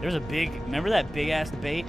There's a big. Remember that big ass bait?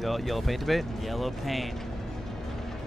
Yellow, yellow paint debate. Yellow paint.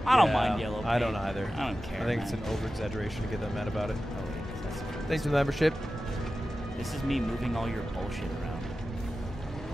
I don't mind yellow paint. I don't either. I don't care. I think it's an over exaggeration to get them mad about it. Oh, wait, that's- Thanks for the membership. This is me moving all your bullshit around.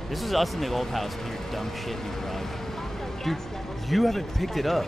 This was us in the old house with your dumb shit in the garage. Dude, you haven't picked it up.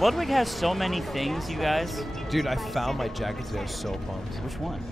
Ludwig has so many things, you guys. Dude, I found my jacket today. I was so pumped. Which one?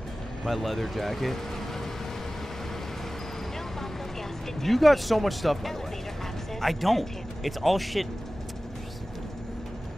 My leather jacket. You got so much stuff, by the way. I don't. It's all shit.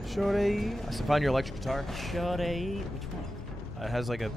Shorty. I still found your electric guitar. Shorty. Which one? It has like a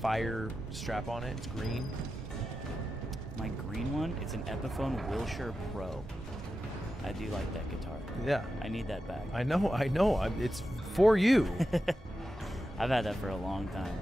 fire strap on it. It's green. My green one? It's an Epiphone Wilshire Pro. I do like that guitar. Yeah. I need that back. I know, I know. I'm, it's for you. I've had that for a long time.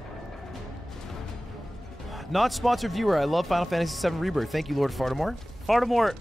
Not sponsored viewer. I love Final Fantasy VII Rebirth. Thank you, Lord Fartimore. Fartimore,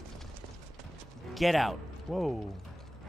get out. Whoa.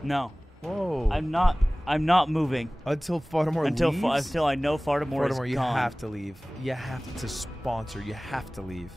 No. Whoa. I'm not. I'm not moving Until Fartimore until leaves. fa- until I know Fartimore, Fartimore, is you gone. have to leave. You have to sponsor. You have to leave.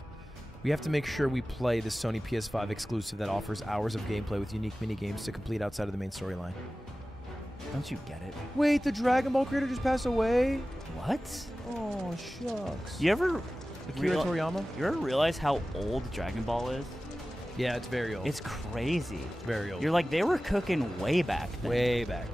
We have to make sure we play the Sony PS5 exclusive that offers hours of gameplay with unique mini games to complete outside of the main storyline. Don't you get it? Wait, the Dragon Ball creator just passed away. What? Oh shucks. You ever Akira Toriyama? You ever realize how old Dragon Ball is? Yeah, it's very old. It's crazy. very old. You're like they were cooking way back then. way back.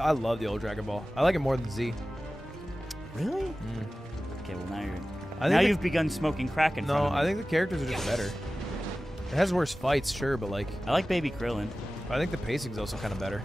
I love the old Dragon Ball. I like it more than Z. Really? Mm. Okay, well now you're I now the- you've begun smoking crack in No, front of me. I think the characters are just better. It has worse fights, sure, but like I like Baby Krillin. I think the pacing's also kind of better.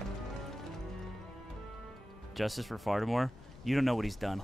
Justice for Fartimore. You don't know what he's done.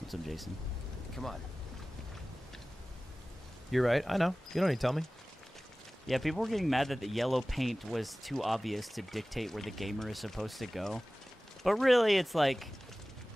What's up, Jason? Come on. You're right. I know. You don't need to tell me. Yeah, people were getting mad that the yellow paint was too obvious to dictate where the gamer is supposed to go. But really, it's like,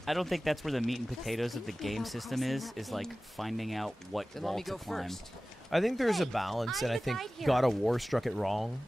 I don't think that's where the meat and potatoes of the game system is, is like finding out what Then wall to climb. first. I think there's a balance, and I think here. God of War struck it wrong.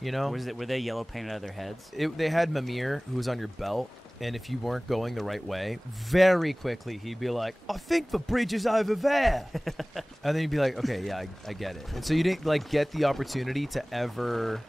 You know, Was it, were they yellow painted out of their heads? it, they had Mimir who was on your belt, and if you weren't going the right way, very quickly he'd be like, "I think the bridge is over there," and then you'd be like, "Okay, yeah, I, I get it." And so you didn't like get the opportunity to ever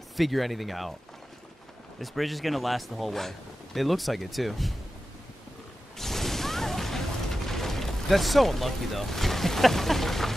figure anything out. This bridge is going to last the whole way. It looks like it too. That's so unlucky though.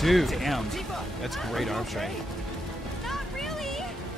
Dude, Damn. that's great arm strength.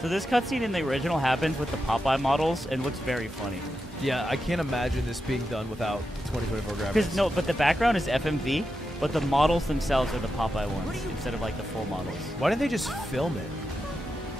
So this cutscene in the original happens with the Popeye models and looks very funny. Yeah, I can't imagine this being done without 2024 graphics. Because no, but the background is FMV, but the models themselves are the Popeye ones instead of like the full models. Why didn't they just film it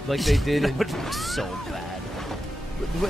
like they did in? Which looks so bad.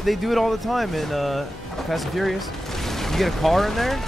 They do it all the time in uh, Fast and Furious. You get a car in there,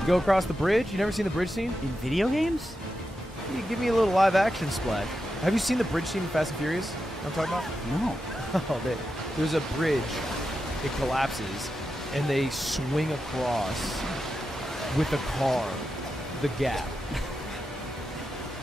you go across the bridge. You never seen the bridge scene? In video games? You give me a little live action splash. Have you seen the bridge scene in Fast and Furious? I'm talking about. No. Oh, they, there's a bridge. It collapses, and they swing across with a car, the gap.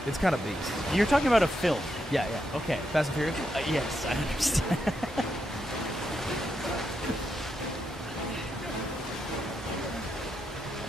It's kind of beast. You're talking about a film. Yeah, yeah. Okay. Fast and Furious. Uh, yes, I understand.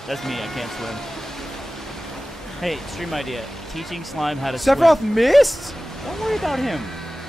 That's me. I can't swim. Hey, stream idea: teaching slime how to Sephiroth swim. missed. Don't worry about him.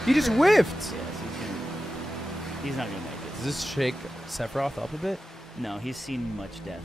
He just whiffed. Yes, he's gonna. He's not gonna make it. Does this shake Sephiroth up a bit? No, he's seen much death,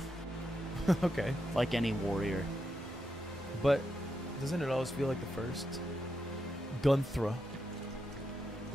okay. like any warrior. But doesn't it always feel like the first? Gunthra.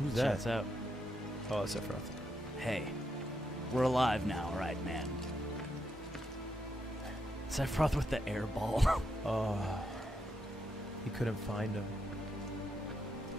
Who's that? Shouts out. Oh, it's Sephiroth. Hey, we're alive now, right, man? Sephiroth with the air ball. Oh. He couldn't find him.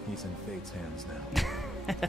He's in fate's hands now.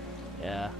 yeah.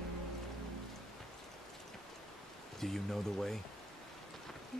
Do you know the way?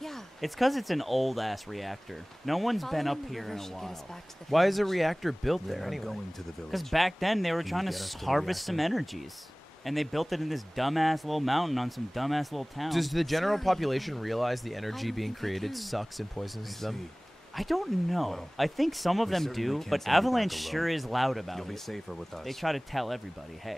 Yeah. It's because it's an old ass reactor. No one's been up here in a river should get us while. back to the Why is a reactor built there anyway? going to the village. Because back then they were Can trying to get to harvest some energies, and they built it in this dumbass little mountain on some dumbass little town. Does the general population realize the energy being created sucks and poisons them? See. I don't know. Well, I think some of them do, but send you back Avalanche sure is loud about You'll be safer with us. They try to tell everybody, hey,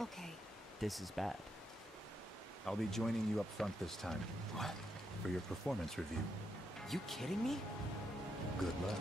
Okay. this is bad. I'll be joining you up front this time. What? For your performance review. You kidding me? Good luck.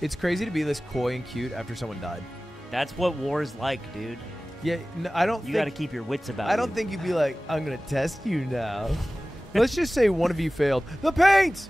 It's crazy to be this coy and cute after someone died. That's what war is like, dude. Yeah, no, I don't. You think, got to keep your wits about I don't you. think you'd be like, I'm gonna test you now. Let's just say one of you failed. The paint.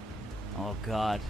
Oh God.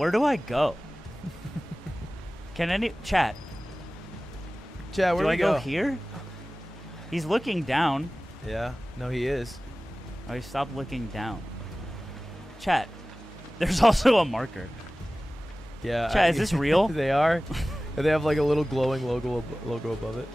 Where do I go? Can any chat? Chat, where do do I go? go? here? He's looking down. Yeah. No, he is. Oh, he stopped looking down. Chat. There's also a marker. Yeah. Chat, I- is this real? they are. And they have like a little glowing logo logo above it.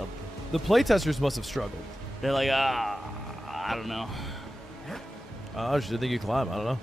Up. The playtesters must have struggled. They're like, ah, I don't know. I just didn't think you climb. I don't know.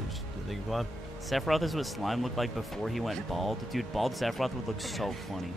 I just didn't think you climb. Sephiroth is what slime looked like before he went bald. Dude, bald Sephiroth would look so funny.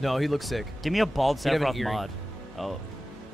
No, he looks sick. Give me a bald Sephiroth mod. Oh,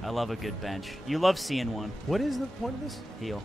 I love a good bench. You love seeing one What is the point of this? heal.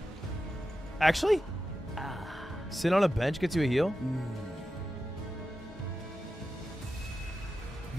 Actually, Ah. sit on a bench gets you a heal.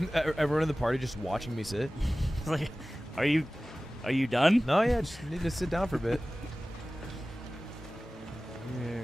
E- Everyone in the party just watching me sit. Like, are you, are you done? No, yeah, just need to sit down for a bit. Yeah,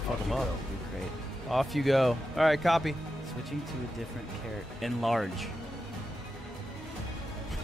fuck him up. Great. Off you go. All right, copy. Switching to a different character. Enlarge.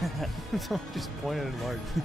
just pointed it and large.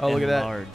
oh, look at that. Enlarge.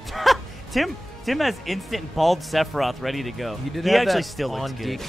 Tim, Tim has instant bald Sephiroth ready to go. He He actually still looks on good.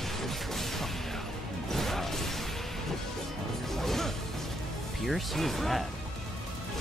Pierce? Who is that?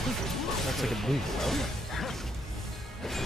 That's like a move,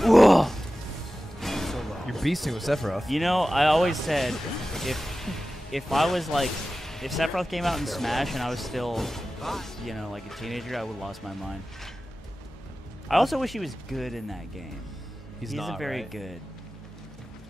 Whoa! You're beasting with Sephiroth. You know, I always said if if I was like if Sephiroth came out in Smash and I was still you know like a teenager, I would have lost my mind. I also wish he was good in that game. He's not not, very right? good.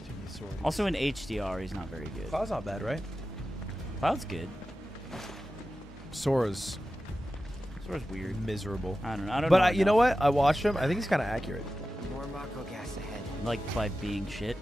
Too many swords. Also in HDR, he's not very good. Cloud's not bad, right? Cloud's good. Sora's Sora's weird. miserable. I don't know. I don't but know I, you know what? I watched him. I think he's kind of accurate. More Mako gas ahead. Like by being shit.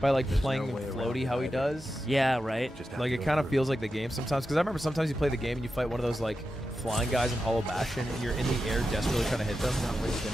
By like There's playing no floaty how he does. Yeah, right. Just Like it kind of feels like the game sometimes. Because I remember sometimes you play the game and you fight one of those like flying guys in Hollow Bastion and you're in the air desperately trying to hit them.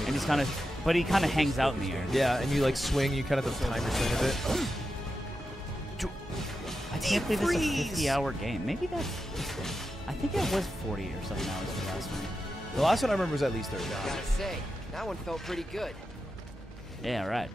And he's kind of, but he kind of hangs out in the air. Yeah, and you like swing. You kind of have to time your swing a bit. I can't believe this is a 50-hour game. Maybe that's. I think it was 40 or something hours for the last one. The last one I remember was at least 30. Gotta say, that one felt pretty good. Yeah, right.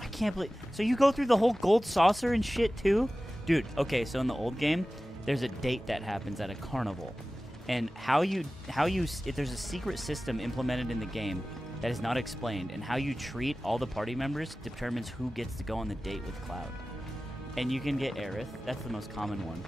I can't believe. So you go through the whole gold saucer and shit too, dude. Okay, so in the old game, there's a date that happens at a carnival, and how you how you if there's a secret system implemented in the game that is not explained, and how you treat all the party members determines who gets to go on the date with Cloud. And you can get Aerith. That's the most common one.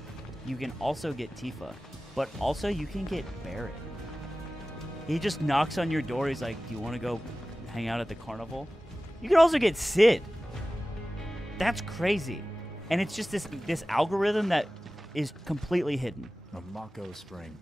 You can also get Tifa, but also you can get Barret. He just knocks on your door. He's like, "Do you want to go hang out at the carnival?" You can also get Sid. That's crazy, and it's just this this algorithm that is completely hidden. A Mako spring.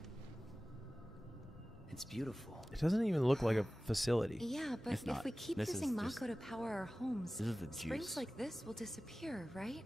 It's beautiful. It doesn't even look like a facility. Yeah, but It's if not. we keep This is using just- Mako to power our homes, This is the springs juice. like this will disappear, right?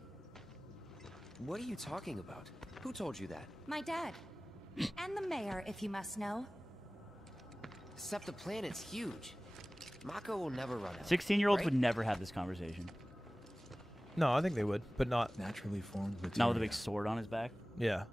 What are you talking about? Who told you that? My dad. and the mayor, if you must know. Except the planet's huge. Mako will never run out. 16 year olds right? would never have this conversation. No, I think they would, but not. Naturally formed material. Not with a big sword on his back. Yeah.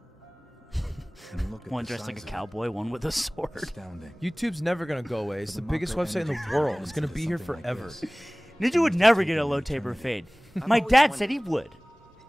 And look at One dressed like a size of it. cowboy, one with a sword. Astounding. YouTube's never gonna go away. It's the the biggest website in the world. It's gonna be here something like forever. Ninja would never get a low taper fade. My dad wondered- said he would.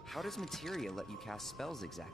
How does materia let you cast spells exactly?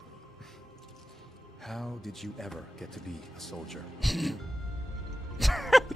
How did you ever get to be a soldier?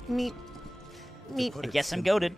Meet. To I it guess I'm goaded.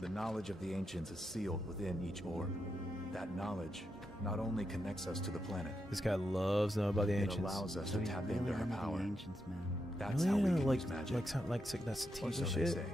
The knowledge of the ancients is sealed within each orb. That knowledge not only connects us to the planet, This guy loves knowing about the it ancients. allows us So to he's tap really into her the power. ancients, man. That's Really? how we can like, use magic. like, some- like, some- that's Or Sativa so shit. say.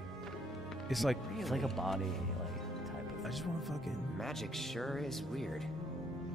It's like It's like a body like type of. I just want to fucking. Magic sure is weird.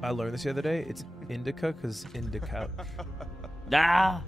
I learned this the other day. It's indica because indica. Ah,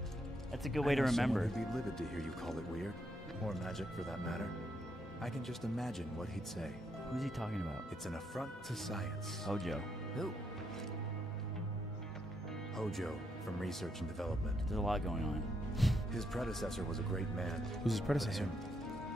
that's a good way I to know someone remember. who'd be livid to hear you call it weird, or magic for that matter. I can just imagine what he'd say. Who's he talking about? It's an affront to science. Hojo. Who? Hojo from research and development. There's a lot going on. His predecessor was a great man. Who's his predecessor?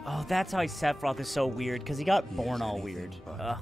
Oh, that's how Sephiroth is so weird because he got He born all weird. Ugh.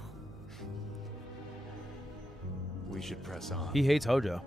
We should press on. He hates Hojo.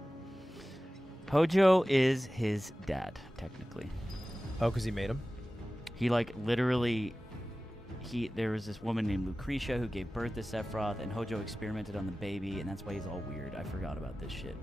Hojo is his dad, technically. Oh, because he made him. He like literally he there was this woman named Lucrecia who gave birth to Sephiroth and Hojo experimented on the baby and that's why he's all weird. I forgot about this shit.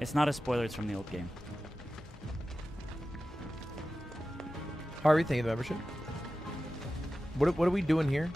It's not a spoiler, it's from the old game. How are we thinking of membership? What, what are we doing here?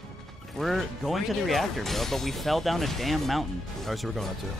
We're going to the reactor, bro, but we fell down a damn mountain. Oh, so we're going up to it.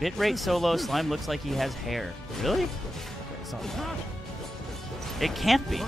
Bitrate solo slime looks like he has hair. Really? It's not bad. It can't be.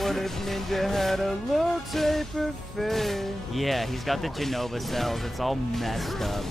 What if Ninja had a low taper face? Yeah, he's got the Jenova cells. It's all messed up.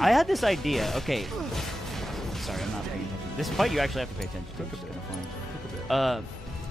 I had this idea. Okay. Sorry, I'm not paying attention. This fight you actually have to pay attention to. It's kind of funny. Uh,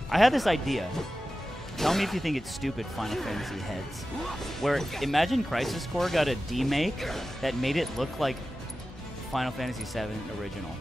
I had this idea. Tell me if you think it's stupid, Final Fantasy heads. Where imagine Crisis Core got a demake that made it look like Final Fantasy VII original.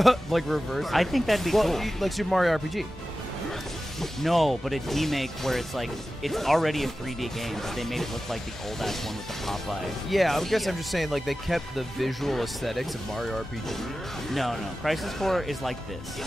like reverse. I think that'd be well, cool. like Super Mario RPG. No, but a demake where it's like it's already a 3D game, but they made it look like the old ass one with the Popeye. Yeah, I guess I'm just saying like they kept the visual aesthetics of Mario RPG. No, no, Crisis Core is like this.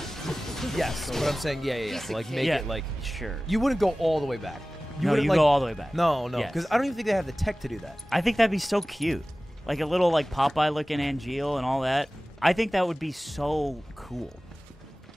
Yes, but I'm saying yeah, yeah, yeah. Like make Yeah, it like sure. you wouldn't go all the way back. No, wouldn't, you like- go all the way back. No, no, Yes. because I don't even think they have the tech to do that. I think that'd be so cute, like a little like Popeye looking Angeal and all that. I think that would be so cool.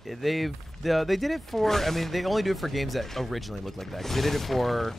They've the, they did it for. I mean, they only do it for games that originally look like that. they did it for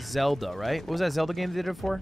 Zelda, right? What was that Zelda game they did it for?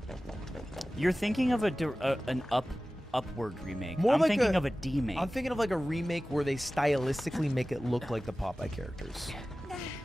You're thinking of a, dir- uh, an up upward remake. More I'm like thinking a- of a demake. I'm thinking of like a remake where they stylistically make it look like the Popeye characters.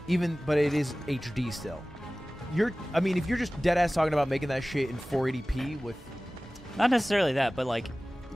Even, but it is HD still. You're, I mean, if you're just dead ass talking about making that shit in 480p with, Not necessarily that, but like,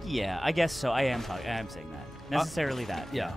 yeah, I guess so. I am talking. I am saying that. Necessarily that. Uh, yeah.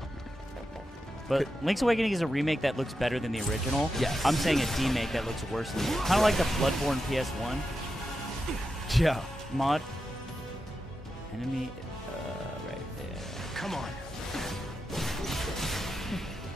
But Link's Awakening is a remake that looks better than the original. Yes. I'm saying a demake that looks worse than kind of like the Bloodborne PS1 yeah, mod. Enemy, uh, right there. Come on.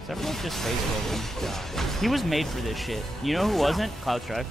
Sephiroth just face rolling. He was made for this shit. You know who wasn't? Cloud Strife.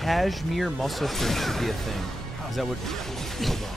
cashmere muscle shirt should be a thing. Is that what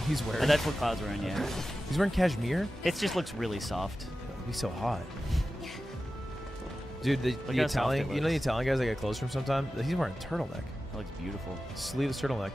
he's wearing? Uh, that's what Cloud's wearing, yeah. He's wearing cashmere. It just looks really soft. It'd be so hot. Dude, the, the Italian, it you know the. Italian guys I get close from sometimes? He's wearing a turtleneck. That looks beautiful. Sleeveless turtleneck.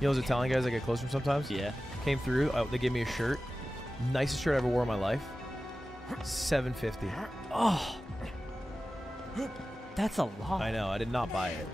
You know those Italian guys I get close from sometimes? Yeah. Came through, uh, they gave me a shirt. Nicest shirt I ever wore in my life. 750 Oh, that's a lot. I know, I did not buy it.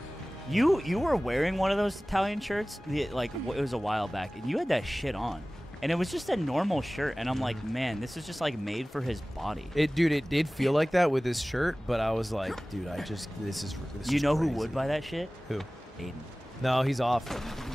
You you were wearing one of those Italian shirts, the, like it was a while back, and you had that shit on, and it was just a normal shirt, and I'm like, Mm-hmm. man, this is just like made for his body. It, dude, it did feel like that with his shirt, but I was like, dude, I just, this is, this you is know who would buy that shit? Who? Aiden. No, he's off.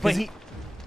But he-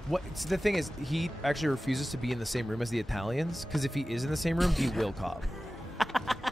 What see, the thing is, he actually refuses to be in the same room as the Italians because if he is in the same room, he will cop.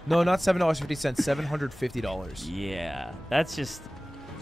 no, not seven dollars fifty cents, seven hundred fifty dollars Yeah, that's just.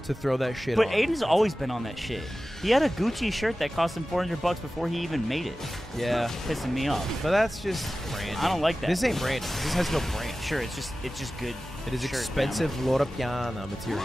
To throw that shit But on. Aiden's always been on that shit. He had a Gucci shirt that cost him 400 bucks before he even made it. Yeah. pissing me off. But that's just brand. I don't like that. This ain't brand. This has no brand. Sure, it's just it's just good. It is expensive Loro Piana material.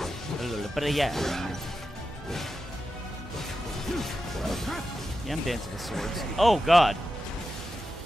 But uh, yeah. Yeah, I'm dancing with swords. Oh God.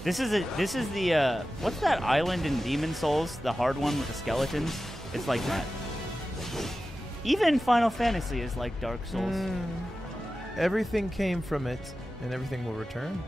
This is a this is the uh what's that island in Demon's Souls? The hard one with the skeletons? It's like that. Even Final Fantasy is like Dark Souls. Mm. Everything came from it, and everything will return.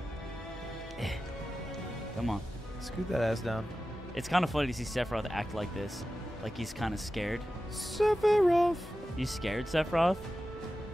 Come on. Scoot that ass down. It's kind of funny to see Sephiroth act like this. Like he's kind of scared. Sephiroth. You scared, Sephiroth?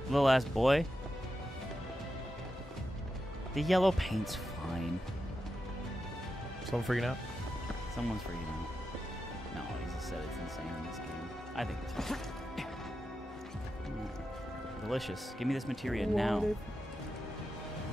Little ass boy? The yellow paint's fine. Someone freaking out? Someone's freaking out. No, he just said it's insane in this game. I think it's fine. Delicious. Give me this materia now. Is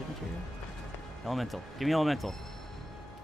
it materia? Elemental. Give me elemental.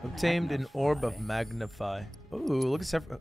Obtained an orb of magnify. Ooh, look at Sephiroth.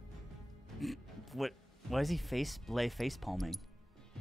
What? Why is he face lay face palming?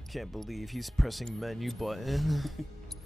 Can't believe he's pressing menu button.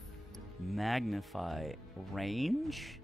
Magnify range?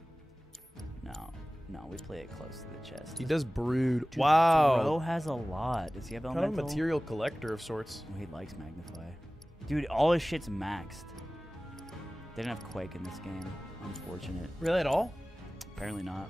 No, no, we play it close to the chest. he does brood. Dude, wow. Throw has a lot. Does he have elemental? kind of a material collector of sorts. Oh, he likes magnify. Dude, all his shit's maxed. They didn't have Quake in this game. Unfortunate. Really at all? Apparently not.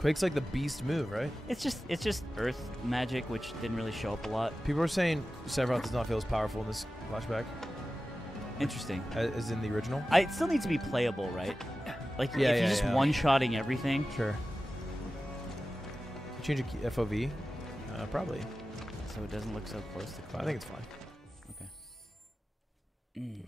Quake's like the beast move, right? It's just it's just Earth magic, which didn't really show up a lot. People are saying Sephiroth does not feel as powerful in this flashback Interesting. as, as in the original. I it still needs to be playable, right? Like Yeah, if yeah, you're just yeah. one-shotting everything. Sure. Change a FOV? Uh, probably. So it doesn't look so close to. I think it's fine. Okay. Mm.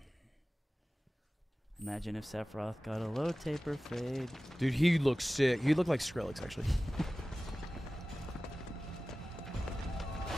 Imagine if Sephiroth got a low taper fade. Dude, he looks sick. He looked like Skrillex, actually.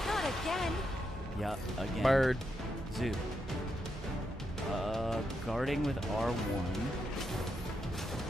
Not again. Yeah, again. Bird. Zoo. Uh, guarding with R1.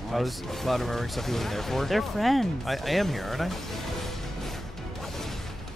Oh, I was glad remembering stuff he wasn't there for. They're friends. I, I am here, aren't I?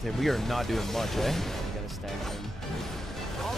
Dude, we are not doing much, eh?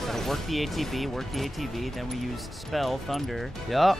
Gotta work the ATB, work the ATB, then we use Spell, Thunder. Yup.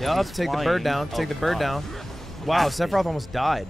Yup. He's Take the bird down. Oh, Take the bird God. down. Wow, Bastard. Sephiroth almost died.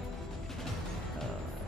Uh,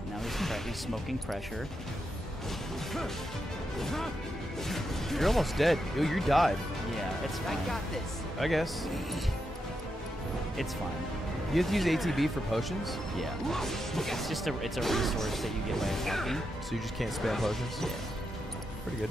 now he's, pre- he's smoking pressure. You're almost dead. You, you died. Yeah, it's fine. this. I guess. It's fine. You have to use ATB for potions, Yeah. It's just a it's a resource that you get by attacking. so you just can't spam potions. Yeah. Pretty good.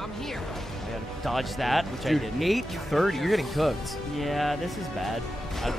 I'm here. I gotta dodge that, which Dude, I didn't. 830. You're getting cooked. Yeah, this is bad. I, okay,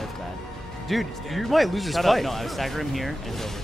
that's bad. Dude, you might lose this Shut fight. No, I stagger him here. and It's over.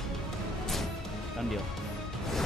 Done deal.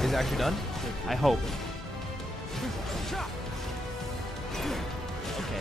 Is it actually done? I hope. Okay.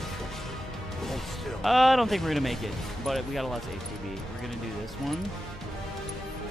Uh, I don't think we're gonna make it, but we got a lot of ATB. We're gonna do this one. And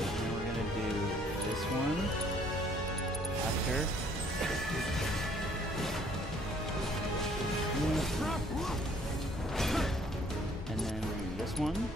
then we're gonna do this one. After. And then we're gonna do this one.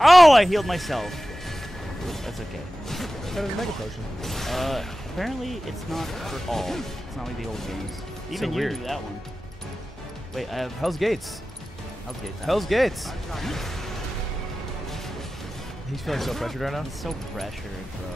Oh, I healed myself. That's okay. That is a mega potion. Uh, apparently it's not for all. It's not like the old games. Even you weird. do that one. Wait, I have Hell's Gates. Hell's Gates. Hell's Gates. He's feeling so pressured right now. He's so pressured, bro.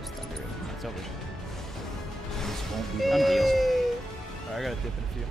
Just thunder him. It's over. This won't be done deal. Alright, I gotta dip in a few.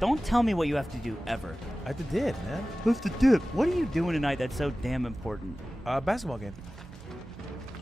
Don't tell me what you have to do ever. I have to dip, man. Who's to dip? What are you doing tonight that's so damn important? Uh, basketball game.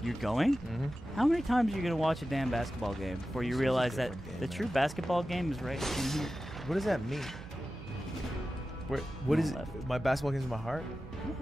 You're going? Mm-hmm. How many times are you gonna watch a damn basketball game before you realize that different the game, true basketball game is right in here? What does that mean? Where, what is left. my basketball game's in my heart? Yeah.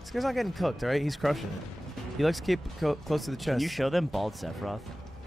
This guy's not getting cooked, all right? He's crushing it. He likes to keep co- close to the chest. Can you show them bald Sephiroth?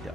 Yeah.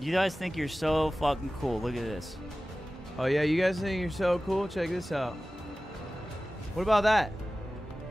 You guys think you're so fucking cool. Look at this. Oh yeah, you guys think you're so cool? Check this out. What about that?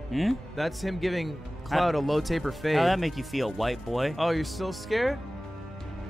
Hmm? That's him giving Cloud a low taper fade. How'd that make you feel, white boy? oh, you're still scared?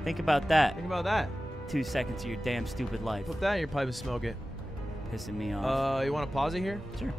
Think about that. Think about that. Two seconds of your damn stupid life. Put that in your pipe and smoke it. Pissing me off. Uh, you want to pause it here? Sure.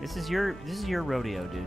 This is your this is your rodeo, dude.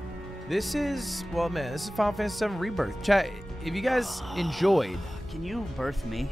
This is well, man. This is Final Fantasy VII Rebirth. Chat. If you guys enjoyed, Can you birth me?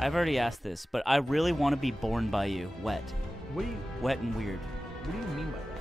I've already asked this, but I really want to be born by you, wet, what do you wet and weird. what do you mean by that?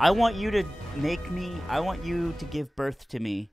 I want you to make me. I want you to give birth to me.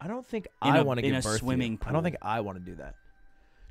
I don't think In I want to give birth to you. swimming I don't think I want to do that.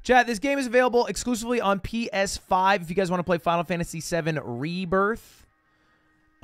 Chat, this game is available exclusively on PS5 if you guys want to play Final Fantasy VII Rebirth.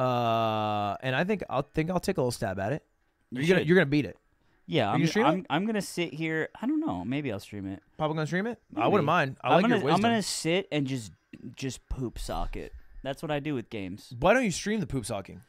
Uh, and I think I'll think I'll take a little stab at it. You You're gonna should. you're gonna beat it. Yeah, Are I'm, you I'm. I'm gonna sit here. I don't know. Maybe I'll stream it. Papa gonna stream it? I Maybe. wouldn't mind. I I'm like gonna, your wisdom. I'm gonna sit and just just poop socket. That's what I do with games. Why don't you stream the poop socking?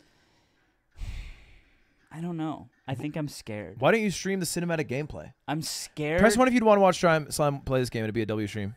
I don't know. I think I'm scared. Why don't you stream the cinematic gameplay? I'm scared. Press one if you'd want to watch Slime, Slime play this game. It'd be a W stream.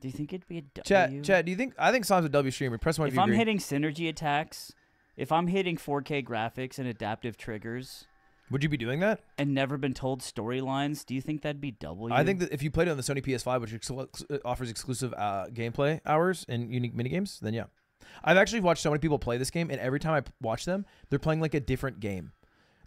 Do you think it'd be a W? Chat, chat. Do you think? I think Slime's a W streamer. Press one if, if you I'm agree. hitting synergy attacks, if I'm hitting 4K graphics and adaptive triggers, Would you be doing that? and never been told storylines, do you think that'd be W? I think that if you played it on the Sony PS5, which ex- uh, offers exclusive uh, gameplay hours and unique minigames, then yeah. I've actually watched so many people play this game, and every time I watch them, they're playing like a different game.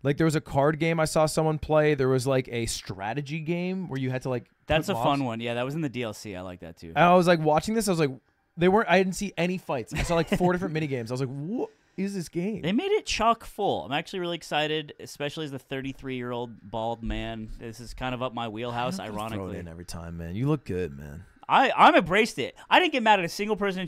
Like there was a card game I saw someone play. There was like a strategy game where you had to like. that's a mobs- fun one. Yeah, that was in the DLC. I like that too. And I was like watching this. I was like, they weren't. I didn't see any fights. I saw like four different minigames. I was like, what is this game? They made it chock full. I'm actually really excited, especially as the 33 year old bald man. This is kind of up my wheelhouse, Throw it ironically. in every time, man. You look good, man. I I'm embraced it. I didn't get mad at a single person in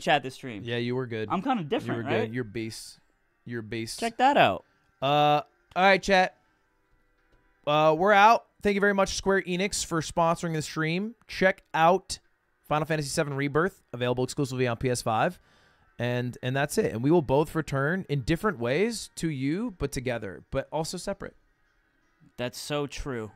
chat this stream. Yeah, you were good. I'm kind of different, You were right? good. You're beast. You're beast. Check that out. Uh, all right, chat. Uh, we're out. Thank you very much, Square Enix, for sponsoring the stream. Check out Final Fantasy VII Rebirth, available exclusively on PS5, and and that's it. And we will both return in different ways to you, but together, but also separate. That's so true.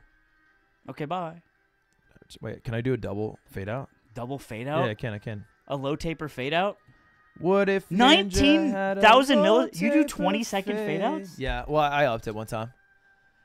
Okay, bye. Wait, can I do a double fade out? Double fade out. Yeah, I can. I can. A low taper fade out. What if Nineteen Ninja had a thousand low milli? You do 20 second fade fade? outs? Yeah. Well, I upped it one time.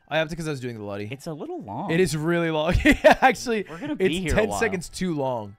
I upped it because I was doing the Luddy. It's a little long. It is really long. yeah, actually, We're gonna be it's here a ten while. seconds too long.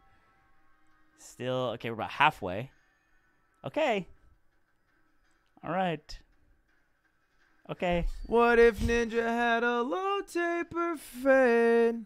Still okay. We're about halfway. Okay. All right. Okay. What if Ninja had a low taper fade?